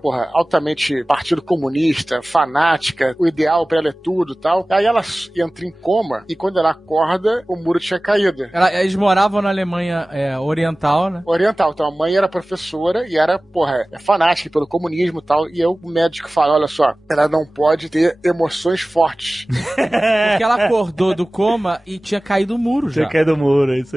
porra, altamente partido comunista, fanática, o ideal pra ela é tudo e tal. Aí ela entra em coma e quando ela acorda, o muro tinha caído. Ela- eles moravam na Alemanha é, Oriental, né? Oriental. Então a mãe era professora e era, porra, é fanática pelo comunismo e tal. E aí o médico fala: olha só, ela não pode ter emoções fortes. Porque ela acordou do coma e tinha caído o muro já. Tinha caído do muro, é isso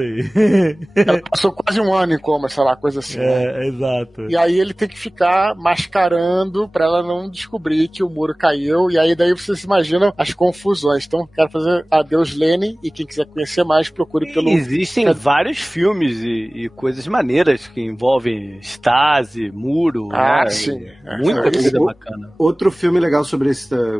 aí. Ela passou quase um ano em coma, sei lá, coisa assim. né? É, exato. E aí ele tem que ficar mascarando pra ela não descobrir que o muro caiu. E aí daí vocês imaginam as confusões. Então quero fazer adeus Lenin e quem quiser conhecer mais procure pelo Existem vários filmes e, e coisas maneiras que envolvem Stasi, muro. Ah, né? sim. É, Muita isso. coisa bacana. Outro filme legal sobre esse,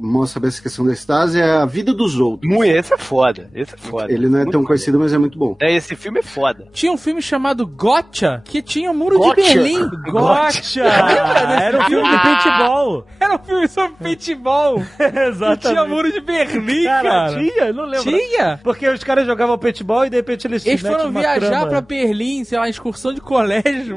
mostra essa questão da Stasi é A Vida dos Outros. Muito, esse é foda. Esse é foda. Ele não é Muito tão bom. conhecido, mas é muito bom. É, esse filme é foda. Tinha um filme chamado Gotcha, que tinha o muro Gotcha. de Berlim. Gotcha! Era um filme de paintball. Era um filme sobre paintball. E Exatamente. tinha muro de Berlim, Cara, cara. tinha? Não lembro. Tinha? Porque os caras jogavam paintball e de repente eles, Eles foram viajar trama. pra Berlim, sei lá, excursão de colégio,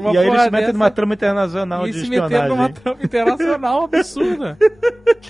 uma E aí eles se metem dessa. numa trama internacional e de se meteram numa trama internacional absurda.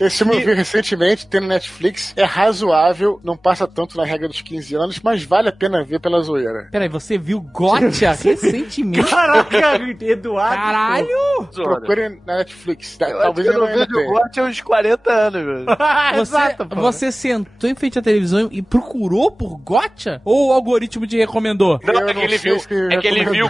Esse filme eu vi recentemente, tem no Netflix. É razoável, não passa tanto na regra dos 15 anos, mas vale a pena ver pela zoeira. Peraí, você viu Gotcha recentemente? Caraca, Eduardo. Caralho! Procure na Netflix. Eu acho Talvez eu não vejo há uns 40 anos, velho. Você, Exato, pô. você sentou em frente à televisão e procurou por Gotcha? Ou o algoritmo te recomendou? Não, Eu é que ele viu, é que ele viu.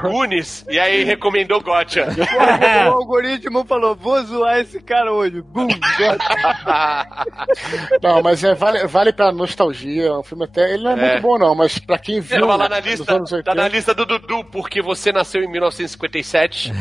Goonies e aí recomendou Gotcha. O algoritmo falou, vou zoar esse cara hoje. Bum, Não, mas é, vale, vale pra nostalgia. É um filme até. Ele não é, É. muito bom, não, mas pra quem viu. Tava lá na lista, tá 80, na lista do Dudu, porque você nasceu em 1957.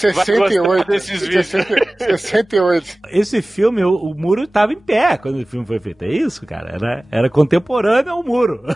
68. Vai gostar desses vídeos. 68. Esse filme, o, o muro tava em pé quando o filme foi feito. É isso, cara? Era, era contemporâneo ao muro.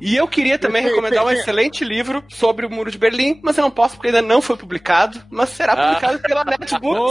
E eu queria também recomendar um excelente livro sobre o Muro de Berlim, mas eu não posso porque ainda não foi publicado, mas será Ah. publicado pela Netbook. Ô,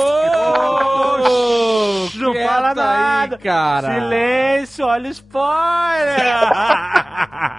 não fala aí, nada. cara. Silêncio, olha o spoiler.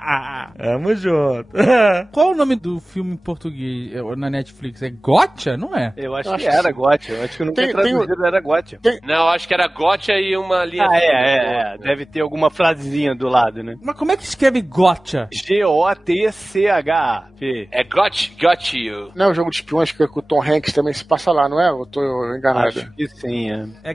Tamo junto. Qual o nome do filme em português eh, na Netflix? É Gotcha? Não é? Eu acho Eu que acho era que Gotti. Eu acho que nunca Tem- tem traduzido era Gotti. Não, acho que era Gotcha e uma linha. Ah, é, é, é. Deve ter alguma frasezinha do lado, né? Mas como é que escreve Gotcha? G-O-T-C-H. Fê. É Got, got You. Não é o jogo de espiões que o Tom Hanks também se passa lá, não é? Eu tô enganado. Acho que sim, é. É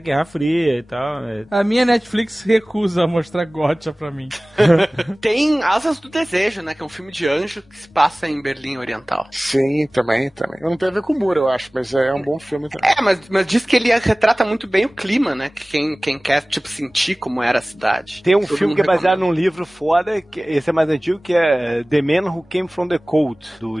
Guerra Fria e tal. é. A minha Netflix recusa mostrar Gotcha pra mim. Tem Asas do Desejo, né? Que é um filme de anjo que se passa em Berlim Oriental. Sim, também, também. Não tem a ver com o muro, eu acho, mas é um bom filme também. É, mas, mas diz que ele retrata muito bem o clima, né? Que quem, quem quer, tipo, sentir como era a cidade. Tem um Todo filme que é baseado recomenda. num livro foda, que esse é mais antigo, que é The Man Who Came From The Cold, do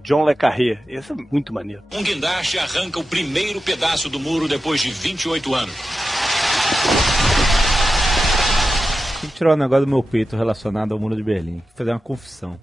John Le Carré. Esse é muito maneiro. Um guindaste arranca o primeiro pedaço do muro depois de 28 anos. Tem que tirar um negócio do meu peito relacionado ao muro de Berlim. Tem que fazer uma confissão.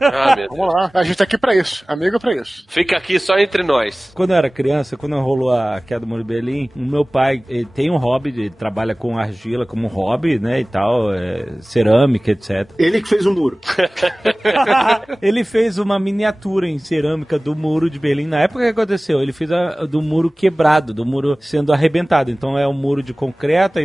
Ah, meu Deus. Vamos lá. A gente tá aqui pra isso. Amigo é pra isso. Fica aqui só entre nós. Quando eu era criança, quando rolou a queda do muro de Berlim, o meu pai ele tem um hobby, ele trabalha com argila como hobby, né, e tal, é, cerâmica, etc. Ele que fez o muro. ele fez uma miniatura em cerâmica do muro de Berlim. Na época que aconteceu, ele fez a, do muro quebrado, do muro sendo arrebentado. Então é um muro de concreto, aí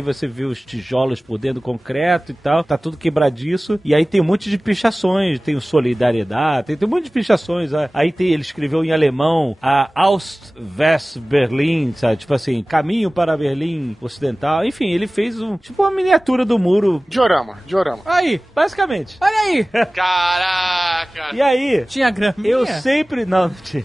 você vê os tijolos por dentro do concreto e tal, tá tudo quebradiço. E aí tem um monte de pichações, tem o solidariedade, tem, tem um monte de pichações. Aí tem, ele escreveu em alemão a Ost-West Berlin, sabe? Tipo assim, caminho para Berlim Ocidental. Enfim, ele fez um, tipo uma miniatura do muro. Diorama, diorama. Aí, basicamente. Olha aí! Caraca! E aí, Tinha graminha? eu sempre. Não, não tinha.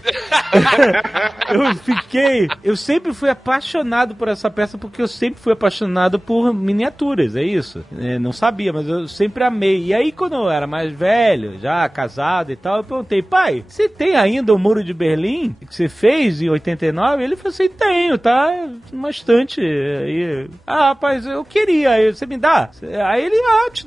eu fiquei. Eu sempre fui apaixonado por essa peça porque eu sempre fui apaixonado por miniaturas, é isso. É, não sabia, mas eu sempre amei. E aí, quando eu era mais velho, já casado e tal, eu perguntei, pai, você tem ainda o Muro de Berlim que você fez em 89? Ele falou assim: tenho, tá? Uma estante. Aí, ah, rapaz, eu queria, aí você me dá? Aí ele, ah, te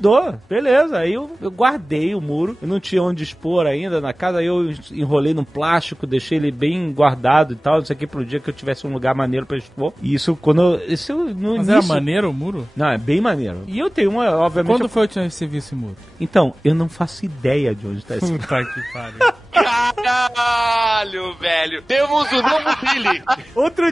dou, beleza. Aí eu, eu guardei o muro, eu não tinha onde expor ainda na casa, aí eu enrolei num plástico, deixei ele bem guardado e tal, isso aqui pro dia que eu tivesse um lugar maneiro pra expor. E isso quando. Isso eu- no Mas era início- maneiro o muro? Não, é bem maneiro. E eu tenho uma, obviamente. Quando eu- foi a última vez que você viu esse muro? Então, eu não faço ideia de onde tá esse Puta que pariu. Caralho, velho. Temos o novo Billy. Outro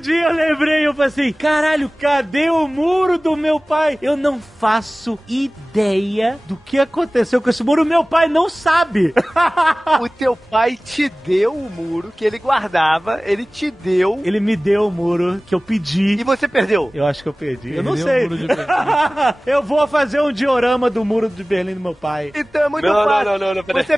dia eu lembrei, eu falei assim, caralho, cadê o muro do meu pai? Eu não faço ideia do que aconteceu com esse muro, meu pai não sabe. o teu pai te deu o muro que ele guardava, ele te deu. Ele me deu o muro que eu pedi. E você perdeu? Eu acho que eu perdi. eu Perdeu não o sei. muro de Berlim. eu vou fazer um diorama do muro de Berlim do meu pai. Então é muito Não, não, fácil. não, não, não, peraí. Você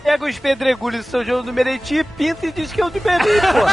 pega os pedregulhos do São João do Meriti, pinta e diz que é o de pô.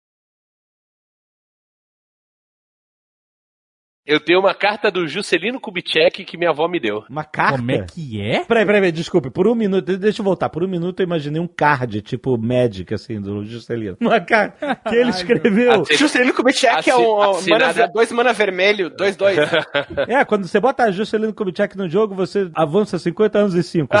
Eu tenho uma carta do Juscelino Kubitschek que minha avó me deu. Uma carta? Como é que é? Peraí, peraí, peraí, desculpe, por um minuto, deixa eu voltar. Por um minuto eu imaginei um card, tipo Magic, assim, do Juscelino. Uma carta que ele escreveu. Juscelino Kubitschek é Assi- um assinada- mana, dois mana vermelho, dois dois. É, quando você bota Juscelino Kubitschek no jogo, você avança 50 anos e 5.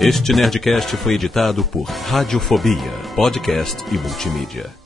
Este Nerdcast foi editado por Radiofobia, podcast e multimídia.